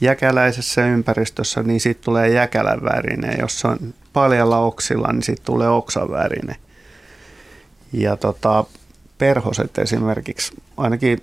jäkäläisessä ympäristössä, niin siitä tulee jäkälän värinen. Jos se on paljalla oksilla, niin siitä tulee oksan värinen. Ja tota, perhoset esimerkiksi, ainakin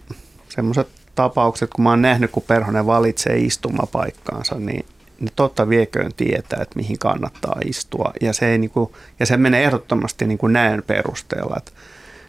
semmoiset tapaukset, kun mä oon nähnyt, kun perhonen valitsee istumapaikkaansa, niin ne totta vieköön tietää, että mihin kannattaa istua. Ja se, ei niinku, ja se menee ehdottomasti niinku näön perusteella. Et,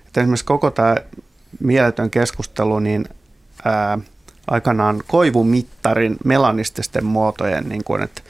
et esimerkiksi koko tämä mieletön keskustelu, niin ää, aikanaan koivumittarin melanististen muotojen, niin kuin, että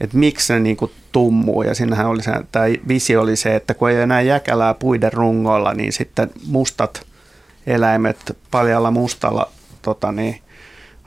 että miksi ne niin kuin tummuu. Ja siinähän oli se, tämä visio oli se, että kun ei enää jäkälää puiden rungoilla, niin sitten mustat eläimet paljalla mustalla tota niin,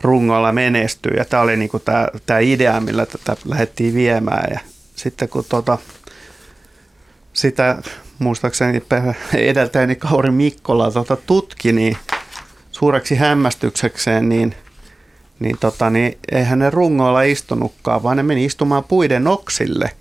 rungoilla menestyy. Ja tämä oli niin kuin tämä, tämä idea, millä tätä lähdettiin viemään. Ja sitten kun tota, sitä muistaakseni edeltäjäni Kauri Mikkola tota tutki, niin suureksi hämmästyksekseen, niin niin, tota, niin eihän ne rungoilla istunutkaan, vaan ne meni istumaan puiden oksille.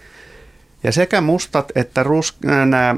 Ja sekä mustat että rus, nämä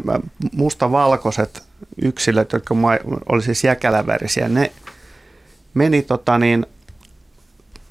mustavalkoiset yksilöt, jotka oli siis jäkälävärisiä, ne meni tota niin,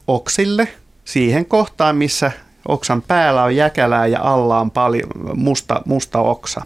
oksille siihen kohtaan, missä oksan päällä on jäkälää ja alla on paljon musta, musta oksa.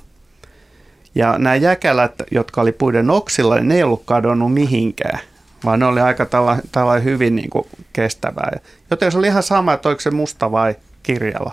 Ja nämä jäkälät, jotka oli puiden oksilla, niin ne ei ollut kadonnut mihinkään, vaan ne oli aika tällainen tällä hyvin niin kuin kestävää. Joten se oli ihan sama, että oliko se musta vai kirjala.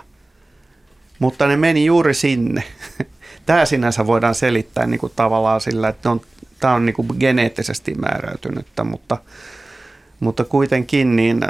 Mutta ne meni juuri sinne. Tämä sinänsä voidaan selittää niin kuin tavallaan sillä, että on, tämä on niin kuin geneettisesti määräytynyttä, mutta – mutta kuitenkin niin äh,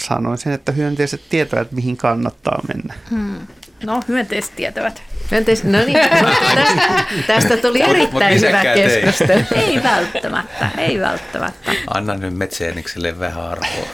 sanoisin, että hyönteiset tietävät, mihin kannattaa mennä. Hmm. No, hyönteiset tietävät. Hyönteis, no niin, tästä, tästä tuli erittäin hyvä keskustelu. Ei välttämättä, ei välttämättä. Anna nyt metsäenikselle vähän arvoa.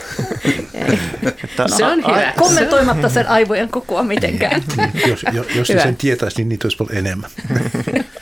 no, se on hyvä. Kommentoimatta sen aivojen kokoa mitenkään. jos jos, jos sen tietäisi, niin niitä olisi paljon enemmän.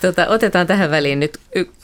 Tota, otetaan tähän väliin nyt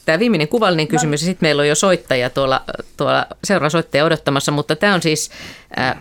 tämä viimeinen kuvallinen kysymys, ja sitten meillä on jo soittaja tuolla, tuolla seuraava soittaja odottamassa, mutta tämä on siis, äh,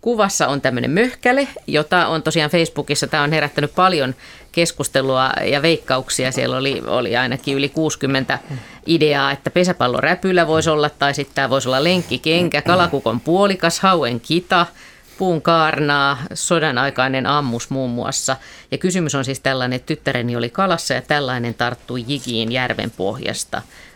kuvassa on tämmöinen möhkäle, jota on tosiaan Facebookissa, tämä on herättänyt paljon keskustelua ja veikkauksia. Siellä oli, oli ainakin yli 60 ideaa, että pesäpalloräpylä voisi olla, tai sitten tämä voisi olla lenkkikenkä, kalakukon puolikas, hauen kita – puun kaarnaa, sodan aikainen ammus muun muassa. Ja kysymys on siis tällainen, että tyttäreni oli kalassa ja tällainen tarttui jigiin järven pohjasta.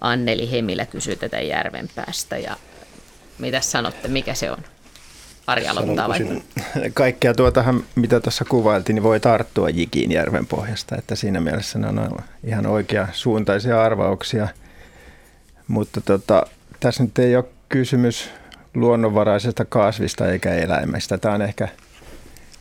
Anneli Hemilä kysyy tätä järven päästä ja mitä sanotte, mikä se on? Ari aloittaa vai? Kaikkea tuotahan, mitä tuossa kuvailtiin, niin voi tarttua jigiin järven pohjasta, että siinä mielessä ne on ihan oikea suuntaisia arvauksia. Mutta tota, tässä nyt ei ole kysymys luonnonvaraisesta kasvista eikä eläimestä. Tämä on ehkä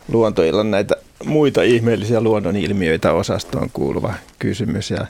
luontoillan näitä muita ihmeellisiä luonnonilmiöitä osastoon kuuluva kysymys. Ja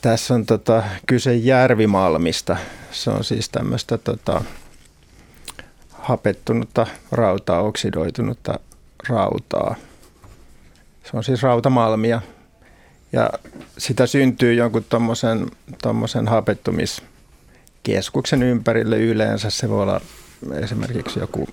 tässä on tota, kyse järvimalmista. Se on siis tämmöistä tota, hapettunutta rautaa, oksidoitunutta rautaa. Se on siis rautamalmia. Ja sitä syntyy jonkun tuommoisen hapettumis keskuksen ympärille yleensä. Se voi olla esimerkiksi joku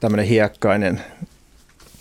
tämmöinen hiekkainen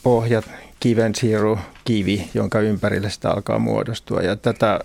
pohja, kiven siiru, kivi, jonka ympärille sitä alkaa muodostua. Ja tätä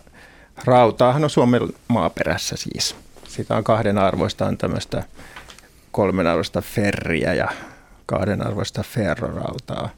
rautaahan on Suomen maaperässä siis. Sitä on kahden arvoista, on tämmöistä kolmen arvoista ferriä ja kahden arvoista ferrorautaa.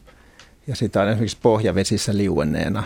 Ja sitä on esimerkiksi pohjavesissä liuenneena.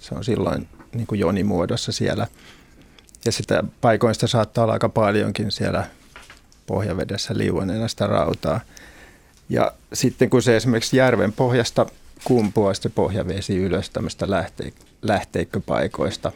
Se on silloin niin kuin jonimuodossa siellä – ja sitä paikoista saattaa olla aika paljonkin siellä pohjavedessä liuenneena sitä rautaa. Ja sitten kun se esimerkiksi järven pohjasta kumpuaa se pohjavesi ylös tämmöistä lähte- lähteikköpaikoista,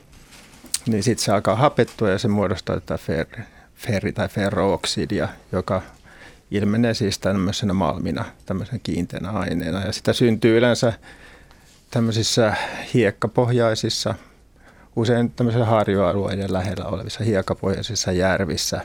niin sitten se alkaa hapettua ja se muodostaa tätä fer- ferri- tai ferrooksidia, joka ilmenee siis tämmöisenä malmina, tämmöisenä kiinteänä aineena. Ja sitä syntyy yleensä tämmöisissä hiekkapohjaisissa usein tämmöisillä harjoalueiden lähellä olevissa hiekapohjaisissa järvissä.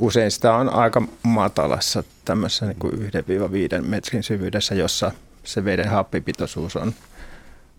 Usein sitä on aika matalassa tämmöisessä niin kuin 1-5 metrin syvyydessä, jossa se veden happipitoisuus on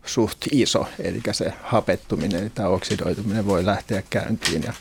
suht iso, eli se hapettuminen tai oksidoituminen voi lähteä käyntiin. Ja,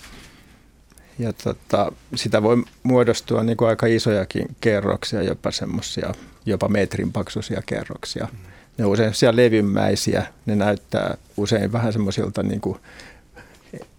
ja tota, sitä voi muodostua niin kuin aika isojakin kerroksia, jopa semmoisia, jopa metrin paksuisia kerroksia. Mm ne on usein levymäisiä, ne näyttää usein vähän semmoisilta niin kuin,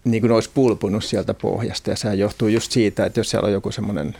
niin kuin ne olisi pulpunut sieltä pohjasta ja se johtuu just siitä, että jos siellä on joku semmoinen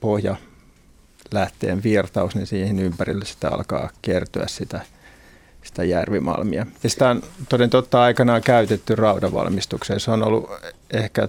pohja lähteen virtaus, niin siihen ympärille sitä alkaa kertyä sitä, sitä järvimalmia. Ja sitä on toden totta aikanaan käytetty raudanvalmistukseen. Se on ollut ehkä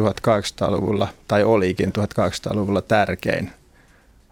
1800-luvulla, tai olikin 1800-luvulla tärkein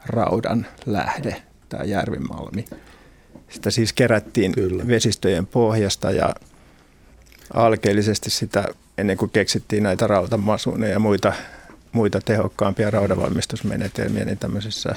raudan lähde, tämä järvimalmi. Sitä siis kerättiin Kyllä. vesistöjen pohjasta ja alkeellisesti sitä ennen kuin keksittiin näitä rautamasuneja ja muita, muita tehokkaampia raudavalmistusmenetelmiä, niin tämmöisissä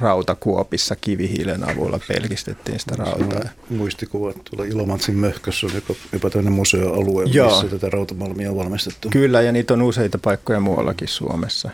rautakuopissa kivihiilen avulla pelkistettiin sitä rautaa. Muistikuvat tuolla Ilomantsin möhkössä on jopa, jopa tämmöinen museoalue, Joo. missä tätä rautamalmia on valmistettu. Kyllä, ja niitä on useita paikkoja muuallakin Suomessa.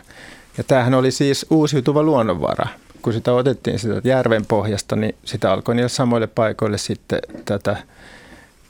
Ja tämähän oli siis uusiutuva luonnonvara kun sitä otettiin sitä järven pohjasta, niin sitä alkoi niille samoille paikoille sitten tätä,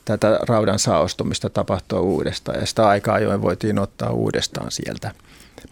tätä raudan saostumista tapahtua uudestaan. Ja sitä aikaa ajoin voitiin ottaa uudestaan sieltä.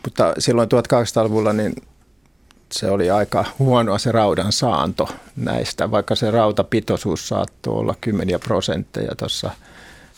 Mutta silloin 1800-luvulla niin se oli aika huonoa se raudan saanto näistä, vaikka se rautapitoisuus saattoi olla kymmeniä prosentteja tuossa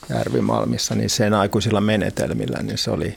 Järvimalmissa, niin sen aikuisilla menetelmillä niin se oli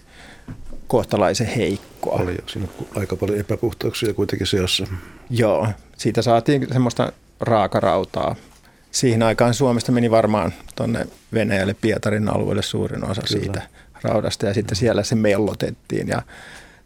kohtalaisen heikkoa. Oli siinä aika paljon epäpuhtauksia kuitenkin seassa. Joo, siitä saatiin semmoista raakarautaa. Siihen aikaan Suomesta meni varmaan tuonne Venäjälle Pietarin alueelle suurin osa Kyllä. siitä raudasta ja sitten siellä se mellotettiin ja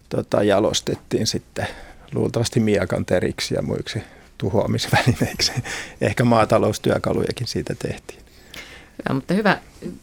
tota, jalostettiin sitten luultavasti miekan teriksi ja muiksi tuhoamisvälineiksi. Ehkä maataloustyökalujakin siitä tehtiin. Ja, mutta hyvä.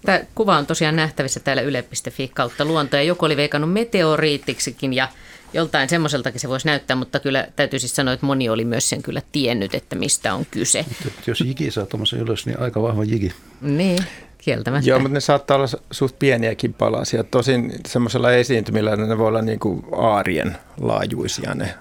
Tämä kuva on tosiaan nähtävissä täällä yle.fi kautta luonto. Ja joku oli veikannut meteoriittiksikin ja joltain semmoiseltakin se voisi näyttää, mutta kyllä täytyy siis sanoa, että moni oli myös sen kyllä tiennyt, että mistä on kyse. Mutta jos jiki saa tuommoisen ylös, niin aika vahva jiki. Niin, kieltämättä. Joo, mutta ne saattaa olla suht pieniäkin palasia. Tosin semmoisella esiintymillä ne voi olla niin kuin aarien laajuisia ne,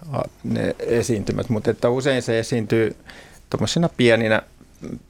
ne esiintymät, mutta että usein se esiintyy tuommoisina pieninä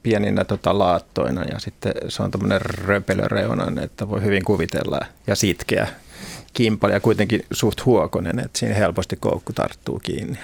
pieninä tota, laattoina ja sitten se on tämmöinen röpelöreunainen, että voi hyvin kuvitella ja sitkeä kimpali ja kuitenkin suht huokonen, että siinä helposti koukku tarttuu kiinni.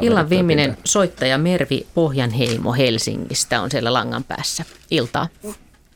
Illan viimeinen pitää. soittaja Mervi Pohjanheimo Helsingistä on siellä langan päässä. Iltaa.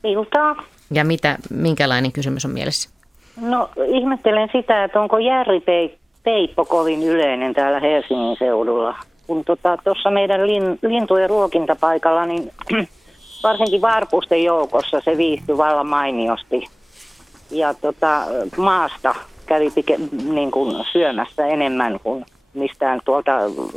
Iltaa. Ja mitä, minkälainen kysymys on mielessä? No ihmettelen sitä, että onko järripeippo kovin yleinen täällä Helsingin seudulla kun tuossa tota, meidän lin, lintujen ruokintapaikalla, niin varsinkin varpusten joukossa se viihtyi vallan mainiosti. Ja tota, maasta kävi pike, niin kuin syömässä enemmän kuin mistään tuolta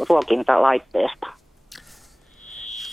ruokintalaitteesta.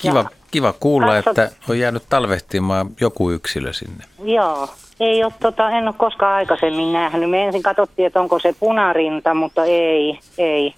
Kiva, ja, kiva kuulla, katsot, että on jäänyt talvehtimaan joku yksilö sinne. Joo, ei ole, tota, en ole koskaan aikaisemmin nähnyt. Me ensin katsottiin, että onko se punarinta, mutta ei, ei.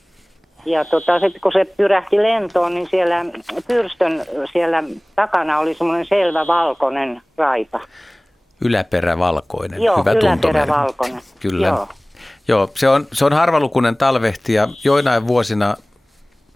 Ja tota, sitten kun se pyrähti lentoon, niin siellä pyrstön siellä takana oli semmoinen selvä valkoinen raita. Yläperä valkoinen, Joo, hyvä yläperä valkoinen. Kyllä. Joo. Joo, se on, se on harvalukunen talvehti ja joinain vuosina,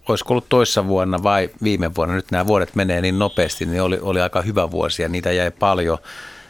olisiko ollut toissa vuonna vai viime vuonna, nyt nämä vuodet menee niin nopeasti, niin oli, oli aika hyvä vuosi ja niitä jäi paljon.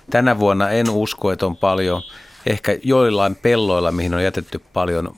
Tänä vuonna en usko, että on paljon, ehkä joillain pelloilla, mihin on jätetty paljon,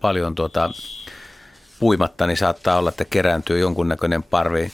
paljon tuota, puimatta, niin saattaa olla, että kerääntyy jonkunnäköinen parvi.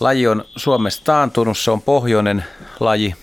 Laji on Suomessa taantunut, se on pohjoinen laji,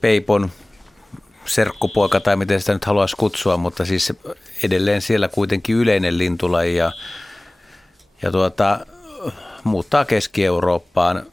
peipon serkkupoika tai miten sitä nyt haluaisi kutsua, mutta siis edelleen siellä kuitenkin yleinen lintulaji ja, ja tuota, muuttaa Keski-Eurooppaan.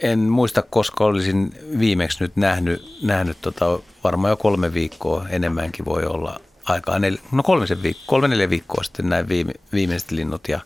En muista, koska olisin viimeksi nyt nähnyt, nähnyt tota, varmaan jo kolme viikkoa enemmänkin voi olla aikaa, nel, no kolmisen viikko, kolme neljä viikkoa sitten näin viime, viimeiset linnut. Ja,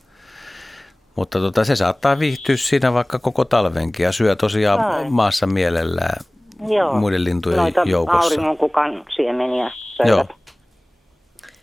mutta tota, se saattaa viihtyä siinä vaikka koko talvenkin ja syö tosiaan Ai. maassa mielellään Joo. muiden lintujen Noita joukossa. auringonkukan siemeniä söivät. Joo.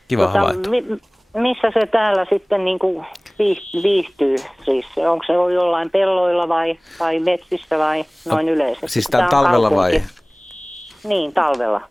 Kiva tota, havainto. Mi, missä se täällä sitten niin kuin viihtyy? Siis onko se jollain pelloilla vai, vai metsissä vai noin no, yleisesti? Siis tämän talvella vai? Niin, talvella.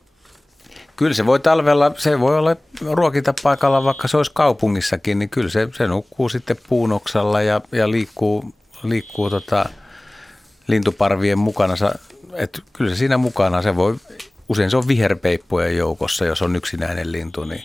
Kyllä se voi talvella, se voi olla ruokintapaikalla, vaikka se olisi kaupungissakin, niin kyllä se, se nukkuu sitten puunoksalla ja, ja liikkuu, liikkuu tota, lintuparvien mukana. Et kyllä se siinä mukana, se voi, usein se on viherpeippojen joukossa, jos on yksinäinen lintu, niin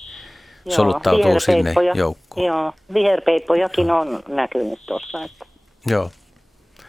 joo, soluttautuu sinne joukkoon. Joo, viherpeippojakin on näkynyt tuossa. Että. Joo.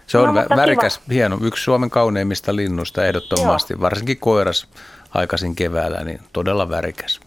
Se on no, värikäs, kiva. hieno, yksi Suomen kauneimmista linnusta ehdottomasti, Joo. varsinkin koiras aikaisin keväällä, niin todella värikäs.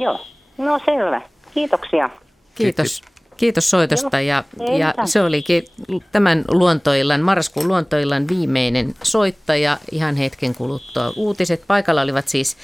Joo, no selvä. Kiitoksia. Kiitos. Kiitos soitosta ja, ja se olikin tämän luontoillan, marraskuun luontoillan viimeinen soittaja ihan hetken kuluttua. Uutiset paikalla olivat siis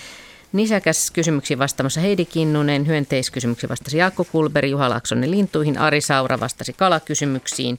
Nisäkäs kysymyksiin vastaamassa Heidi Kinnunen, hyönteiskysymyksiin vastasi Jaakko Kulberi, Juha Laaksonen lintuihin, Ari Saura vastasi kalakysymyksiin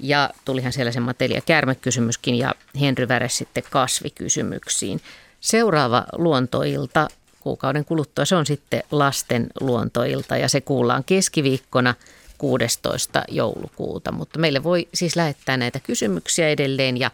ja tulihan siellä se matelia kärmekysymyskin ja Henry Väres sitten kasvikysymyksiin. Seuraava luontoilta kuukauden kuluttua, se on sitten lasten luontoilta ja se kuullaan keskiviikkona 16. joulukuuta. Mutta meille voi siis lähettää näitä kysymyksiä edelleen ja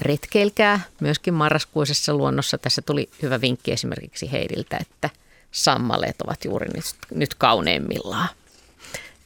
retkeilkää myöskin marraskuisessa luonnossa. Tässä tuli hyvä vinkki esimerkiksi Heidiltä, että sammaleet ovat juuri nyt, nyt kauneimmillaan.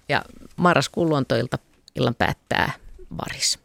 Ja marraskuun luontoilta illan päättää Varis.